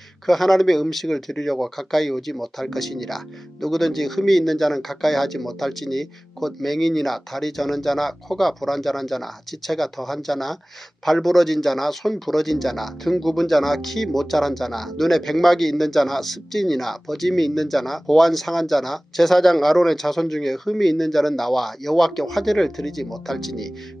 그 하나님의 음식을 드리려고 가까이 오지 못할 것이니라. 누구든지 흠이 있는 자는 가까이 하지 못할지니 곧 맹인이나 다리 저는 자나 코가 불안전한 자나 지체가 더한 자나 발 부러진 자나 손 부러진 자나 등 굽은 자나 키 못 자란 자나 눈에 백막이 있는 자나 습진이나 버짐이 있는 자나 보안 상한 자나 제사장 아론의 자손 중에 흠이 있는 자는 나와 여호와께 화제를 드리지 못할지니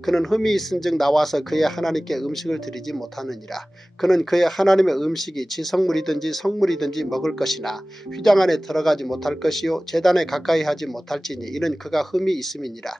그는 흠이 있은즉 나와서 그의 하나님께 음식을 드리지 못하느니라. 그는 그의 하나님의 음식이 지성물이든지 성물이든지 먹을 것이나 휘장 안에 들어가지 못할 것이요 재단에 가까이 하지 못할지니 이는 그가 흠이 있음이니라.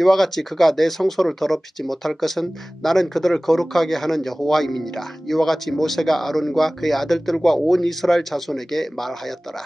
이와 같이 그가 내 성소를 더럽히지 못할 것은 나는 그들을 거룩하게 하는 여호와임이니라. 이와 같이 모세가 아론과 그의 아들들과 온 이스라엘 자손에게 말하였더라.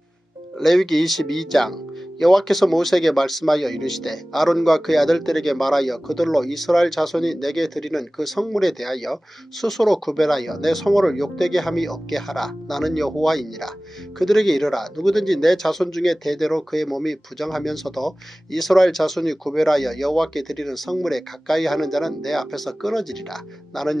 레위기 22장 여호와께서 모세에게 말씀하여 이르시되 아론과 그의 아들들에게 말하여 그들로 이스라엘 자손이 내게 드리는 그 성물에 대하여 스스로 구별하여 내 성호를 욕되게 함이 없게 하라. 나는 여호와이니라. 그들에게 이르라. 누구든지 내 자손 중에 대대로 그의 몸이 부정하면서도 이스라엘 자손이 구별하여 여호와께 드리는 성물에 가까이 하는 자는 내 앞에서 끊어지리라. 나는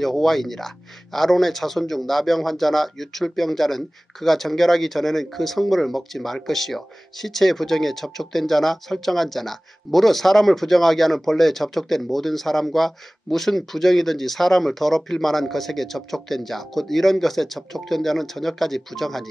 여호와이니라. 아론의 자손 중 나병 환자나 유출병자는 그가 정결하기 전에는 그 성물을 먹지 말 것이요 시체의 부정에 접촉된 자나 설정한 자나 무릇 사람을 부정하게 하는 벌레에 접촉된 모든 사람과 무슨 부정이든지 사람을 더럽힐 만한 것에게 접촉된 자 곧 이런 것에 접촉된 자는 저녁까지 부정하니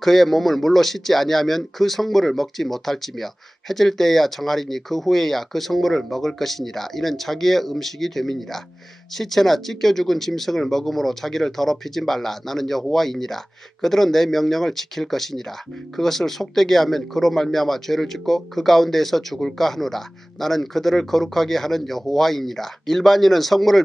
그의 몸을 물로 씻지 아니하면 그 성물을 먹지 못할지며 해질 때에야 정하리니 그 후에야 그 성물을 먹을 것이니라 이는 자기의 음식이 됨이니라. 시체나 찢겨 죽은 짐승을 먹음으로 자기를 더럽히지 말라 나는 여호와이니라. 그들은 내 명령을 지킬 것이니라. 그것을 속되게 하면 그로 말미암아 죄를 짓고 그 가운데에서 죽을까 하노라. 나는 그들을 거룩하게 하는 여호와이니라. 일반인은 성물을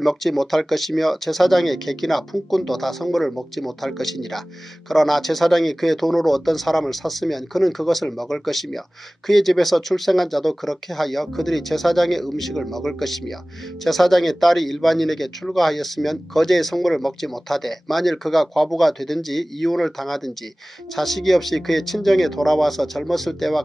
먹지 못할 것이며 제사장의 객이나 품꾼도 다 성물을 먹지 못할 것이니라. 그러나 제사장이 그의 돈으로 어떤 사람을 샀으면 그는 그것을 먹을 것이며 그의 집에서 출생한 자도 그렇게 하여 그들이 제사장의 음식을 먹을 것이며 제사장의 딸이 일반인 에게 출가하였으면 거제의 성물을 먹지 못하되 만일 그가 과부가 되든지 이혼을 당하든지 자식이 없이 그의 친정에 돌아와서 젊었을 때와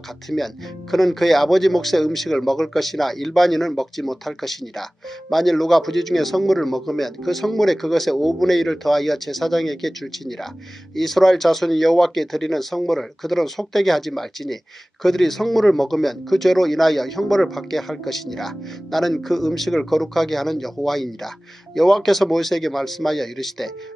같으면 그는 그의 아버지 몫의 음식을 먹을 것이나 일반인은 먹지 못할 것이니라. 만일 누가 부지 중에 성물을 먹으면 그 성물에 그것의 5분의 1을 더하여 제사장에게 줄지니라. 이스라엘 자손이 여호와께 드리는 성물을 그들은 속되게 하지 말지니 그들이 성물을 먹으면 그 죄로 인하여 형벌을 받게 할 것이니라. 나는 그 음식을 거룩하게 하는 여호와이니라. 여호와께서 모세에게 말씀하여 이르시되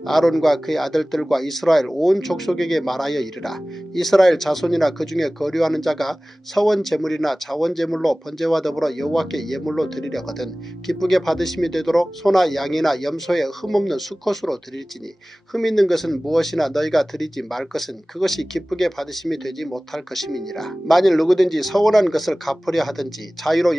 아론과 그의 아들들과 이스라엘 온 족속에게 말하여 이르라. 이스라엘 자손이나 그 중에 거류하는 자가 서원 제물이나 자원 제물로 번제와 더불어 여호와께 예물로 드리려거든 기쁘게 받으심이 되도록 소나 양이나 염소의 흠없는 수컷으로 드릴지니 흠 있는 것은 무엇이나 너희가 드리지 말 것은 그것이 기쁘게 받으심이 되지 못할 것임이니라. 만일 누구든지 서원한 것을 갚으려 하든지 자유로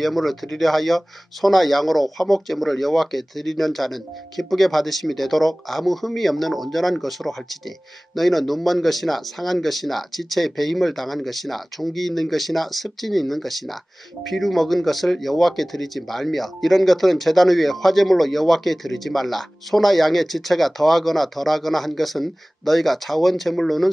예물을 드리려 하여 소나 양으로 화목 제물을 여호와께 드리 는 자는 기쁘게 받으심이 되도록 아무 흠이 없는 온전한 것으로 할지니 너희는 눈먼 것이나 상한 것이나 지체에 배임을 당한 것이나 종기 있는 것이나 습진이 있는 것이나 비루 먹은 것을 여호와께 드리지 말며 이런 것들은 제단 위에 화제물로 여호와께 드리지 말라. 소나 양의 지체가 더하거나 덜하거나 한 것은 너희가 자원제물로는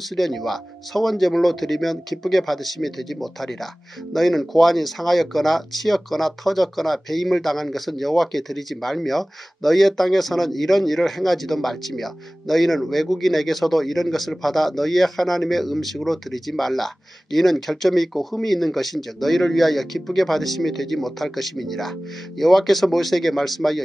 쓰려니와 서원제물로 드리면 기쁘게 받으심이 되지 못하리라. 너희는 고안이 상하였거나 치였거나 터졌거나 배임을 당한 것은 여호와께 드리지 말며 너희의 땅에서는 이런 일을 행하지도 말지며 너희는 외국인에게서도 이런 것을 받아 너희의 하나님의 음식으로 드리지 말라. 이는 결점이 있고 흠이 있는 것인즉 너희를 위하여 기쁘게 받으심이 되지 못할 것임이니라. 여호와께서 모세에게 말씀하여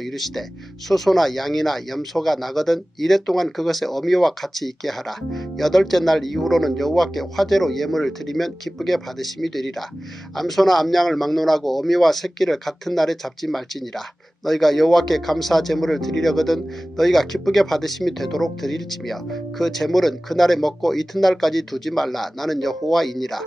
이르시되 수소나 양이나 염소가 나거든 이래 동안 그것의 어미와 같이 있게 하라. 여덟째 날 이후로는 여호와께 화제로 예물을 드리면 기쁘게 받으심이 되리라. 암소나 암양을 막론하고 어미와 새끼를 같은 날에 잡지 말지니라. 너희가 여호와께 감사 제물을 드리려거든 너희가 기쁘게 받으심이 되도록 드릴지며 그 제물은 그날에 먹고 이튿날까지 두지 말라. 나는 여호와이니라.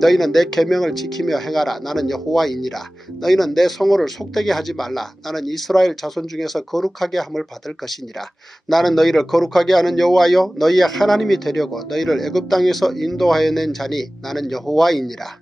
너희는 내 계명을 지키며 행하라. 나는 여호와이니라. 너희는 내 성호를 속되게 하지 말라. 나는 이스라엘 자손 중에서 거룩하게 함을 받을 것이니라. 나는 너희를 거룩하게 하는 여호와여 너희의 하나님이 되려고 너희를 애굽 땅에서 인도하여 낸 자니 나는 여호와이니라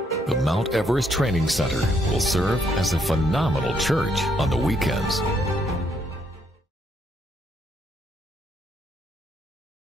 the Mount Everest Training Center will serve as a phenomenal church on the weekends.